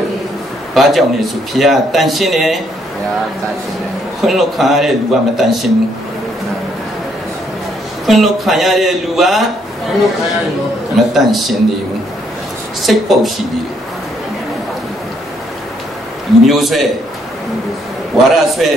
ဘာကြောင့်လဲဆိုဖျားတန်ရှင်းတယ်ဘုရားတတ်ရှင်တယ်ခွင့်လွတ်ခံရတဲ့လူကမတန်ရှင်းဘူး ခွင့်လွတ်ခံရတဲ့လူကဘုရားခံရတယ်မတန့်ရှင်းသေးဘူးစိတ်ပုတ်ရှိသေးတယ်လူမျိုးဆွဲဝါရဆွဲ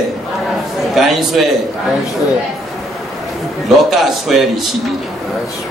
ကိုင်းဆွဲဘယ်ရှိလောကဆွဲတွေရှိသေးတယ်ဘယ်ရှိ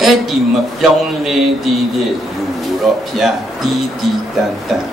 အဲ့ဒီမပြောင်းလဲသေးတဲ့လူကိုတော့ဖျားတီးတီးတန်တန်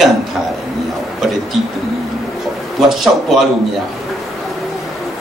ကန့်ထားတယ်မြောက်ပရတိတူခေါ်သူကရှောက်သွားလို့မရဘူး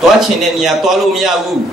သွားချင်တဲ့နေရာသွားလို့မရဘူး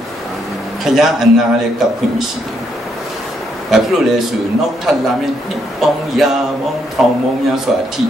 ခရအနာလည်းကပ်ခွင့်မရှိဘူးဘာဖြစ်လို့လဲဆိုနောက်ထပ်လာမယ့်နှစ်ပေါင်းရာပေါင်းထောင်ပေါင်းများစွာအထိ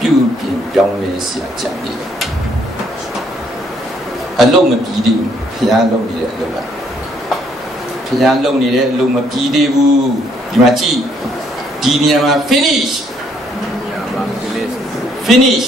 ပြုပြင်ပြောင်းလဲစရာကြံနေတယ်အလုံးမပြီးသေးဘူးဖျားလုံးနေတဲ့အလုံးကဖျားလုံးနေတဲ့အလုံးမပြီးသေးဘူးဒီမှာကြည့်ဒီနေရာမှာ finish finish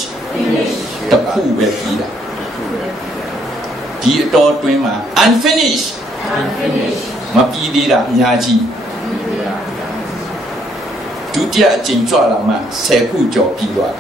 တခုပဲပြီးတာ ဒီအတော်တွင်းမှာ unfinished မပြီးသေးတာအများကြီးဒုတိယအကြိမ်ကြွလာမှ10ခုကျော်ပြီးသွား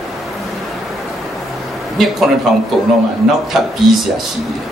နှစ်9000ကုန်တော့မှနောက်ထပ်ပြီးစရာရှိတယ်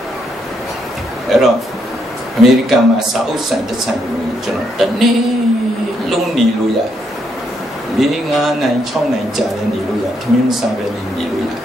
အဲ့တော့အမေရိကန်မှာစာအုပ်ဆိုင်တစ်ဆိုင်ကိုကျွန်တော်တနေ့လုံးနေလို့ရတယ်၄၅နိုင်6နိုင်ကြာနေလို့ရတယ်ခမင်းမစားပဲနေလို့ရတယ်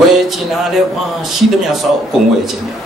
ဝယ်ချင်တာလေဝါရှိသမျှစာအုပ်အကုန်ဝယ်ချင်တယ်ဒါ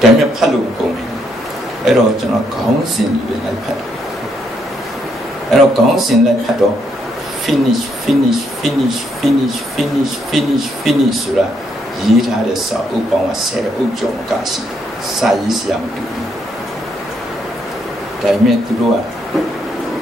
ပေမဲ့ဖတ်လို့အကုန်မယ်အဲ့တော့ကျွန်တော်ခေါင်းစဉ်ကြီးပဲလိုက်ဖတ်တယ်အဲ့တော့ခေါင်းစဉ်လိုက်ဖတ်တော့ finish finish finish finish finish finish finish ဆိုတာရေးထားတဲ့စာအုပ်ပေါင်းက10အုပ်ကျော်ကရှိတယ်စာရေးစရာမတူဘူးဒါပေမဲ့သူတို့က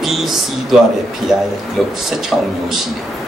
ပြီးစီးသွားတဲ့ဖရားရဲ့လို့16မျိုးရှိတယ်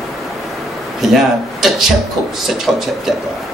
ဖရားတစ်ချက်ခုတ်16ချက်ပြတ်သွားတယ်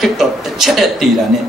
တစ်တော့တစ်ချက်တဲ့တည်တာနဲ့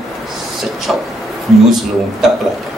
16မျိုးစလုံးတပ်ပလိုက်တာ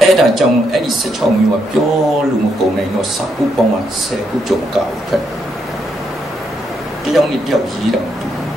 အဲ့ဒါကြောင့်အဲ့ဒီ16မျိုးကပြောလို့မကုန်နိုင်တော့စာပုပေါင်းက10ခုကြုံကောက်ဖက်တယောက်နဲ့တယောက်ရေးတာမတူဘူး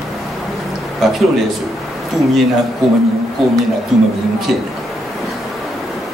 ဘာဖြစ်လို့လဲဆိုသူမြင်တာကိုမမြင်ကိုမြင်တာသူမမြင်ဖြစ်တယ်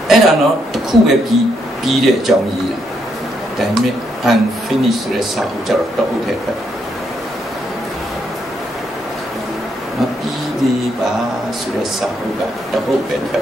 အဲ့ဒါတော့တစ်ခုပဲပြီးပြီးတဲ့အကြောင်းရေးတာဒါပေမဲ့ unfinished ဆိုတဲ့စာအုပ်ကြတော့တော့ဟုတ်တယ်ပဲမပြီးသေးပါဆိုတဲ့စာအုပ်ကတော့ဟုတ်ပဲပဲ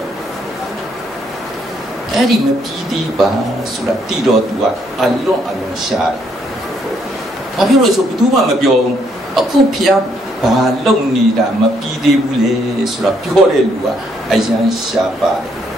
အဲ့ဒီမပြီးသေးပါဆိုတာတိတော်သူကအလွန်အလွန်ရှားတယ်။ဘာဖြစ်လို့လဲဆိုဘယ်သူမှမပြောဘူးအခုဖျားဘာလုံနေတာမပြီးသေးဘူးလေဆိုတာပြောတဲ့လူကအယမ်းရှားပါတယ်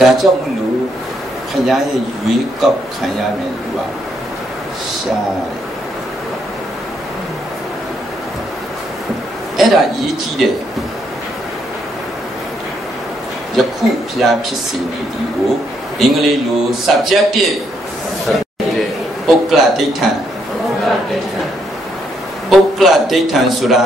ဒါကြောင့်မလို့ ဖယားရဲ့ရွေးကောက်ခံရမယ်လူကရှားတယ်အဲ့ဒါအရေးကြီးတယ်ယခုဖျားဖြစ်စီနေဒီကိုအင်္ဂလိပ်လို subjective ပုဂ္ဂလဒိဋ္ဌံပုဂ္ဂလဒိဋ္ဌံဆိုတာ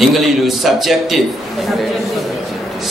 အင်္ဂလိပ်လို subjective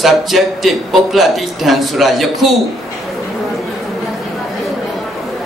subjective ပုဂ္ဂလဒိဋ္ဌံဆိုတာယခု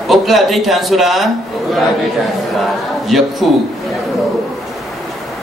ပုဂ္ဂလဒိဋ္ဌံဆိုတာယခု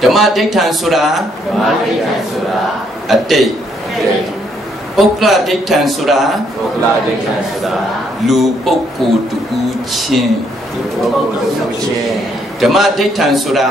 ဓမ္မဒိဋ္ဌံဆိုတာအတိတ်ပုဂ္ဂလဒိဋ္ဌံဆိုတာလူပုဂ္ဂိုလ်တူချင်းဓမ္မဒိဋ္ဌံဆိုတာ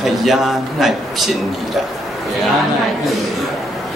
ဖယား၌ဖြစ်နေတာ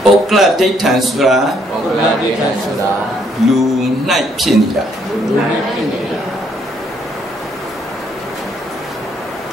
ပုဂ္ဂလဒိဋ္ဌံဆိုတာလူ၌ဖြစ်နေတာ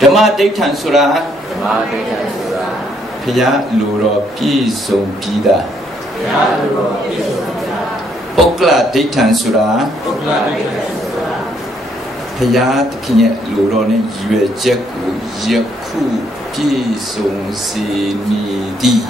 ဓမ္မဒိဋ္ဌံဆိုတာဖယားလူတော်ပြည့်စုံပြီးသားပုဂ္ဂလဒိဋ္ဌံဆိုတာဖယားသခင်ရဲ့လူတော်နဲ့ရည်ရွယ်ချက်ကိုယ ခုပြည့်စုံစေနေသည်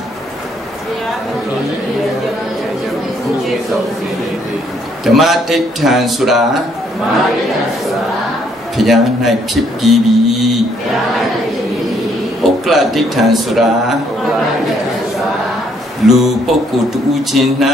ဓမ္မဒိဋ္ဌံဆိုတာဖယား၌ဖြစ်ပြီးပြီပုဂ္ဂလဒိဋ္ဌံဆိုတာလူပုဂ္ဂိုလ်တူချင်း၌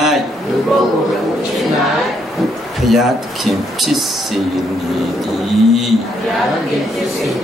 ဖယားသခင်ဖြစ်စေနေသည်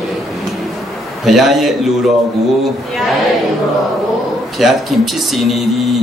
ဖ ယားရဲ့လူတော်ကိုဖယားသခင်ဖြစ်စေနေသည်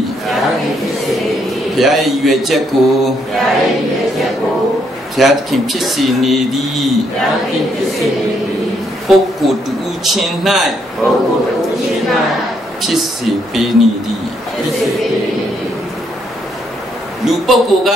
ဖယားရဲ့ရွယ်ချက်ကိုဖယားသခင်ဖြစ်စေနေသည်ပုဂ္ဂိုလ်တူချင်း၌ဖြစ်စေပေးနေသည်လူပုဂ္ဂိုလ်က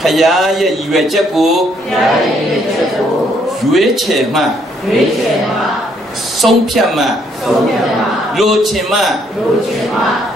ဖယားရဲ့ရည်ရွယ်ချက်ကို ရွေးချယ်မှဆုံးဖြတ်မှလိုချင်မှ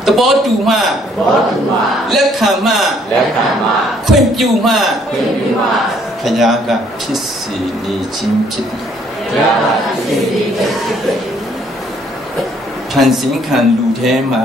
သဘောတူမှလက်ခံမှခွင့်ပြုမှဖယားကဖြစ်စီနေခြင်းဖြစ်သည်ဖန်ဆင်းခံလူထဲမှာ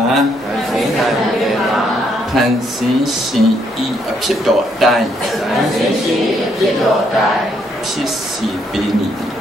ဖန်ဆင်းရှင်ဤအဖြစ်တော်အတိုင်းဖြစ် စီပေးနေသည်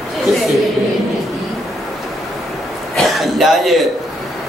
ဖယားရဲ့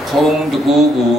ခုံတကူကို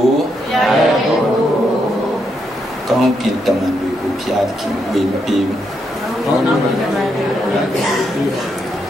ကောင်းကင်တမန်တွေကိုဖျားခင်ဝေမပေးဘူး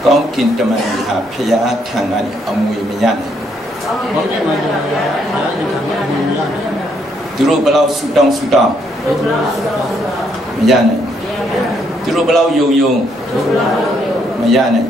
ကောင်းကင်တမန်တွေဟာဖျားထံကနေအမွေမရနိုင်ဘူးသူတို့ဘလောက်ဆူတောင်းဆူတောင်းမရနိုင် သူတို့ဘလောက်ယုံယုံမရနိုင်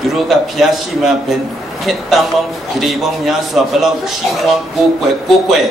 သူတို့ကဖျားရှိမှပဲခေတ္တမောင်ဂရီပေါင်းများစွာဘလောက်ရှိမွန်ကိုကွယ်ကိုကွယ်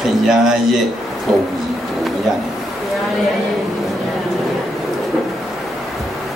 ဖယားရဲ့ပုံကြီးကိုမရနိုင်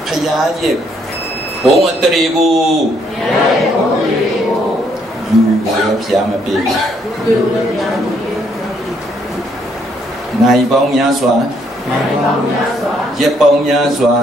ဖယားရဲ့ဘုံအတရေကိုလူရောဖျားမပေးဘူး နိုင်ပေါင်းများစွာရက်ပေါင်းများစွာ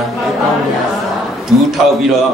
ဒူးထောက်ပြီးတော့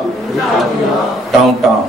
တောင်းတောင်း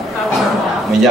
မရ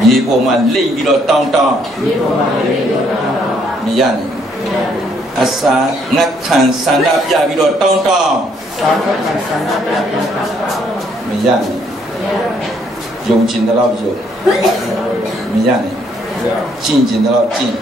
မြေပေါ်မှာလိမ့်ပြီးတော့တောင်းတောင်းမရနိုင်အစာငတ်ခံဆန္ဒပြပြီးတော့တောင်းတောင်းသာသနာဆန္ဒပြပြန်တာမရနိုင်ယုံကျင်တဲ့လောက်ယုံမရနိုင်ကျင့်ကျင်တဲ့လောက်ကျင့်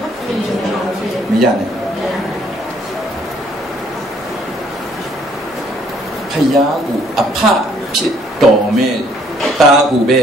မရနိုင် ဖယားကိုအဖဖြစ်တော်မဲ့တာကိုပဲ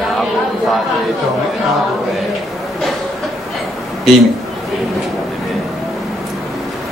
ရာဘုရားပြေတော်မယ်အားပဲအေးမယ်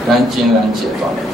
လမ်းကျင်လမ်းကျက်သွားမယ်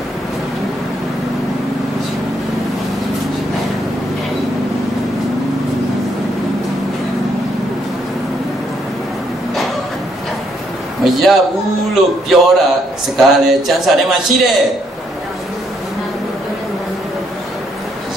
မရဘူးလို့ပြောတာစကားလေစံစာထဲမှာရှိတယ်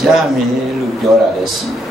ရမယ်လို့ပြောတာလည်းရှိတယ်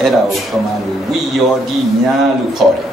အဲ့ဒါကိုပမာလို့ဝိယောတိများလို့ခေါ်တယ်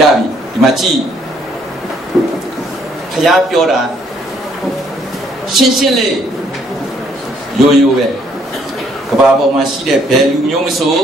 ရပြီဒီမှာကြည့်ဖျားပြောတာရှင်းရှင်းလေးရိုးရိုးပဲကဘာပေါ်မှာရှိတဲ့ဘယ်လူမျိုးမဆို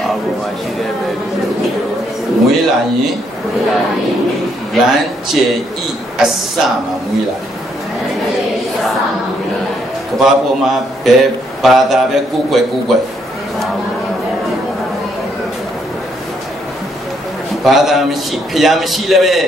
အာဘုရားရှိတဲ့ပဲလူမျိုးမွေးလာရင်ဘုရားကြီးလမ်းကျဲဤအစမှာမွေးလာတယ်က ဘာပေါ်မှာဘယ်ဘာသာပဲကိုယ်ွယ်ကိုယ်ွယ်ဘာသာမရှိဖျားမရှိလည်းပဲ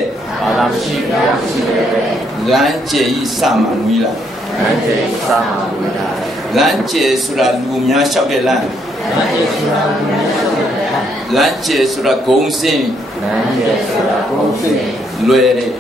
ဘာသာမရှိဘုရားရှိတဲ့ပဲလမ်းကျဲဤစမှာမွေးလာတယ်အန်တေစာမဘုရားလမ်းကျဲဆိုတာလူများလျှောက်တဲ့လမ်းလမ်းကျဲဆိုတာဂုံစင်းနန်းရဲ့ဆိုတာဘုရားလွယ်တယ်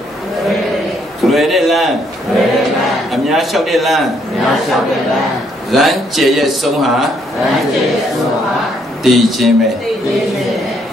လွယ်တဲ့လမ်းအများ လျှောက်တဲ့လမ်းများရှောက်တဲ့လမ်းလမ်းကျဲရဲ့ဆုံးဟာလမ်းကျေဆုံးဟာတည်ခြင်းပဲ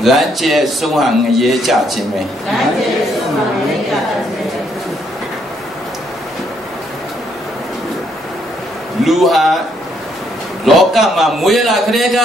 လမ်းကျဲဆုံးဟာငရဲကြခြင်းပဲလူဟာလောကမှာမွေးလာခတဲ့က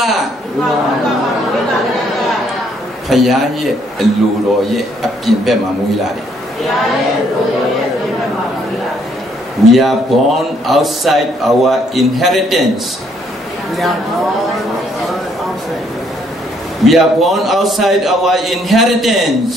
ဖယားရဲ့အလိုတော်ရဲ့အပြင်ဘက်မှာမွေးလာတယ် We are born outside our inheritance. ညာတော်အောင်ဆိုင် We are born outside our inheritance.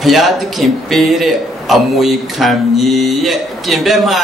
ဖျားသခင်ပေးတဲ့အမွေခံမြေရဲ့အပြင်ဘက်မှာ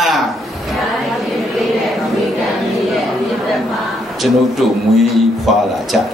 ကျွန်ုပ်တို့မွေးဖွာလာကြတယ်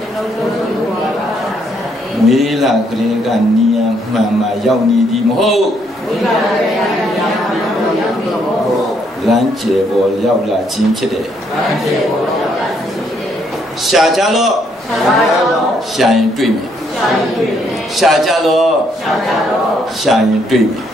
မွေးလာကလေးကနီယံမှန်မှရောက်နေသည်မဟုတ် လမ်းကျေပေါ်ရောက်လာခြင်းဖြစ်တယ်ရှာကြလို့ရှာရင်တွေ့မယ်ရှာကြလို့ရှာရင်တွေ့မယ်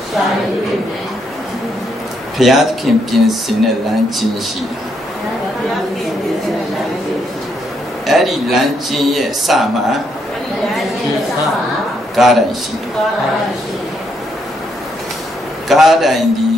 ဖျားသခင်ပြင်ဆင်တဲ့လမ်းချင်းရှိတယ်အဲ့ဒီလမ်းချင်းရဲ့အစမှာကားတိုင်းရှိတယ် ကားတိုင်းဒီ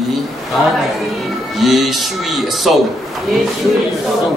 ဘာသာရေးယေရှု၏အဆုံးယေရှုရဲ့ဆုံး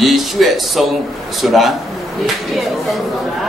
ယေရှုရဲ့အဆုံးဆိုတာယေရှုရဲ့ဆုံးဆိုတာ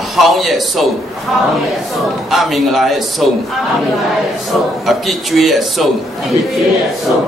အဟောင်းရဲ့အဆုံးဟောင်းရဲ့ဆုံးအမင်္ဂလာရဲ့အဆုံးအာမင်ရဲ့ဆုံးအပြစ်ကြွေးရဲ့အဆုံးယေရှုရဲ့ဆုံး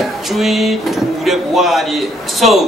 အကျွေးထူတဲ့ဘဝရဲ့အဆုံး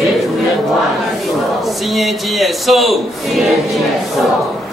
ယေရှုရဲ့ဘဝရဲ့ဆုံးစင်ရင်ချင်းရဲ့အဆုံးယေရှုရဲ့ဆုံးအဆုံး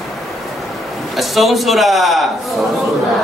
ဆိုတာဆုံးဆိုတာ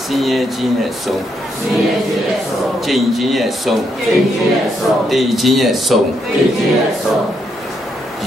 စင်ရင်ချင်းရဲ့အဆုံးယေရှုရဲ့ဆုံးကျင့်ချင်းရဲ့အဆုံးယေရှုရဲ့ဆုံးတည်ချင်းရဲ့အဆုံးယေရှုရဲ့ဆုံး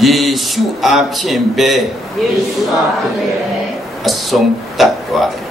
ယေရှုအားဖြင့်ပဲယေရှုအားဖြင့်အဆုံးတတ်သွားတယ်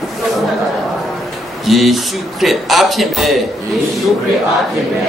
ယေရှုခရစ်အားဖြင့်ပဲယေရှုခရစ်အားဖြင့်ပဲ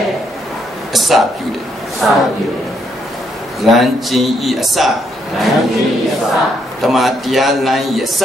အစပြုတယ်စာပြုလမ်းချင်းဤအစ လမ်းကြီးရဲ့စာဓမ္မတရားလမ်းဤအစ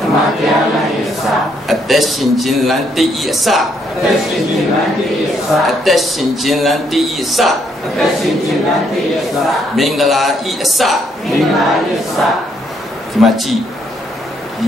ဓမ္မတရားလမ်းရဲ့စာအသက်ရှင်ခြင်းလမ်းတည်ဤအစအသက်ရှင်ခြင်းလမ်းရဲ့စာအသက်ရှင်ခြင်းလမ်းတည်ဤအစအသက်ရှင်ခြင်းလမ်းရဲ့စာမင်္ဂလာဤအစမင်္ဂလာရဲ့စာဒီမှာကြည့်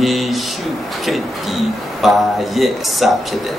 ယေရှုခရစ်ဒီပါရဲ့အစဖြစ်တယ်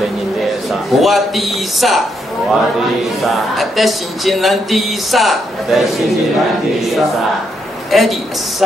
လည်းညီတဲ့စာဘဝတည်ဤစဝါဒီစာအသက်ရှင်ခြင်းလမ်းတည်ဤစအသက်ရှင်ခြင်းလမ်းရဲ့စာအဲ့ဒီအစ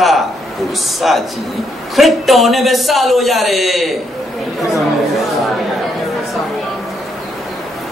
ကိုစကြည့်ခရစ်တော်နဲ့ပဲစလို့ရတယ်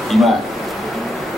ဒီမှာ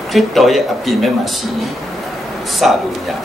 ခရစ်တော်ရဲ့အပြင်ဘက်မှာရှိရင်စလို့ရတယ်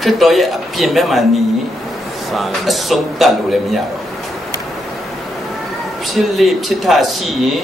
ခရရစ်တော်ရဲ့အပြင်ဘက်မှာနေရင်စားလို့အဆုံးတတ်လို့လည်းမရတော့ ဖြစ်လေဖြစ်တာရှိရင်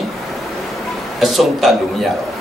အဆုံးတတ်လို့မရတော့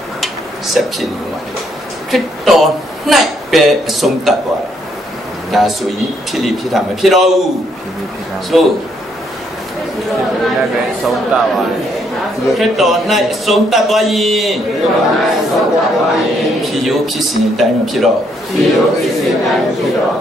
ဆက်ဖြစ်နေမှာခရစ်တော်၌ပဲအဆုံးတတ်သွားတာဒါဆိုရင်ဖြစ်လေဖြစ်တာမဖြစ်တော့ဘူးဖြစ်ဖြစ်ဖြစ်တာဆိုလည်းပဲဆုံးတာပါလေခရစ်တော်၌အဆုံးတတ်သွားရင်ဖြစ်ရိုးဖြစ်စဉ်အတိုင်းမဖြစ်တော့ဖြစ်ရိုးဖြစ်စဉ်အတိုင်းမဖြစ်တော့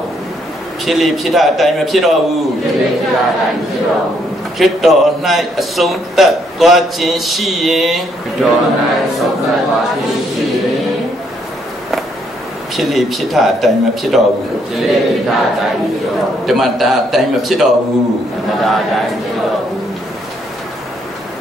ဖြစ်လေဖြစ်တာအတိုင်းမဖြစ်တော့ဘူးဖြစ်လေဖြစ်တာအတိုင်းမဖြစ်တော့ဘူး ခရစ်တော်၌အဆုံးတတ်သွားခြင်းရှိရင်တော်နိုင်ဆုံးတာပါဖြစ်ဖြစ်ဖြစ်လေဖြစ်တာအတိုင်းမဖြစ်တော့ဘူးဖြစ်လေဖြစ်တာအတိုင်းဖြစ်တော့ဓမ္မတာအတိုင်းမဖြစ်တော့ဘူးမတာအတိုင်းဖြစ်တော့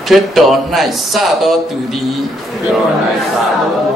ခရစ်တော်၌စသောသူသည်တော်နိုင်စားလို့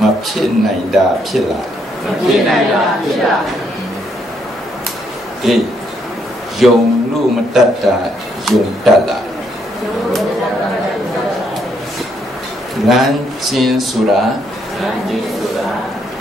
မဖြစ်နိုင်တာဖြစ်လာဖြစ်နိုင်တာဖြစ်တာအေး ယုံလို့မတတ်တာယုံတတ်လာလမ်းချင်းဆိုတာဉာဏ်ကြီးဆိုတာ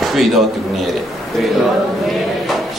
တွေ့တော်သူနဲ့တဲ့တွေ့တော့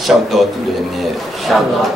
လျှောက်တော်သူတွေနဲ့တဲ့ရှောက်တော့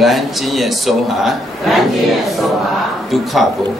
လမ်းချင်းရဲ့ဆုံးဟာဉာဏ်ကြီးရဲ့ဆုံးဟာဒုက္ခဘုံ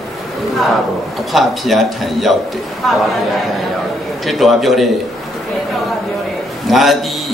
သာဘောအဖဖျားထံရောက်တယ်ဘာဝရခံရောက်ခရစ်တော်ကပြောတဲ့ငါသည်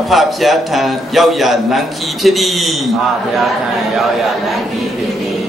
အဖဖျားထံရောက်ရလမ်းခီဖြစ်သည်အာဘုရားထံရောက်ရလမ်းကြီးဖြစ်သည်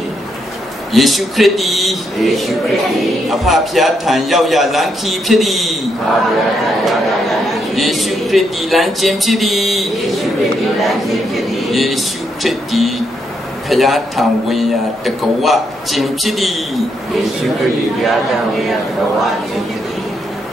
ယေရှုခရစ်သည်ယေရှုခရစ်သည်အဖဖျားထံရောက်ရလမ်းခီဖြစ်သည်အာဘုရားထံရောက်ရလမ်းကြီးယေရှုခရစ်သည်လမ်းချင်းဖြစ်သည်ယေရှုခရစ်သည်လမ်းကြီးဖြစ်သည်ယေရှုခရစ်သည်ဖျားထံဝင်ရတကဝခြင်းဖြစ်သည်ယေရှုခရစ်သည်ဘုရားထံဝင်ရတော်ဝါခြင်းဖြစ်သည်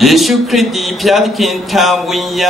ယေရှုခရစ်သည်ဖျားသခင်ထံဝင်ရ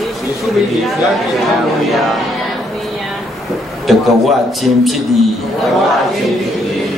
ယေရှုခရစ်သည်ဘုရားထံဝင်ရတကဝခြင်းဖြစ်သည်တော်ဝါခြင်းဖြစ်သည်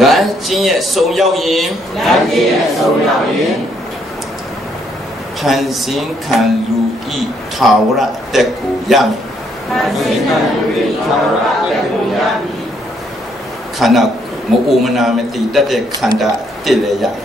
လမ်းချင်းရဲ့ဆုံရောက်ရင်လမ်းကြီးရဲ့ဆုံးရောက်ရင်ဖန်ဆင်းခံလူဤထာဝရတက်ကိုရမယ်ဒီကံတွေသာရတဲ့ကိုရမည်ခန္ဓာမအိုမနာမတိတတ်တဲ့ခန္ဓာတစ်လည်းရမယ်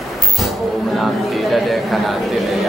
ဘုမနာတည်တတ်တဲ့ခန္ဓာတည်လည်းရ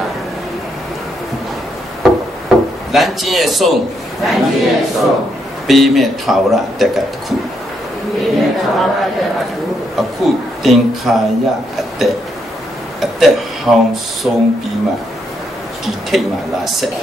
လမ်းချင်းရဲ့ဆုံလမ်းကြီးရဲ့ဆုံးပေးမဲ့ထာဝရတက်ကတစ်ခုဒီနေ့သာရတဲ့အထုအခုသင်္ခါရအသက်အသက်ဟောင်းဆုံးပြီးမှဒီထိတ်မှလာဆက်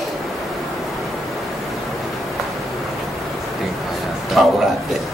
သင်္ခါရထာဝရတက်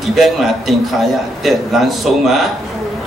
ဒီဘက်မှာသင်္ခါရအသက်လမ်းဆုံးမှ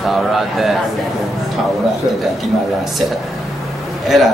သာရတဲ့ထာဝရတက်ကဒီမှလာဆက်အဲ့ဒါ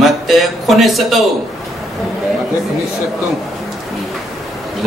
မတဲ93 Mateo 27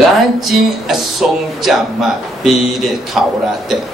လမ်းချင်းအဆုံးကြမှပေးတဲ့ထာဝရတက်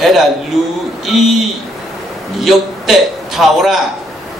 အဲ့ဒါလူဤရုပ်တဲ့ထာဝရ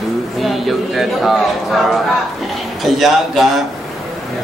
လူဒီရုပ်တဲ့သာရဖယားက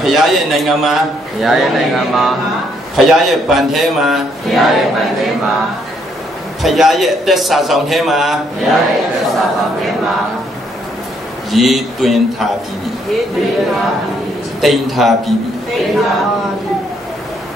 ဖယားရဲ့နိုင်ငံမှာဘုရားရဲ့နိုင်ငံမှာဖယားရဲ့ဗန်ထဲမှာဘုရားရဲ့မန္တလေးမှာဖယားရဲ့အသက်စာဆောင်ထဲမှာဘုရားရဲ့သက်သာဆောင်ထဲမှာ ရေတွင်ထားပြီးပြီရေးတွေပါတိမ်ထားပြီးပြီသိပါ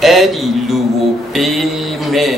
အဲ့ဒီလူကိုပေးမဲ့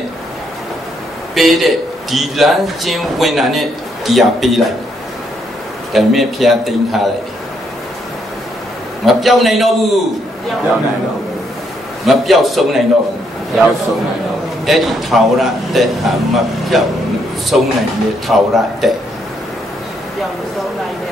ပေးတဲ့ဒီလမ်းချင်းဝင်တာနဲ့ဒီဟာပေးလိုက်ဒါပေမဲ့ဖျားတိမ်ထားလိုက်တယ်မပြောင်းနိုင်တော့ဘူးရောက်နိုင်တော့မပြောက်ဆုံးနိုင်တော့ဘူးရောက်ဆုံးနိုင်တော့အဲ့ဒီထာဝရတဲ့ဟာမပြောက်ဆုံးနိုင်တဲ့ထာဝရတဲ့ပြောင်းဆုံးနိုင်တဲ့ခါရတဲ့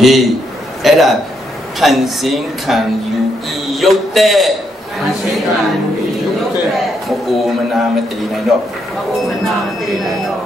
အေးအဲ့ဒါဖန်ဆင်းခံလူဤရုပ်တဲ့အရှိကံဒီရုပ်တဲ့မအိုမနာမတည်နိုင်တော့ဘုမနာတည်နိုင်တော့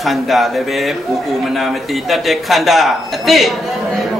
ခန္ဓာလည်းပဲပူပူမနာမတည်တတ်တဲ့ခန္ဓာအတိ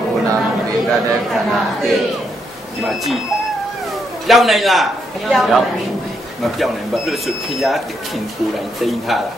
ဘုနာတည်တတ်တဲ့ခန္ဓာတည်ဒီမှာကြည့်ပြောင်းနိုင်လားရောက်မပြောင်းနိုင်ဘာလို့ဆိုဖျားတခင်ကိုယ်တိုင်သိမ်းထားတာ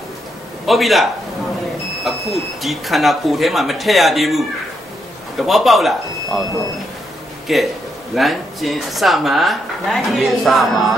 ဟုတ်ပြီလားအခုဒီခန္ဓာကိုယ်ထဲမှာမထည့်ရသေးဘူးသဘောပေါက်လားဟုတ်တော့ကဲလမ်းကျင်အစမှာလမ်းဒီကြီးအစမှာ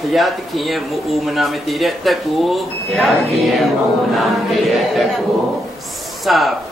ဖျားတခင်ရဲ့မအိုမနာမတည်တဲ့တက်ကိုဘုရားကြီးရဲ့ဘုနာတည်တဲ့တက်ကိုစ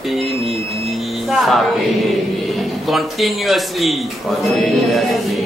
ပေးနေပြီစပေးနေပြီ continuously ကိုယ်တည်တဲ့ဒီ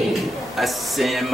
အစင်မ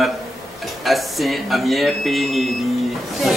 အစင်အမြဲပေးနေသည်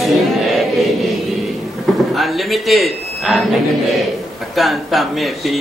ရှင်းတဲ့ပေးနေပြီ unlimited အနိမ့်တဲ့အကန့်တတ်မဲ့ပေးနေသည်ကံတမ်းနဲ့ပေး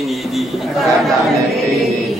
နေသ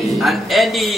ည်အန်အန်ဒီ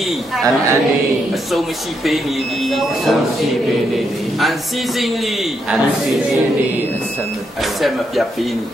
အန်အန်ဒီအဆုံးမရှိပေးနေသည်ဆုံးရှိပေးနေသည် unceasingly အန်စီစင်းဒီအစမအဆက်မပြတ်ပေးနေ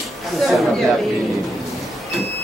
စမပြပေးနေသည်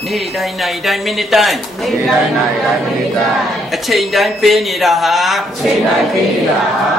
နေ့တိုင်းနိုင်တိုင်းမိနစ်တိုင်းဒီတိုင်းနိုင်တိုင်းမိတိုင်းအချိန်တိုင်းပေးနေတာဟာချိန်တိုင်းပေးနေတာဟာ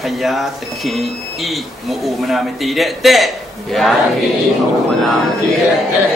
ဖယားသခင်ဤမအိုမနာမတည်တဲ့အသက် ဘုရားသခင်ဤမုမနာပြည့်တဲ့တဲ့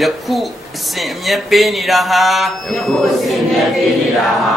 ယခုအစဉ်အမြဲပေးနေတာဟာယခုအစဉ်မြဲပေးနေတာဟာ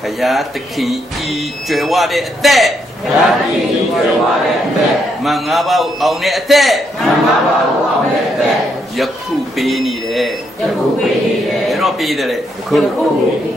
ဖယားသခင်ဤကြွယ်ဝတဲ့အသက်ဘုရားသခင်ဤကျွယ်ဝတဲ့အသက်မင်္ဂပါကိုအောင်တဲ့အသက်မင်္ဂလာပါကိုအောင်တဲ့အသက်ယခုပေးနေတယ်ယခုပေးနေတယ်ဘယ်တော့ပေးတယ်လဲယခုခုပေးနေ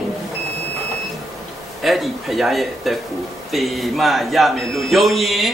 အဲ့ဒီဖယားရဲ့အသက်ကို တေမရမယ်လို့ယုံရင်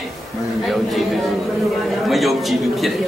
ယုံကြည်သူမယုံကြည်ဘူးဖြစ်တယ်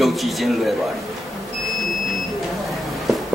ယုံကြည်ခြင်းလွယ်ပါတယ်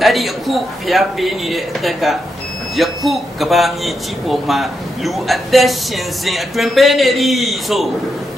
အဲ့ဒီအခုဖျားပေးနေတဲ့အသက်ကယခုကဘာမြေကြီးပေါ်မှာလူအသက်ရှင်စဉ်အတွင်ပေးနေသည်ဆို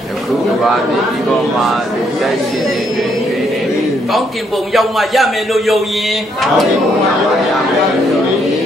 ယခုကဘာဒီဒီပေါ်မှာတိုက်ရှင်နေတွင်တွင်နေသည်ကောင်းကင်ဘုံရောက်မှရမယ်လို့ယုံရင်ကောင်းကင်ဘုံမှာရောက်ရမယ်လို့ယုံကြည်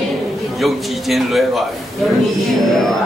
ယုံကြည်ခြင်းလွယ်ပါပြီယုံကြည်တယ်ပါ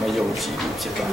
မယုံကြည်ဘူးဖြစ်သွား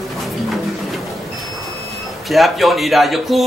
ဖျားပြောနေတာယခု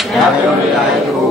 ဘုရားပြောနေတာယခု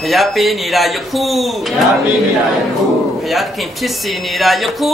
ဖျားပေးနေတာယခုဘုရားပေးနေတာယခုဖျားသခင်ဖြစ်စေနေတာယခု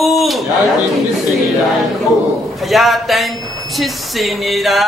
ယာတိပစ္စည်းရာယခုဖျားတိုင်းဖြစ်စေနေတာ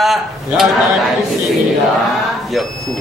ယာတိပစ္စည်းရာယခု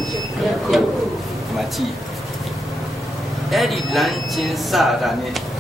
မကြည့်အဲ့ဒီလမ်းချင်းစတာနဲ့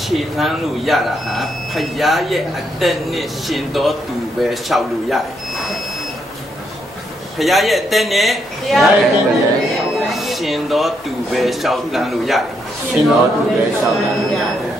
ခြေလှမ်းလို့ရတာဟာဖျားရဲ့အသက်နဲ့ရှင်တော်သူပဲရှောက်လို့ရတယ်ဖျားရဲ့အသက်နဲ့ယာတိပစ္စည်းရှင်တော်သူပဲရှောက်လှမ်းလို့ရတယ်ရှင်တော်သူရဲ့ရှောက်လန်းရတယ်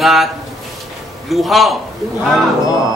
ငါလူဟောင်းဟာဟော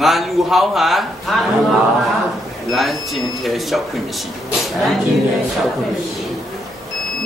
ငါလူဟောင်းဟာဟာလမ်းကျင်ထဲလျှောက်ခွင့်မရှိလမ်းကြီးရဲ့ရှောက်ခွင့်ရှိ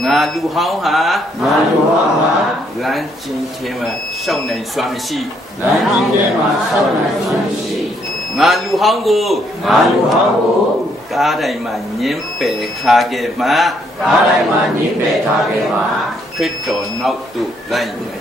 ငါလူဟောင်းဟာငါလူဟာမှာလမ်းကျင်ထဲမှာလျှောက်နိုင်စွမ်းမရှိလမ်းကြီးထဲမှာရှောက်နိုင်ခြင်းရှိငါလူဟောင်းကိုငါလူဟာကိုကားတိုင်းမှာညင်းပယ်ခါခဲ့မှကားတိုင်းမှာညှိပယ်ထားခဲ့မှာခရစ်တော်နောက်သို့လိုက်မယ်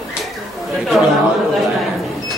ဒီတော်တော်တို့လည်း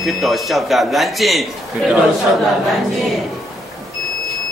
ခရစ်တော်လျှောက်တာလမ်းကျင်ဒီတော်ရှောက်တာလမ်းကြီး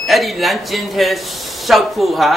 အဲ့ဒီလမ်းကျင်ထဲလျှောက်ဖို့ဟာ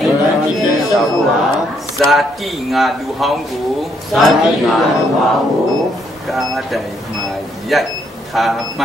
ဒီလမ်းကြီးရဲ့ရှောက်ဖို့ဟာဇာတိငါလူဟောင်းကိုသာတိငါလူဟာကိုကားတိုင်းမှာရိုက်ထားမှ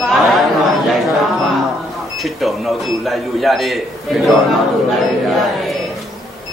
ကားတိုင်းမှာရိုက်ထားမှာခရစ်တော်နောက်သို့လိုက်လို့ရတဲ့ဒီတော်တော်တို့လည်းရတယ်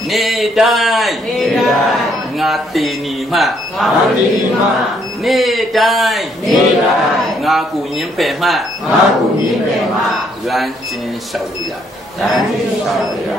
နေ့တိုင်းဒီတိုင်းငါတည်နေမှငါဒီမှာနေ့တိုင်းဒီတိုင်းငါကိုညင်းပယ်မှငါကူညင်းတယ်မှာလမ်းကျင်းလျှောက်လို့ရတယ်လမ်းကြီးရှောက်ရ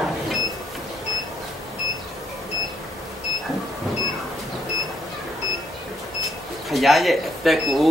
ဖရားရဲ့အသက်ကို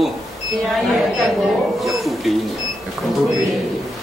ရှင်ရဲ့အသက်ကိုယခုပေးနေအခုပြီး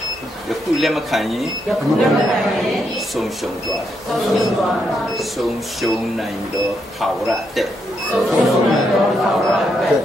ယခုလက်မခံရင်ယခုလက်မခံရင်ဆုံးရှုံးသွားတယ်ဆုံးရှုံးသွားတာဆုံးရှုံးနိုင်တော့ထာဝရအသက်ဆုံးရှုံးနိုင်တော့သာဝရသက်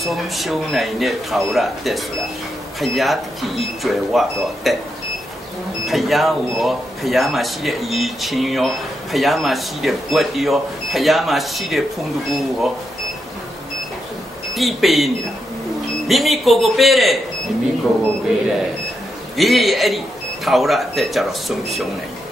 ဆုံးရှုံးနိုင်တဲ့ထာဝရအသက်ဆိုတာဖရားတခင်ဤကြွယ်ဝတော့အသက်ဖရားဟောဖရားမှာရှိတဲ့အည်ချင်းရောဖရားမှာရှိတဲ့ဘွက်တွေရောဖရားမှာရှိတဲ့ဖုန်တကူရော ပြပေးနေတာမိမိကိုယ်ကိုပေးတယ်မိမိကိုယ်ကိုပေးတယ်အေးအဲ့ဒီထာဝရအသက်ကြတော့ဆုံးရှုံးနိုင်တယ်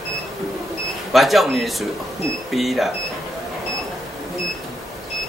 ။ဘာကြောင့်လဲဆိုအခုပေးတာ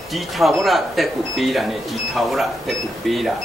ဒီထာဝရအသက်ကိုပေးတာနဲ့ဒီထာဝရအသက်ကိုပေးတာ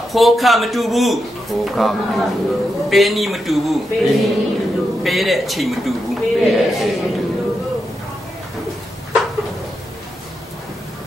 အဖို့ခမတူဘူးဘုခမတူဘူးပေးနီးမတူဘူးပေးနေလူပေးတဲ့အချိန်မတူဘူးပေးပေးတဲ့တဲ့အချိန်မတူ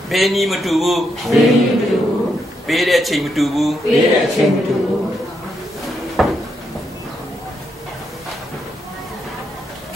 ဘူးပေးနီးမတူဘူးပေးနေလူပေးတဲ့အချိန်မတူဘူးပေးတဲ့အချိန်တူ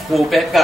ဟိုဘက်ကခ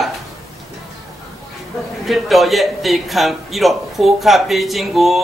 ရစ်တော်ရဲ့တေခံပြီးတော့ဖိုးခပေးခြင်းကို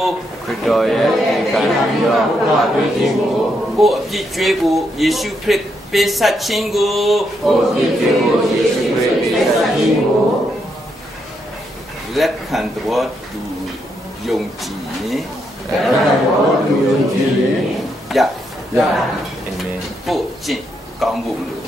ခရစ်တော်ရဲ့ဒီကံပြီးတော့ဘုရားပေးခြင်းကိုကိုယ့်အပြစ်ကြွေးကိုယေရှုခရစ်ပေးဆက်ခြင်းကိုဘုရားခြင်းကိုယေရှုခရစ်ပေးဆက်ခြင်းကိုလက်ခံတော်သူ ယုံကြည်ရင်အဲ့ဒါကိုလူယုံကြည်ရင်ရရအာမင်ကိုယ့်ကျင့်ကောင်းဖို့မလို့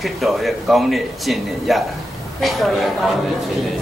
ခရစ်တော်ရဲ့ကောင်းတဲ့အကျင့်နဲ့ရတာခရစ်တော်ရဲ့ကောင်းတဲ့ခြင်းနဲ့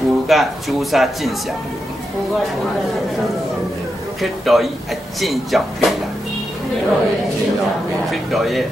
ကိုကကြိုးစားကျင့်ဆောင်လို့ကိုယ်ကကျင့်တဲ့ခြင်းခရစ်တော်ဤအကျင့်ကြောင့်ဖြစ်လာခရစ်တော်ရဲ့ခြင်းကြောင့်ခရစ်တော်ရဲ့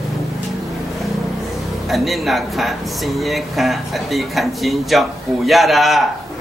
အနစ်နာခံစင်ရဲခံအတိခံခြင်းကြောင့်ကိုရတာ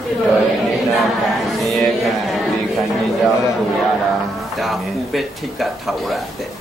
ခရစ်တော်ရဲ့နေနာကဆင်းရဲခံဒီခံနေကြောင်းကိုရတာဒါဟူပဲထိတ်ကထာဝရတဲ့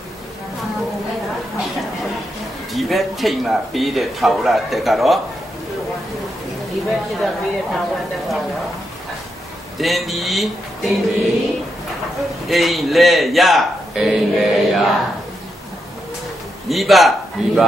ဒီဘက်ထိတ်မှာပေးတဲ့ထာဝရတဲ့ကတော့ဒီဘက်ဖြစ်တဲ့ပြီးတဲ့ထာဝရတက်ပါတော့တင်းဒီတင်းဒီအိမ်လဲရအိမ်လေရ မိဘမိဘ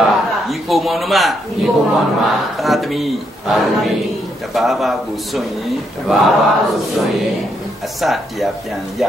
ညီကိုမောင်နှမညီကိုမောင်နှမသာသမီပါရမီတပါးပါးကိုစွန့်ရင်တဘာဝကိုဆိုရင်အစတရားပြန်ရ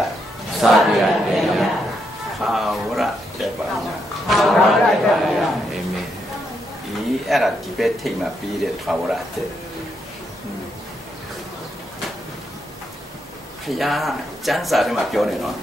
စပြရတယ်ထာဝရတဲ့ပါညာထာဝရတက်ပါတော့အာမင်ဒီအဲ့ဒါဒီဘက်ထိတ်မှာပေးတဲ့ထာဝရတဲ့ဖယားကျမ်းစာထဲမှာပြောနေနော်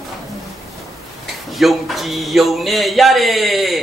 ယုံကြည်ယုံနဲ့ရတယ်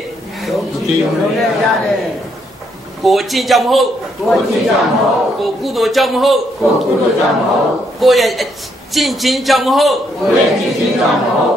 ဒီလိုနဲ့ရတယ်ကိုအချင်းကြောင့်မဟုတ်ကိုကြည့်ကြမဟုတ်ကိုကုသိုလ်ကြောင့်မဟုတ်ကိုကုသိုလ်ကြမဟုတ်ကိုရဲ့အကျင့်ချင်းကြောင့်မဟုတ်ကိုရဲ့ကြည့်ချင်းကြမဟုတ်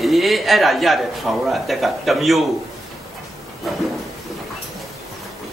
အေးအဲ့ဒါရတဲ့ထာဝရအတက်ကတစ်မျိုး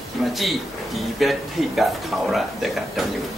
ဒီမှာကြည့်ဒီဘက်ထိတ်ကထာဝရအတက်ကတစ်မျိုး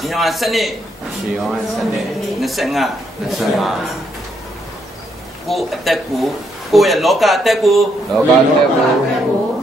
ဒီမှာစနစ်ရှီယောင်းစနေ25 25ကိုအတက်ကိုကိုရဲ့လောကအတက်ကိုလောကတက်ကို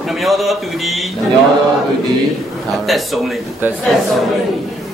နှမျောသောသူဒီညောတော်သူဒီအသက်ဆုံးလိမ့်မယ်သက်ဆက်ဆုံး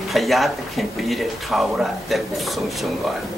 ဖယားသခင်ပေးတဲ့ထာဝရအသက်ကိုဆုံးရှုံးသွားတယ်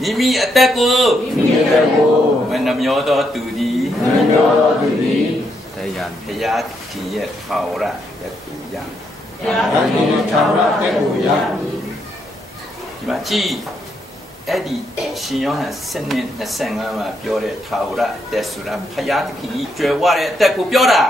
မိမိအသက်ကိုဒီတဲ့ကိုမနှမျောသောသူဒီညောတော်သူသည်တရားဖယားသခင်ရဲ့ထာဝရအသက်ကိုရမယ် အဒီထာဝရတဲ့ကိုရဒီမှာကြည့်အဲ့ဒီရှင်ယောဟန်စနစ်25မှာပြောတဲ့ထာဝရအသက်ဆိုတာဖယားသခင်ကြီးကျွယ်ဝတဲ့အသက်ကိုပြောတာ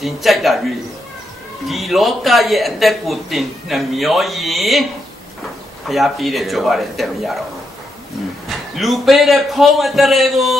တင်ကြိုက်တာ၍ဒီလောကရဲ့အသက်ကိုတင်နှမျောရင်ဖယားပေးတဲ့ကျွယ်ဝတဲ့အသက်မရတော့ဘူးလူပေးတဲ့ဖုံးအတရေကို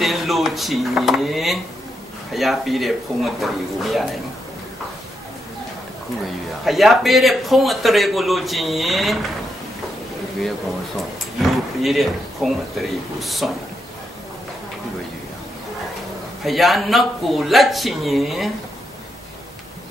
တင်လို့ချင်ရင် ဖယားပေးတဲ့ဖုံးအတရေကိုမရနိုင်ဘူးခုပဲယူရဖယားပေးတဲ့ဖုံးအတရေကိုလိုချင်ရင်ဒီရဲ့ပုံစောလူပေးတဲ့ဖုံးအတရေကိုစွန့်ခုပဲယူရဖယားနောက်ကိုလက်ချင်ရင်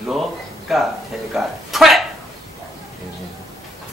လောကထဲကထွက်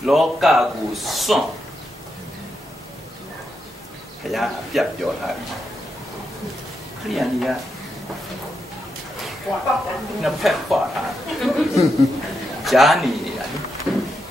လောကကိုစွန့်ဖယားအပြတ်ပြောထားပြီခရိယန်ကြီးက နှစ်ဖက်ခွာထားဂျာနေနေတာလေ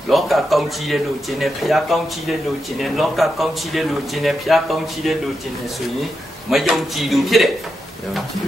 လောကကောင်းကြီးတဲ့လူချင်းနဲ့ဖျားကောင်းကြီးတဲ့လူချင်းနဲ့လောကကောင်းကြီးတဲ့လူချင်းနဲ့ဖျားကောင်းကြီးတဲ့လူချင်းနဲ့ဆိုရင်မယုံကြည်သူဖြစ်တယ်ယုံကြည်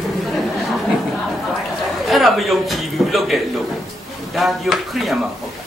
အဲ့ဒါမယုံကြည်သူလုပ်တဲ့လို့ဒါဒီခရိယန်မှာဟုတ်တာ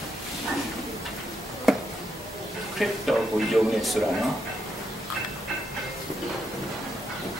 ခရစ်တော်ကိုယုံနေဆိုတာနော်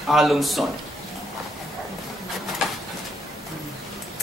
အားလုံးစွန့်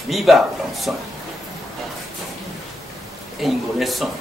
မိဘကိုတော့စွန့်အိမ်ကိုလည်းစွန့်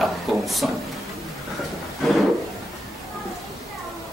အကုန်စွန့်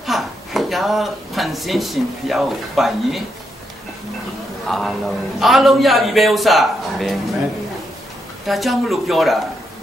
ဟာဖျားဖန်ဆင်းရှင်ဖျားကိုပိုင်ရင်အားလုံးအားလုံးရပြီပဲဥစ္စာအာမင်ဒါကြောင့်မလို့ပြောတာ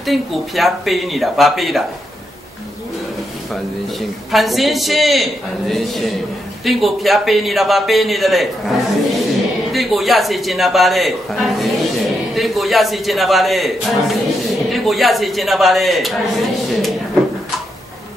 တင့်ကိုဖျားပေးနေတာဘာပေးတာလဲဖန်ဆင်းရှင်ဖန်ဆင်းရှင်ဖန်ဆင်းရှင်တင့်ကိုဖျားပေးနေတာဘာပေးနေတယ်လဲဖန်ဆင်းရှင် တင့်ကိုရစေချင်တာပါလေ ဖန်ဆင်းရှင် တင့်ကိုရစေချင်တာပါလေ ဖန်ဆင်းရှင် တင့်ကိုရစေချင်တာပါလေ ဖန်ဆင်းရှင်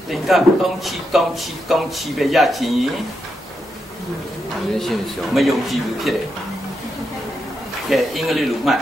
တင့်ကကောင်းချီကောင်းချီကောင်းချီပဲရချင်ရင် ဖန်ဆင်းရှင်ဆုံး မယုံကြည်ဘူးဖြစ်တယ်ကဲအင်္ဂလိပ်လိုမှတ်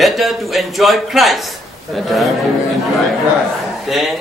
better to enjoy Christ better to enjoy Christ than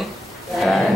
than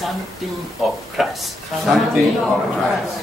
something of Christ something of Christ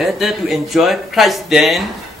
better to enjoy Christ than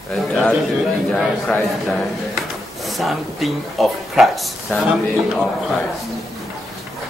adopted into Christ's life. Something of Christ. Something of Christ.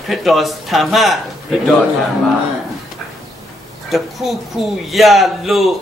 ခရစ်တော်ဓမ္မခရစ်တော်ဓမ္မတခုခုရလို့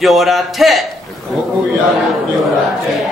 ပြောတာထက်တခုခုရလို့ပြောတာထက်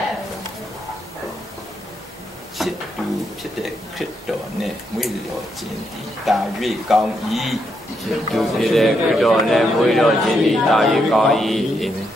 ချစ်သူဖြစ်တဲ့ခရစ်တော်နဲ့မွေးလျော်ခြင်းဒီတာ၍ကောင်း၏ချစ်သူဖြစ်တဲ့ခရစ်တော်နဲ့မွေးလျော်ခြင်းဒီတာ၍ကောင်း၏အာမင်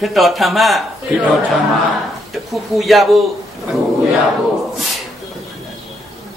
ခရစ်တော်ဓမ္မခရစ်တော်ထမတစ်ခုခုရဖို့အခုရဖို့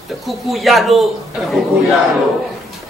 တစ်ခုခုရလို့အခုခုရလို့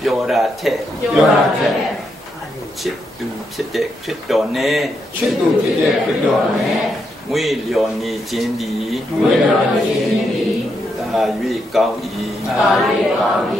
ပြောတာထက်ပြောတာချက်ချစ်သူဖြစ်တဲ့ခရစ်တော်နဲ့ချစ်သူဖြစ်တဲ့ခရစ်တော်နဲ့မွေးလျော်နေခြင်းသည်ဝိညာဉ်ရှင်သည်တာ၍ကောင်း၏အာရိကောင်း၏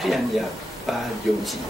ပြန်ရပါယုံကြည်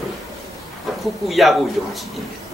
တစ်ခုခုရဖို့ယုံကြည်နေတယ်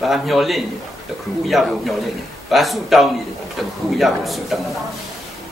ဘာမျော်လင့်နေတစ်ခုခုရဖို့မျော်လင့်နေဘာဆုတောင်းနေတယ်တစ်ခုခုရဖို့ဆုတောင်းတာ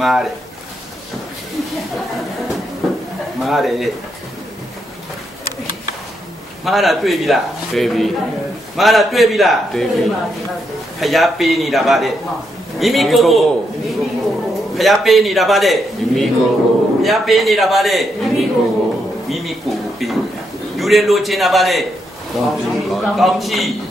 မားတယ်မားတယ်မားတာတွေ့ပြီလားတွေ့ပြီမားတာတွေ့ပြီလားတွေ့ပြီဖျားပေးနေတာပါတဲ့မိမိကိုယ်ကိုဖျားပေးနေတာပါတဲ့မိမိကိုယ်ကိုဖျားပေးနေတာပါတဲ့မိမိကိုယ်ကိုမိမိကိုယ်ကိုပေးနေတာလူတွေလိုချင်တာပါတဲ့ ကောင်းပြီကောင်းကောင်းချီ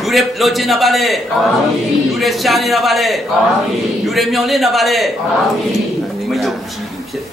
လူတွေလိုချင်တာပါလေလူတွေရှာနေတာပါလေလူတွေမျောလင့်တာပါလေမယုံကြည်ဘူးဖြစ်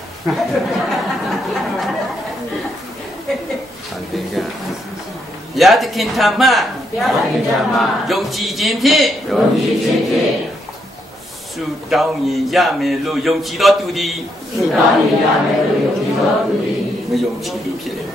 အန်တင်ကဘုရားသခင်ထမယုံကြည်ခြင်းဖြင့်ယုံကြည်ခြင်းဖြင့်ဆုတောင်းရင်ရမယ်လို့ယုံကြည်တော်သူသည်ဆုတောင်းရင်ရမယ်လို့ယုံကြည်တော်သူသည်မယုံကြည်ဘူးဖြစ်တယ်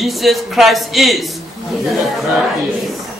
Jesus Christ is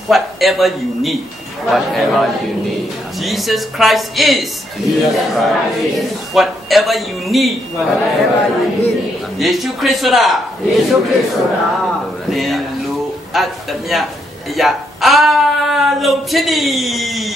whatever you need. whatever you need Jesus Christ is Jesus Christ is whatever you need. ယေရှုခရစ်ဆိုတာယေရှုခရစ်ဆိုတာသင်လိုအပ်သမျှအရာအလုံးဖြစ်သည်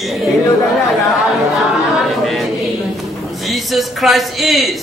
Jesus Christ is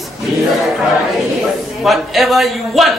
whatever you want.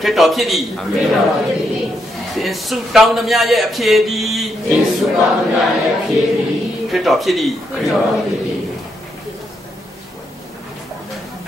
ခရစ်တော်ဖြစ်သည်အာမင်သင်ဆုတောင်းသမျှရဲ့အဖြေသည်ယေရှုကောင်းမြတ်ရဲ့ဖြစ်သည်ခရစ်တော်ဖြစ်သည်ခရစ်တော်ဖြစ်သည်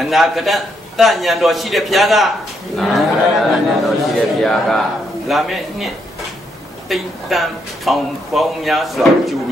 အနာဂတတဉာဏ်တော်ရှိတဲ့ဘုရားကနာဂရတန်တော်ရှိတဲ့ဘုရားကလာမယ့်နှစ်တိမ်တန်ထောင်ပေါင်းများစွာကြိုးမြင်တယ်သာမန်ဒီကိတန်အောင်မှာသာသူပါ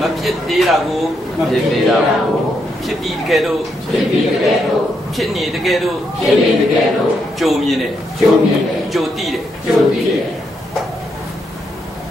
မဖြစ်သေးတာကိုဖြစ်နေတာကိုဖြစ်ပြီးတကယ်တော့ဖြစ်ပြီးတကယ်တော့ဖြစ်နေတကယ်တော့ဖြစ်နေတကယ်တော့ကြိုးမြင်တယ်ကျုံမြင်တယ်ကြိုးတိတယ်ကျုံပြီးတယ်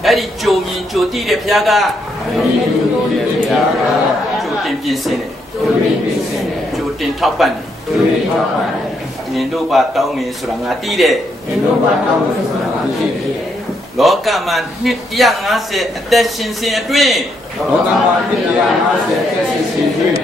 အဲ့ဒီကြိုးမြင်ကြိုးတိတဲ့ဘုရားကဒီလူတို့ရဲ့ဘုရားကကြိုးတင်ပြင်ဆင်တယ်သူတွေပြင်ဆင်တယ်ကြိုးတင်ထောက်ပံ့တယ်သူတွေထောက်ပံ့တယ်နင်တို့ဘာတောင်းမင်းဆိုတာငါတိတဲ့ဒီလိုပါတော့ဆိုတာဖြစ်တယ် လောကမှာနှစ်150အသက်ရှင်စဉ်အတွင်းလောကမှာတရားနာဆက်ဆက်စီစီတွင်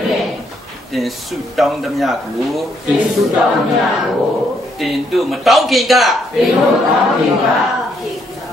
တင်ဆုတောင်းသမျှကိုဒီစုတော်များကိုတင်တို့မတောင်းခင်ကဒီလိုတောင်းပြီးပါ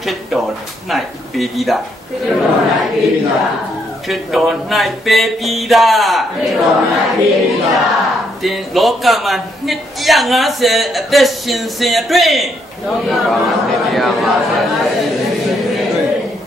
ခရစ်တော်၌ပေးပြီးသားဒီလိုနိုင်ပြီးလား ခရစ်တော်၌ပေးပြီးသားဒီလိုနိုင်ပြီးလားတင်လောကမှာနှစ်150အသက်ရှင်စဉ်အတွင်းနေတရားမှာဆက်ဆက်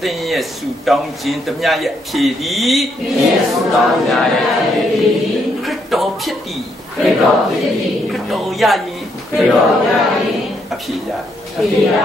တင်ရဲ့ဆုတောင်းခြင်းသမျှရဲ့ဖြေသည်ယေရှုတော်များရဲ့ဒီခရစ်တော်ဖြစ်သည်ခရစ်တော်ဖြစ်သည်ခရစ်တော်ရရင်ခရစ်တော်ရည်အဖြေရအပြည့်ရ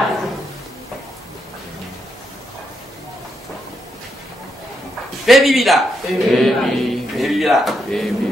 ပေးပြီးပြီလားဘေဘီပေးပြီးပြီလားဘေဘီ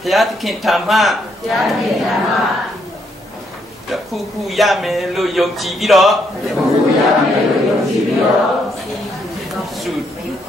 ဘုရားသခင်ထာမရားနေနာမှာတစ်ခုခုရမယ်လို့ယုံကြည်ပြီးတော့ဘုရားမယ်လို့ယုံကြည်ပြီးတော့ဆု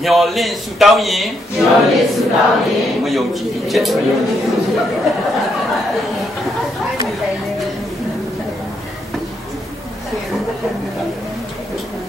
မျော်လင့်ဆုတောင်းရင်ညောလေးစုတော်ရင်မယုံကြည်ဘူးဖြစ်တယ်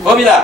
ဟုတ်ပြီလား